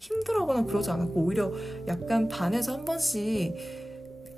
힘들어하거나 그러지 않았고 오히려 약간 반에서 한 번씩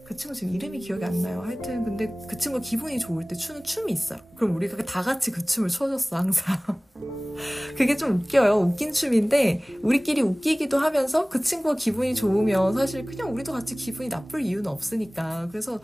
그 친구 지금 이름이 기억이 안 나요. 하여튼 근데 그 친구 기분이 좋을 때 추는 춤이 있어요. 그럼 우리가 다 같이 그 춤을 춰줬어 항상. 그게 좀 웃겨요. 웃긴 춤인데 우리끼리 웃기기도 하면서 그 친구가 기분이 좋으면 사실 그냥 우리도 같이 기분이 나쁠 이유는 없으니까. 그래서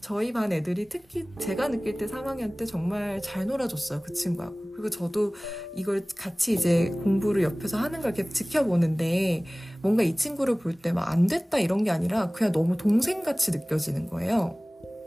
저희 반 애들이 특히 제가 느낄 때 3학년 때 정말 잘 놀아줬어요 그 친구하고 그리고 저도 이걸 같이 이제 공부를 옆에서 하는 걸 이렇게 지켜보는데 뭔가 이 친구를 볼 때 막 안 됐다 이런 게 아니라 그냥 너무 동생같이 느껴지는 거예요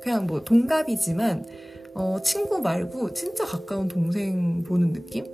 그냥 뭐 동갑이지만 어, 친구 말고 진짜 가까운 동생 보는 느낌?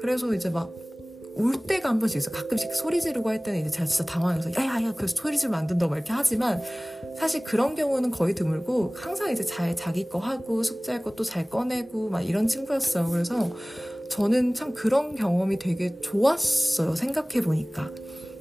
그래서 이제 막 울 때가 한 번씩 있어. 가끔씩 소리 지르고 할 때는 이제 제가 진짜 당황해서 야야야 그 소리 지르면 안 된다고 이렇게 하지만 사실 그런 경우는 거의 드물고 항상 이제 잘 자기 거 하고 숙제할 것도 잘 꺼내고 막 이런 친구였어요. 그래서 저는 참 그런 경험이 되게 좋았어요. 생각해 보니까.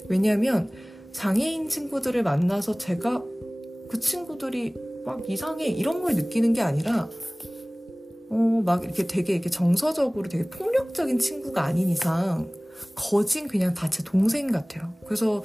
왜냐하면 장애인 친구들을 만나서 제가 그 친구들이 막 이상해 이런 걸 느끼는 게 아니라 어, 막 이렇게 되게 이렇게 정서적으로 되게 폭력적인 친구가 아닌 이상 거진 그냥 다 제 동생 같아요. 그래서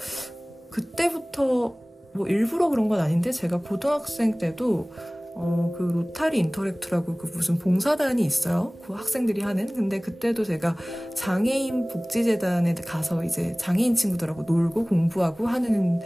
그때부터 뭐 일부러 그런 건 아닌데 제가 고등학생 때도 어, 그 로타리 인터랙트라고 그 무슨 봉사단이 있어요. 그 학생들이 하는. 근데 그때도 제가 장애인 복지재단에 가서 이제 장애인 친구들하고 놀고 공부하고 하는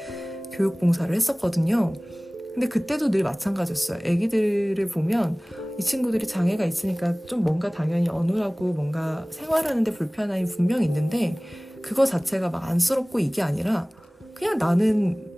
교육 봉사를 했었거든요. 근데 그때도 늘 마찬가지였어요. 애기들을 보면 이 친구들이 장애가 있으니까 좀 뭔가 당연히 어눌하고 뭔가 생활하는데 불편함이 분명히 있는데 그거 자체가 막 안쓰럽고 이게 아니라 그냥 나는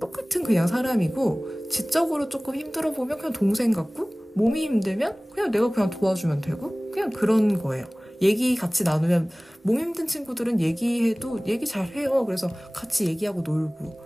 똑같은 그냥 사람이고 지적으로 조금 힘들어 보면 그냥 동생 같고 몸이 힘들면 그냥 내가 그냥 도와주면 되고 그냥 그런 거예요. 얘기 같이 나누면 몸 힘든 친구들은 얘기해도 얘기 잘 해요. 그래서 같이 얘기하고 놀고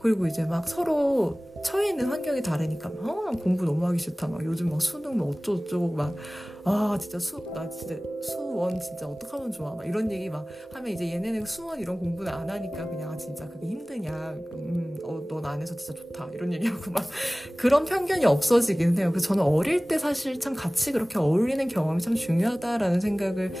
그리고 이제 막 서로 처해 있는 환경이 다르니까 막 어, 공부 너무 하기 싫다. 막 요즘 막 수능 뭐 어쩌고저쩌고 막 아 진짜 수 나 진짜 수원 진짜 어떡하면 좋아. 막 이런 얘기 막 하면 이제 얘네는 수원 이런 공부는 안 하니까 그냥 아, 진짜 그게 힘드냐. 음어넌 안 해서 진짜 좋다. 이런 얘기하고 막 그런 편견이 없어지긴 해요. 그래서 저는 어릴 때 사실 참 같이 그렇게 어울리는 경험이 참 중요하다라는 생각을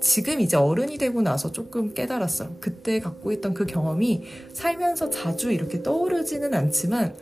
지금 이제 어른이 되고 나서 조금 깨달았어요. 그때 갖고 있던 그 경험이 살면서 자주 이렇게 떠오르지는 않지만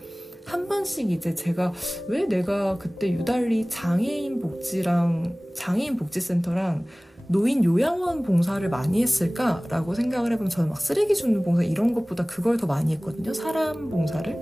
한 번씩 이제 제가 왜 내가 그때 유달리 장애인 복지랑 장애인 복지센터랑 노인 요양원 봉사를 많이 했을까라고 생각을 해보면 저는 막 쓰레기 줍는 봉사 이런 것보다 그걸 더 많이 했거든요. 사람 봉사를.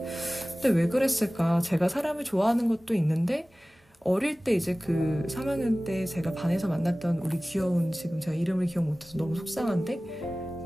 근데 왜 그랬을까? 제가 사람을 좋아하는 것도 있는데 어릴 때 이제 그 3학년 때 제가 반에서 만났던 우리 귀여운 지금 제가 이름을 기억 못해서 너무 속상한데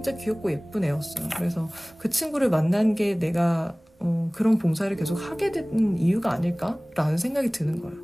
진짜 귀엽고 예쁜 애였어요. 그래서 그 친구를 만난 게 내가 어, 그런 봉사를 계속 하게 된 이유가 아닐까라는 생각이 드는 거예요.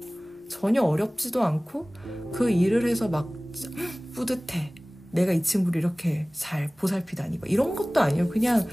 전혀 어렵지도 않고 그 일을 해서 막 뿌듯해. 내가 이 친구를 이렇게 잘 보살피다니. 뭐 이런 것도 아니에요. 그냥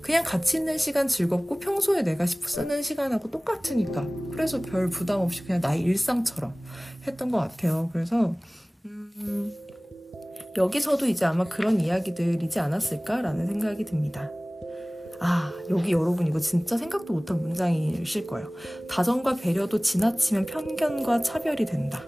그냥 같이 있는 시간 즐겁고 평소에 내가 쓰는 시간하고 똑같으니까. 그래서 별 부담 없이 그냥 나의 일상처럼 했던 것 같아요. 그래서 음, 여기서도 이제 아마 그런 이야기들이지 않았을까라는 생각이 듭니다. 아, 여기 여러분 이거 진짜 생각도 못한 문장이실 거예요. 다정과 배려도 지나치면 편견과 차별이 된다.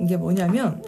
이게 뭐냐면,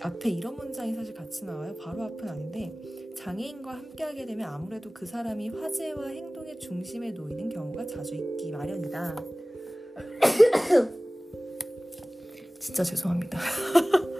앞에 이런 문장이 사실 같이 나와요. 바로 앞은 아닌데, 장애인과 함께하게 되면 아무래도 그 사람이 화제와 행동의 중심에 놓이는 경우가 자주 있기 마련이다. 진짜 죄송합니다.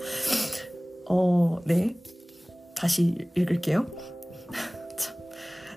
어, 네. 다시 읽을게요.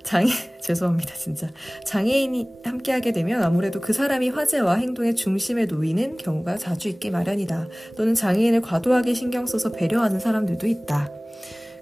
장애, 죄송합니다, 진짜. 장애인이 함께하게 되면 아무래도 그 사람이 화제와 행동의 중심에 놓이는 경우가 자주 있기 마련이다. 또는 장애인을 과도하게 신경 써서 배려하는 사람들도 있다.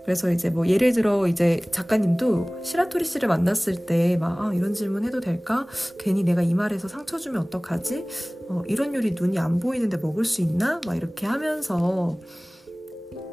그래서 이제 뭐 예를 들어 이제 작가님도 시라토리 씨를 만났을 때 막 아, 이런 질문 해도 될까? 괜히 내가 이 말에서 상처 주면 어떡하지? 어, 이런 요리 눈이 안 보이는데 먹을 수 있나? 막 이렇게 하면서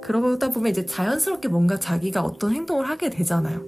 그러다 보면 이제 자연스럽게 뭔가 자기가 어떤 행동을 하게 되잖아요.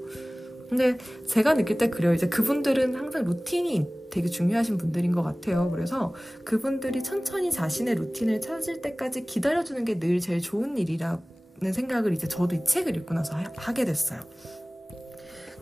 근데 제가 느낄 때 그래요. 이제 그분들은 항상 루틴이 되게 중요하신 분들인 것 같아요. 그래서 그분들이 천천히 자신의 루틴을 찾을 때까지 기다려주는 게 늘 제일 좋은 일이라 생각을 이제 저도 이 책을 읽고 나서 하, 게 됐어요.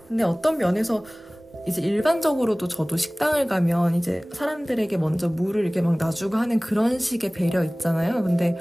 근데 어떤 면에서 이제 일반적으로도 저도 식당을 가면 이제 사람들에게 먼저 물을 이렇게 막 놔주고 하는 그런 식의 배려 있잖아요. 근데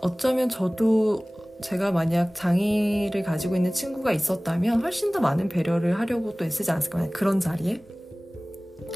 어쩌면 저도 제가 만약 장애를 가지고 있는 친구가 있었다면 훨씬 더 많은 배려를 하려고 또 애쓰지 않았을까 그런 자리에.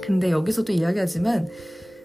근데 여기서도 이야기하지만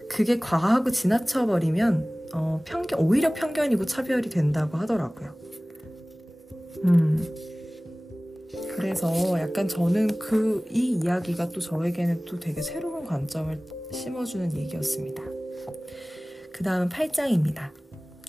그게 과하고 지나쳐 버리면 어, 편견 오히려 편견이고 차별이 된다고 하더라고요. 음. 그래서 약간 저는 그 이 이야기가 또 저에게는 또 되게 새로운 관점을 심어주는 얘기였습니다. 그 다음 8장입니다.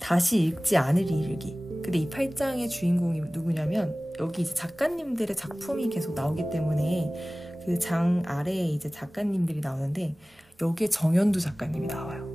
다시 읽지 않을 이르기. 근데 이 8장의 주인공이 누구냐면 여기 이제 작가님들의 작품이 계속 나오기 때문에 그 장 아래에 이제 작가님들이 나오는데 여기에 정현두 작가님이 나와요.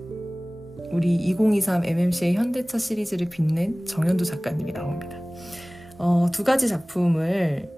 우리 2023 MMC의 현대차 시리즈를 빛낸 정현두 작가님이 나옵니다. 어, 두 가지 작품을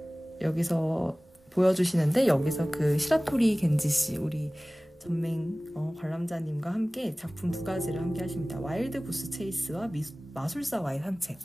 여기서 보여주시는데 여기서 그 시라토리 겐지 씨 우리 전맹 어, 관람자님과 함께 작품 두 가지를 함께 하십니다. Wild Goose Chase와 미, 마술사와의 산책.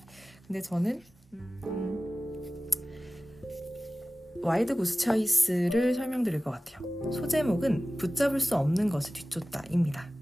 근데 저는 음, Wild Goose Chase를 설명드릴 것 같아요. 소제목은 붙잡을 수 없는 것을 뒤쫓다입니다.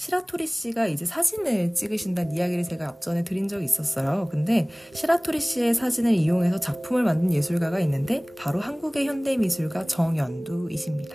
시라토리 씨가 이제 사진을 찍으신다는 이야기를 제가 앞전에 드린 적이 있었어요. 근데 시라토리 씨의 사진을 이용해서 작품을 만든 예술가가 있는데 바로 한국의 현대미술가 정연두이십니다.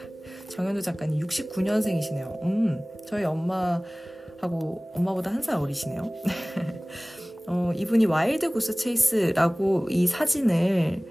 정연두 작가님 69년생이시네요. 음, 저희 엄마하고 엄마보다 한 살 어리시네요. 어, 이분이 Wild Goose Chase라고 이 사진을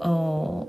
어,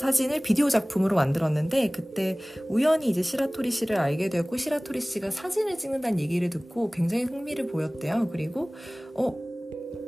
사진을 비디오 작품으로 만들었는데 그때 우연히 이제 시라토리 씨를 알게 되었고 시라토리 씨가 사진을 찍는다는 얘기를 듣고 굉장히 흥미를 보였대요. 그리고 어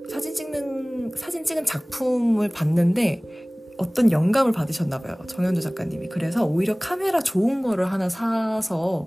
사진 찍는 사진 찍은 작품을 봤는데 어떤 영감을 받으셨나 봐요. 정연두 작가님이. 그래서 오히려 카메라 좋은 거를 하나 사서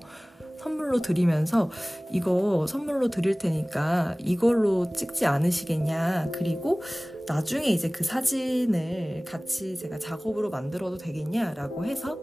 선물로 드리면서 이거 선물로 드릴 테니까 이걸로 찍지 않으시겠냐. 그리고 나중에 이제 그 사진을 같이 제가 작업으로 만들어도 되겠냐라고 해서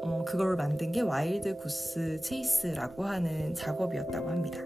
어, 그걸 만든 게 Wild Goose Chase라고 하는 작업이었다고 합니다.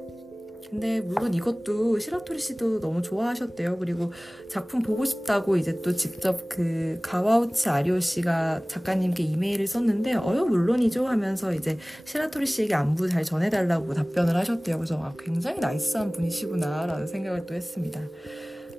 근데 물론 이것도 시라토리 씨도 너무 좋아하셨대요. 그리고 작품 보고 싶다고 이제 또 직접 그 가와우치 아리오 씨가 작가님께 이메일을 썼는데 어여 물론이죠 하면서 이제 시라토리 씨에게 안부 잘 전해달라고 답변을 하셨대요. 그래서 아, 굉장히 나이스한 분이시구나라는 생각을 또 했습니다.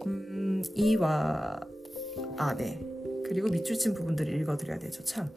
음, 이와 아 네. 그리고 밑줄 친 부분들을 읽어드려야 되죠. 참.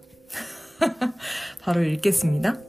바로 읽겠습니다.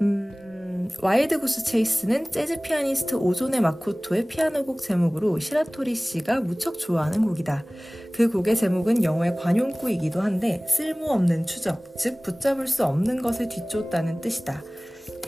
음, Wild Goose Chase는 재즈 피아니스트 오조네 마코토의 피아노곡 제목으로 시라토리 씨가 무척 좋아하는 곡이다. 그 곡의 제목은 영어의 관용구이기도 한데 쓸모없는 추적, 즉 붙잡을 수 없는 것을 뒤쫓다는 뜻이다.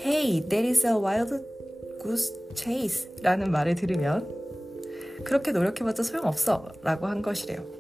Hey, there is a wild goose chase 라는 말을 들으면 그렇게 노력해봤자 소용없어 라고 한 것이래요.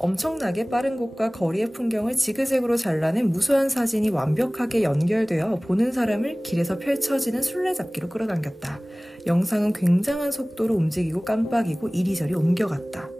엄청나게 빠른 곳과 거리의 풍경을 지그재그로 잘라낸 무수한 사진이 완벽하게 연결되어 보는 사람을 길에서 펼쳐지는 술래잡기로 끌어당겼다. 영상은 굉장한 속도로 움직이고 깜빡이고 이리저리 옮겨갔다.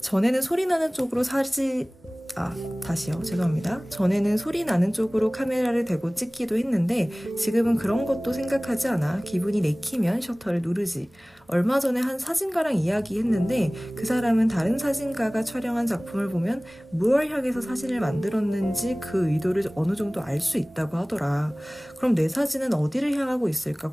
전에는 소리 나는 쪽으로 사진 아, 다시요. 죄송합니다. 전에는 소리 나는 쪽으로 카메라를 대고 찍기도 했는데 지금은 그런 것도 생각하지 않아 기분이 내키면 셔터를 누르지. 얼마 전에 한 사진가랑 이야기했는데 그 사람은 다른 사진가가 촬영한 작품을 보면 무얼 향해서 사진을 만들었는지 그 의도를 어느 정도 알 수 있다고 하더라. 그럼 내 사진은 어디를 향하고 있을까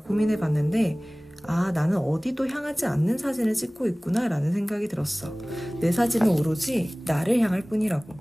고민해 봤는데 아, 나는 어디도 향하지 않는 사진을 찍고 있구나 라는 생각이 들었어. 내 사진은 오로지 나를 향할 뿐이라고.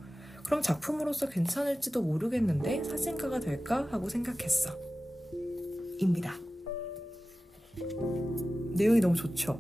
그럼 작품으로서 괜찮을지도 모르겠는데 사진가가 될까 하고 생각했어. 입니다. 내용이 너무 좋죠.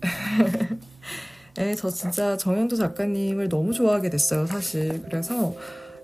네, 저 진짜 정연두 작가님을 너무 좋아하게 됐어요, 사실. 그래서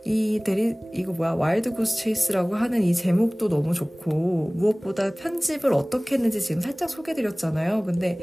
이 대리 이거 뭐야 Wild Goose Chase라고 하는 이 제목도 너무 좋고 무엇보다 편집을 어떻게 했는지 지금 살짝 소개드렸잖아요. 근데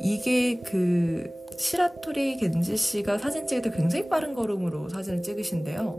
이게 그 시라토리 겐지 씨가 사진 찍을 때 굉장히 빠른 걸음으로 사진을 찍으신데요.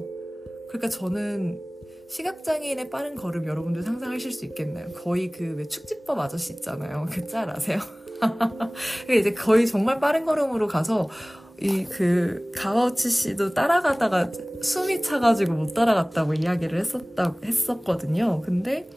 그러니까 저는 시각장애인의 빠른 걸음 여러분들 상상하실 수 있겠나요? 거의 그 왜 축지법 아저씨 있잖아요. 그 짤 아세요? 이제 거의 정말 빠른 걸음으로 가서 이 그 가와우치 씨도 따라가다가 숨이 차가지고 못 따라갔다고 이야기를 했었다 했었거든요. 근데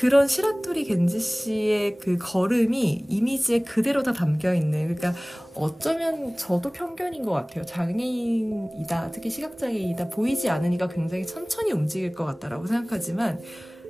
그런 시라토리 겐지 씨의 그 걸음이 이미지에 그대로 다 담겨 있는 그러니까 어쩌면 저도 편견인 것 같아요. 장애인이다, 특히 시각장애인이다 보이지 않으니까 굉장히 천천히 움직일 것 같다라고 생각하지만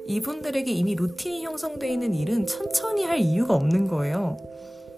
이분들에게 이미 루틴이 형성되어 있는 일은 천천히 할 이유가 없는 거예요.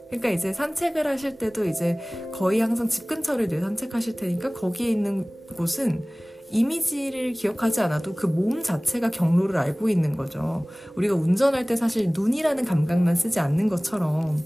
그러니까 이제 산책을 하실 때도 이제 거의 항상 집 근처를 늘 산책하실 테니까 거기에 있는 곳은 이미지를 기억하지 않아도 그 몸 자체가 경로를 알고 있는 거죠. 우리가 운전할 때 사실 눈이라는 감각만 쓰지 않는 것처럼.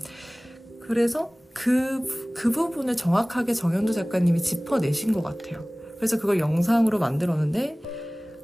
그래서 그, 그 부분을 정확하게 정현도 작가님이 짚어내신 것 같아요. 그래서 그걸 영상으로 만들었는데,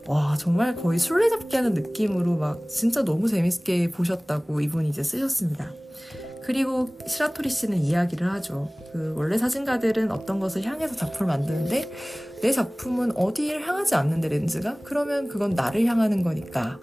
와, 정말 거의 술래잡기 하는 느낌으로 막 진짜 너무 재밌게 보셨다고 이분이 이제 쓰셨습니다. 그리고 시라토리 씨는 이야기를 하죠. 그 원래 사진가들은 어떤 것을 향해서 작품을 만드는데 내 작품은 어디를 향하지 않는데 렌즈가? 그러면 그건 나를 향하는 거니까.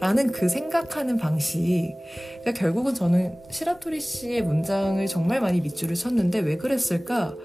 라는 그 생각하는 방식. 그러니까 결국은 저는 시라토리 씨의 문장을 정말 많이 밑줄을 쳤는데 왜 그랬을까?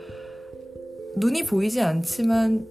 눈이 보이지 않지만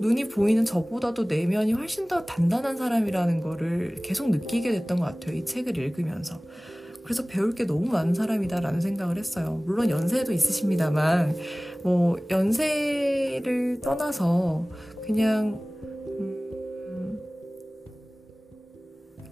눈이 보이는 저보다도 내면이 훨씬 더 단단한 사람이라는 거를 계속 느끼게 됐던 것 같아요. 이 책을 읽으면서. 그래서 배울 게 너무 많은 사람이다라는 생각을 했어요. 물론 연세도 있으십니다만, 뭐, 연세를 떠나서 그냥, 음,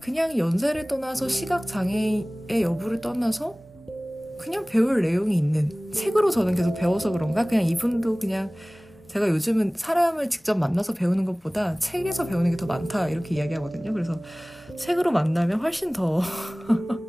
그냥 연세를 떠나서 시각장애의 여부를 떠나서 그냥 배울 내용이 있는 책으로 저는 계속 배워서 그런가? 그냥 이분도 그냥 제가 요즘은 사람을 직접 만나서 배우는 것보다 책에서 배우는 게 더 많다 이렇게 이야기하거든요. 그래서 책으로 만나면 훨씬 더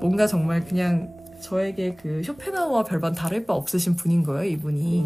뭔가 정말 그냥 저에게 그 쇼펜하우와 별반 다를 바 없으신 분인 거예요, 이분이.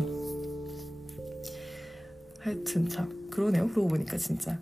하여튼 참 그러네요. 그러고 보니까 진짜.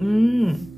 음.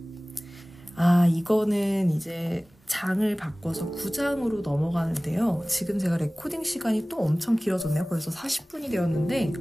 아, 이거는 이제 장을 바꿔서 9장으로 넘어가는데요. 지금 제가 레코딩 시간이 또 엄청 길어졌네요. 벌써 40분이 되었는데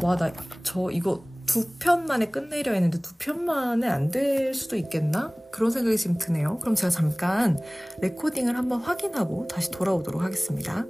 와 나 저 이거 두 편 만에 끝내려 했는데 두 편 만에 안 될 수도 있겠나? 그런 생각이 지금 드네요. 그럼 제가 잠깐 레코딩을 한번 확인하고 다시 돌아오도록 하겠습니다.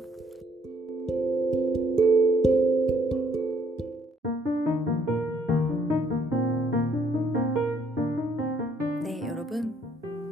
네, 여러분.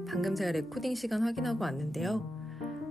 방금 제가 레코딩 시간 확인하고 왔는데요.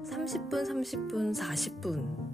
30분, 30분, 40분.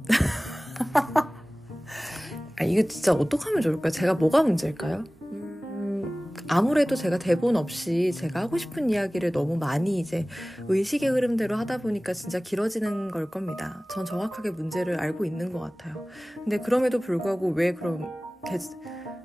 아, 이게 진짜 어떡하면 좋을까요? 제가 뭐가 문제일까요? 음, 아무래도 제가 대본 없이 제가 하고 싶은 이야기를 너무 많이 이제 의식의 흐름대로 하다 보니까 진짜 길어지는 걸 겁니다. 전 정확하게 문제를 알고 있는 것 같아요. 근데 그럼에도 불구하고 왜 그럼 개,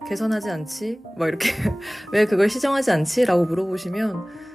개선하지 않지? 막 이렇게 왜 그걸 시정하지 않지? 라고 물어보시면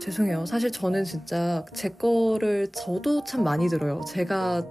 죄송해요. 사실 저는 진짜 제 거를 저도 참 많이 들어요. 제가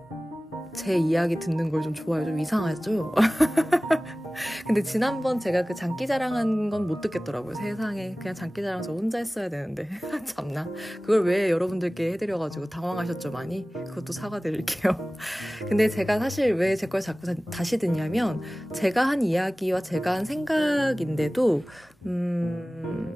제 이야기 듣는 걸 좀 좋아요. 좀 이상하죠? 근데 지난번 제가 그 장기 자랑한 건 못 듣겠더라고요. 세상에. 그냥 장기 자랑 저 혼자 했어야 되는데. 참나. 그걸 왜 여러분들께 해드려가지고 당황하셨죠, 많이? 그것도 사과드릴게요. 근데 제가 사실 왜 제 걸 자꾸 다시 듣냐면, 제가 한 이야기와 제가 한 생각인데도, 음,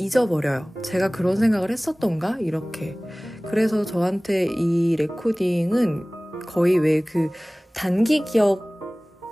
잊어버려요. 제가 그런 생각을 했었던가? 이렇게. 그래서 저한테 이 레코딩은 거의 왜 그 단기 기억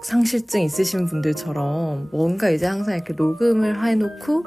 상실증 있으신 분들처럼 뭔가 이제 항상 이렇게 녹음을 해놓고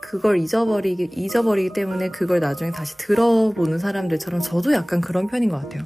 그걸 잊어버리기, 잊어버리기 때문에 그걸 나중에 다시 들어보는 사람들처럼 저도 약간 그런 편인 것 같아요.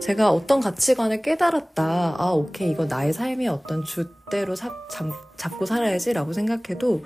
제가 어떤 가치관을 깨달았다. 아, 오케이. 이거 나의 삶의 어떤 주대로 잡, 잡, 잡고 살아야지라고 생각해도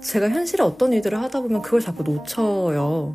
제가 현실에 어떤 일들을 하다 보면 그걸 자꾸 놓쳐요.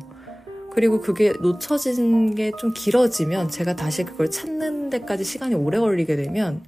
그리고 그게 놓쳐진 게 좀 길어지면 제가 다시 그걸 찾는 데까지 시간이 오래 걸리게 되면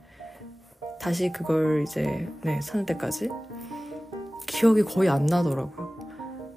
다시 그걸 이제 네, 찾는 데까지 기억이 거의 안 나더라고요.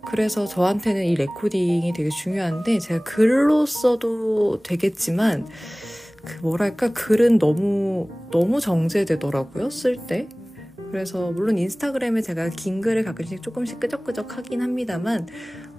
그래서 저한테는 이 레코딩이 되게 중요한데 제가 글로 써도 되겠지만 그 뭐랄까 글은 너무 너무 정제되더라고요 쓸 때. 그래서 물론 인스타그램에 제가 긴 글을 가끔씩 조금씩 끄적끄적 하긴 합니다만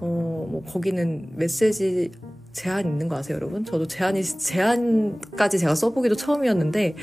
어 뭐 거기는 메시지 제한 있는 거 아세요, 여러분? 저도 제한이 제한까지 제가 써보기도 처음이었는데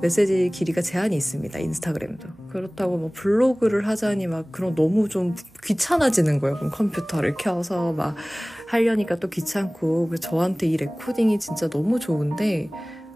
메시지 길이가 제한이 있습니다. 인스타그램도 그렇다고 뭐 블로그를 하자니 막 그런 너무 좀 귀찮아지는 거예요. 그럼 컴퓨터를 켜서 막 하려니까 또 귀찮고 저한테 이 레코딩이 진짜 너무 좋은데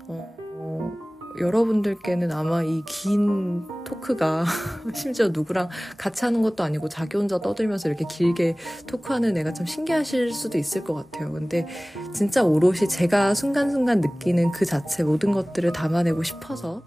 어, 어 여러분들께는 아마 이 긴 talk가 심지어 누구랑 같이 하는 것도 아니고 자기 혼자 떠들면서 이렇게 길게 talk하는 애가 좀 신기하실 수도 있을 것 같아요. 근데 진짜 오롯이 제가 순간순간 느끼는 그 자체 모든 것들을 담아내고 싶어서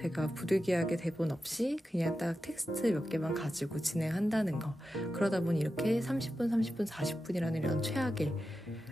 제가 부득이하게 대본 없이 그냥 딱 텍스트 몇 개만 가지고 진행한다는 거. 그러다 보니 이렇게 30분, 30분, 40분이라는 이런 최악의.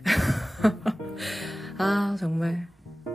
아, 정말.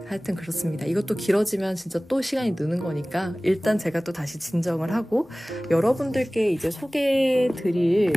하여튼 그렇습니다. 이것도 길어지면 진짜 또 시간이 느는 거니까 일단 제가 또 다시 진정을 하고 여러분들께 이제 소개해 드릴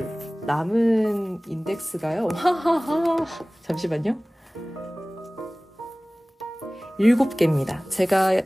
남은 인덱스가요. 하하하. 잠시만요. 일곱 개입니다. 제가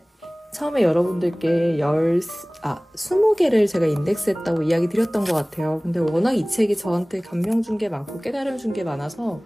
처음에 여러분들께 열, 아, 스무 개를 제가 인덱스했다고 이야기 드렸던 것 같아요. 근데 워낙 이 책이 저한테 감명 준 게 많고 깨달음 준 게 많아서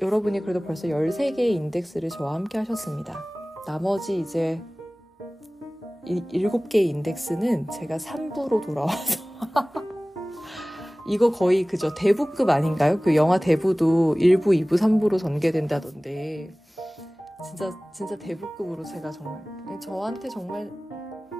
여러분이 그래도 벌써 13개의 인덱스를 저와 함께 하셨습니다. 나머지 이제 7개의 인덱스는 제가 3부로 돌아와서 이거 거의 그저 대부급 아닌가요? 그 영화 대부도 1부, 2부, 3부로 전개된다던데 진짜 진짜 대부급으로 제가 정말 저한테 정말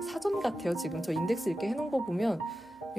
사전 같아요. 지금 저 인덱스 이렇게 해놓은 거 보면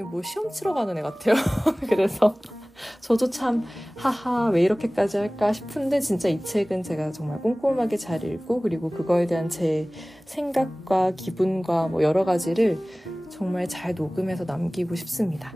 뭐 시험 치러 가는 애 같아요. 그래서 저도 참 하하 왜 이렇게까지 할까 싶은데 진짜 이 책은 제가 정말 꼼꼼하게 잘 읽고 그리고 그거에 대한 제 생각과 기분과 뭐 여러 가지를 정말 잘 녹음해서 남기고 싶습니다.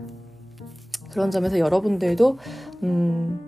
그런 점에서 여러분들도 음,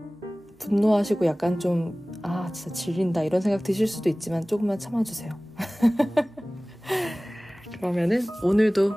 분노하시고 약간 좀 아 진짜 질린다 이런 생각 드실 수도 있지만 조금만 참아주세요. 그러면은 오늘도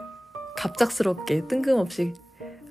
갑작스럽게 뜬금없이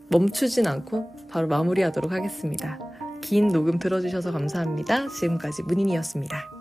멈추진 않고 바로 마무리하도록 하겠습니다. 긴 녹음 들어주셔서 감사합니다. 지금까지 문인이었습니다.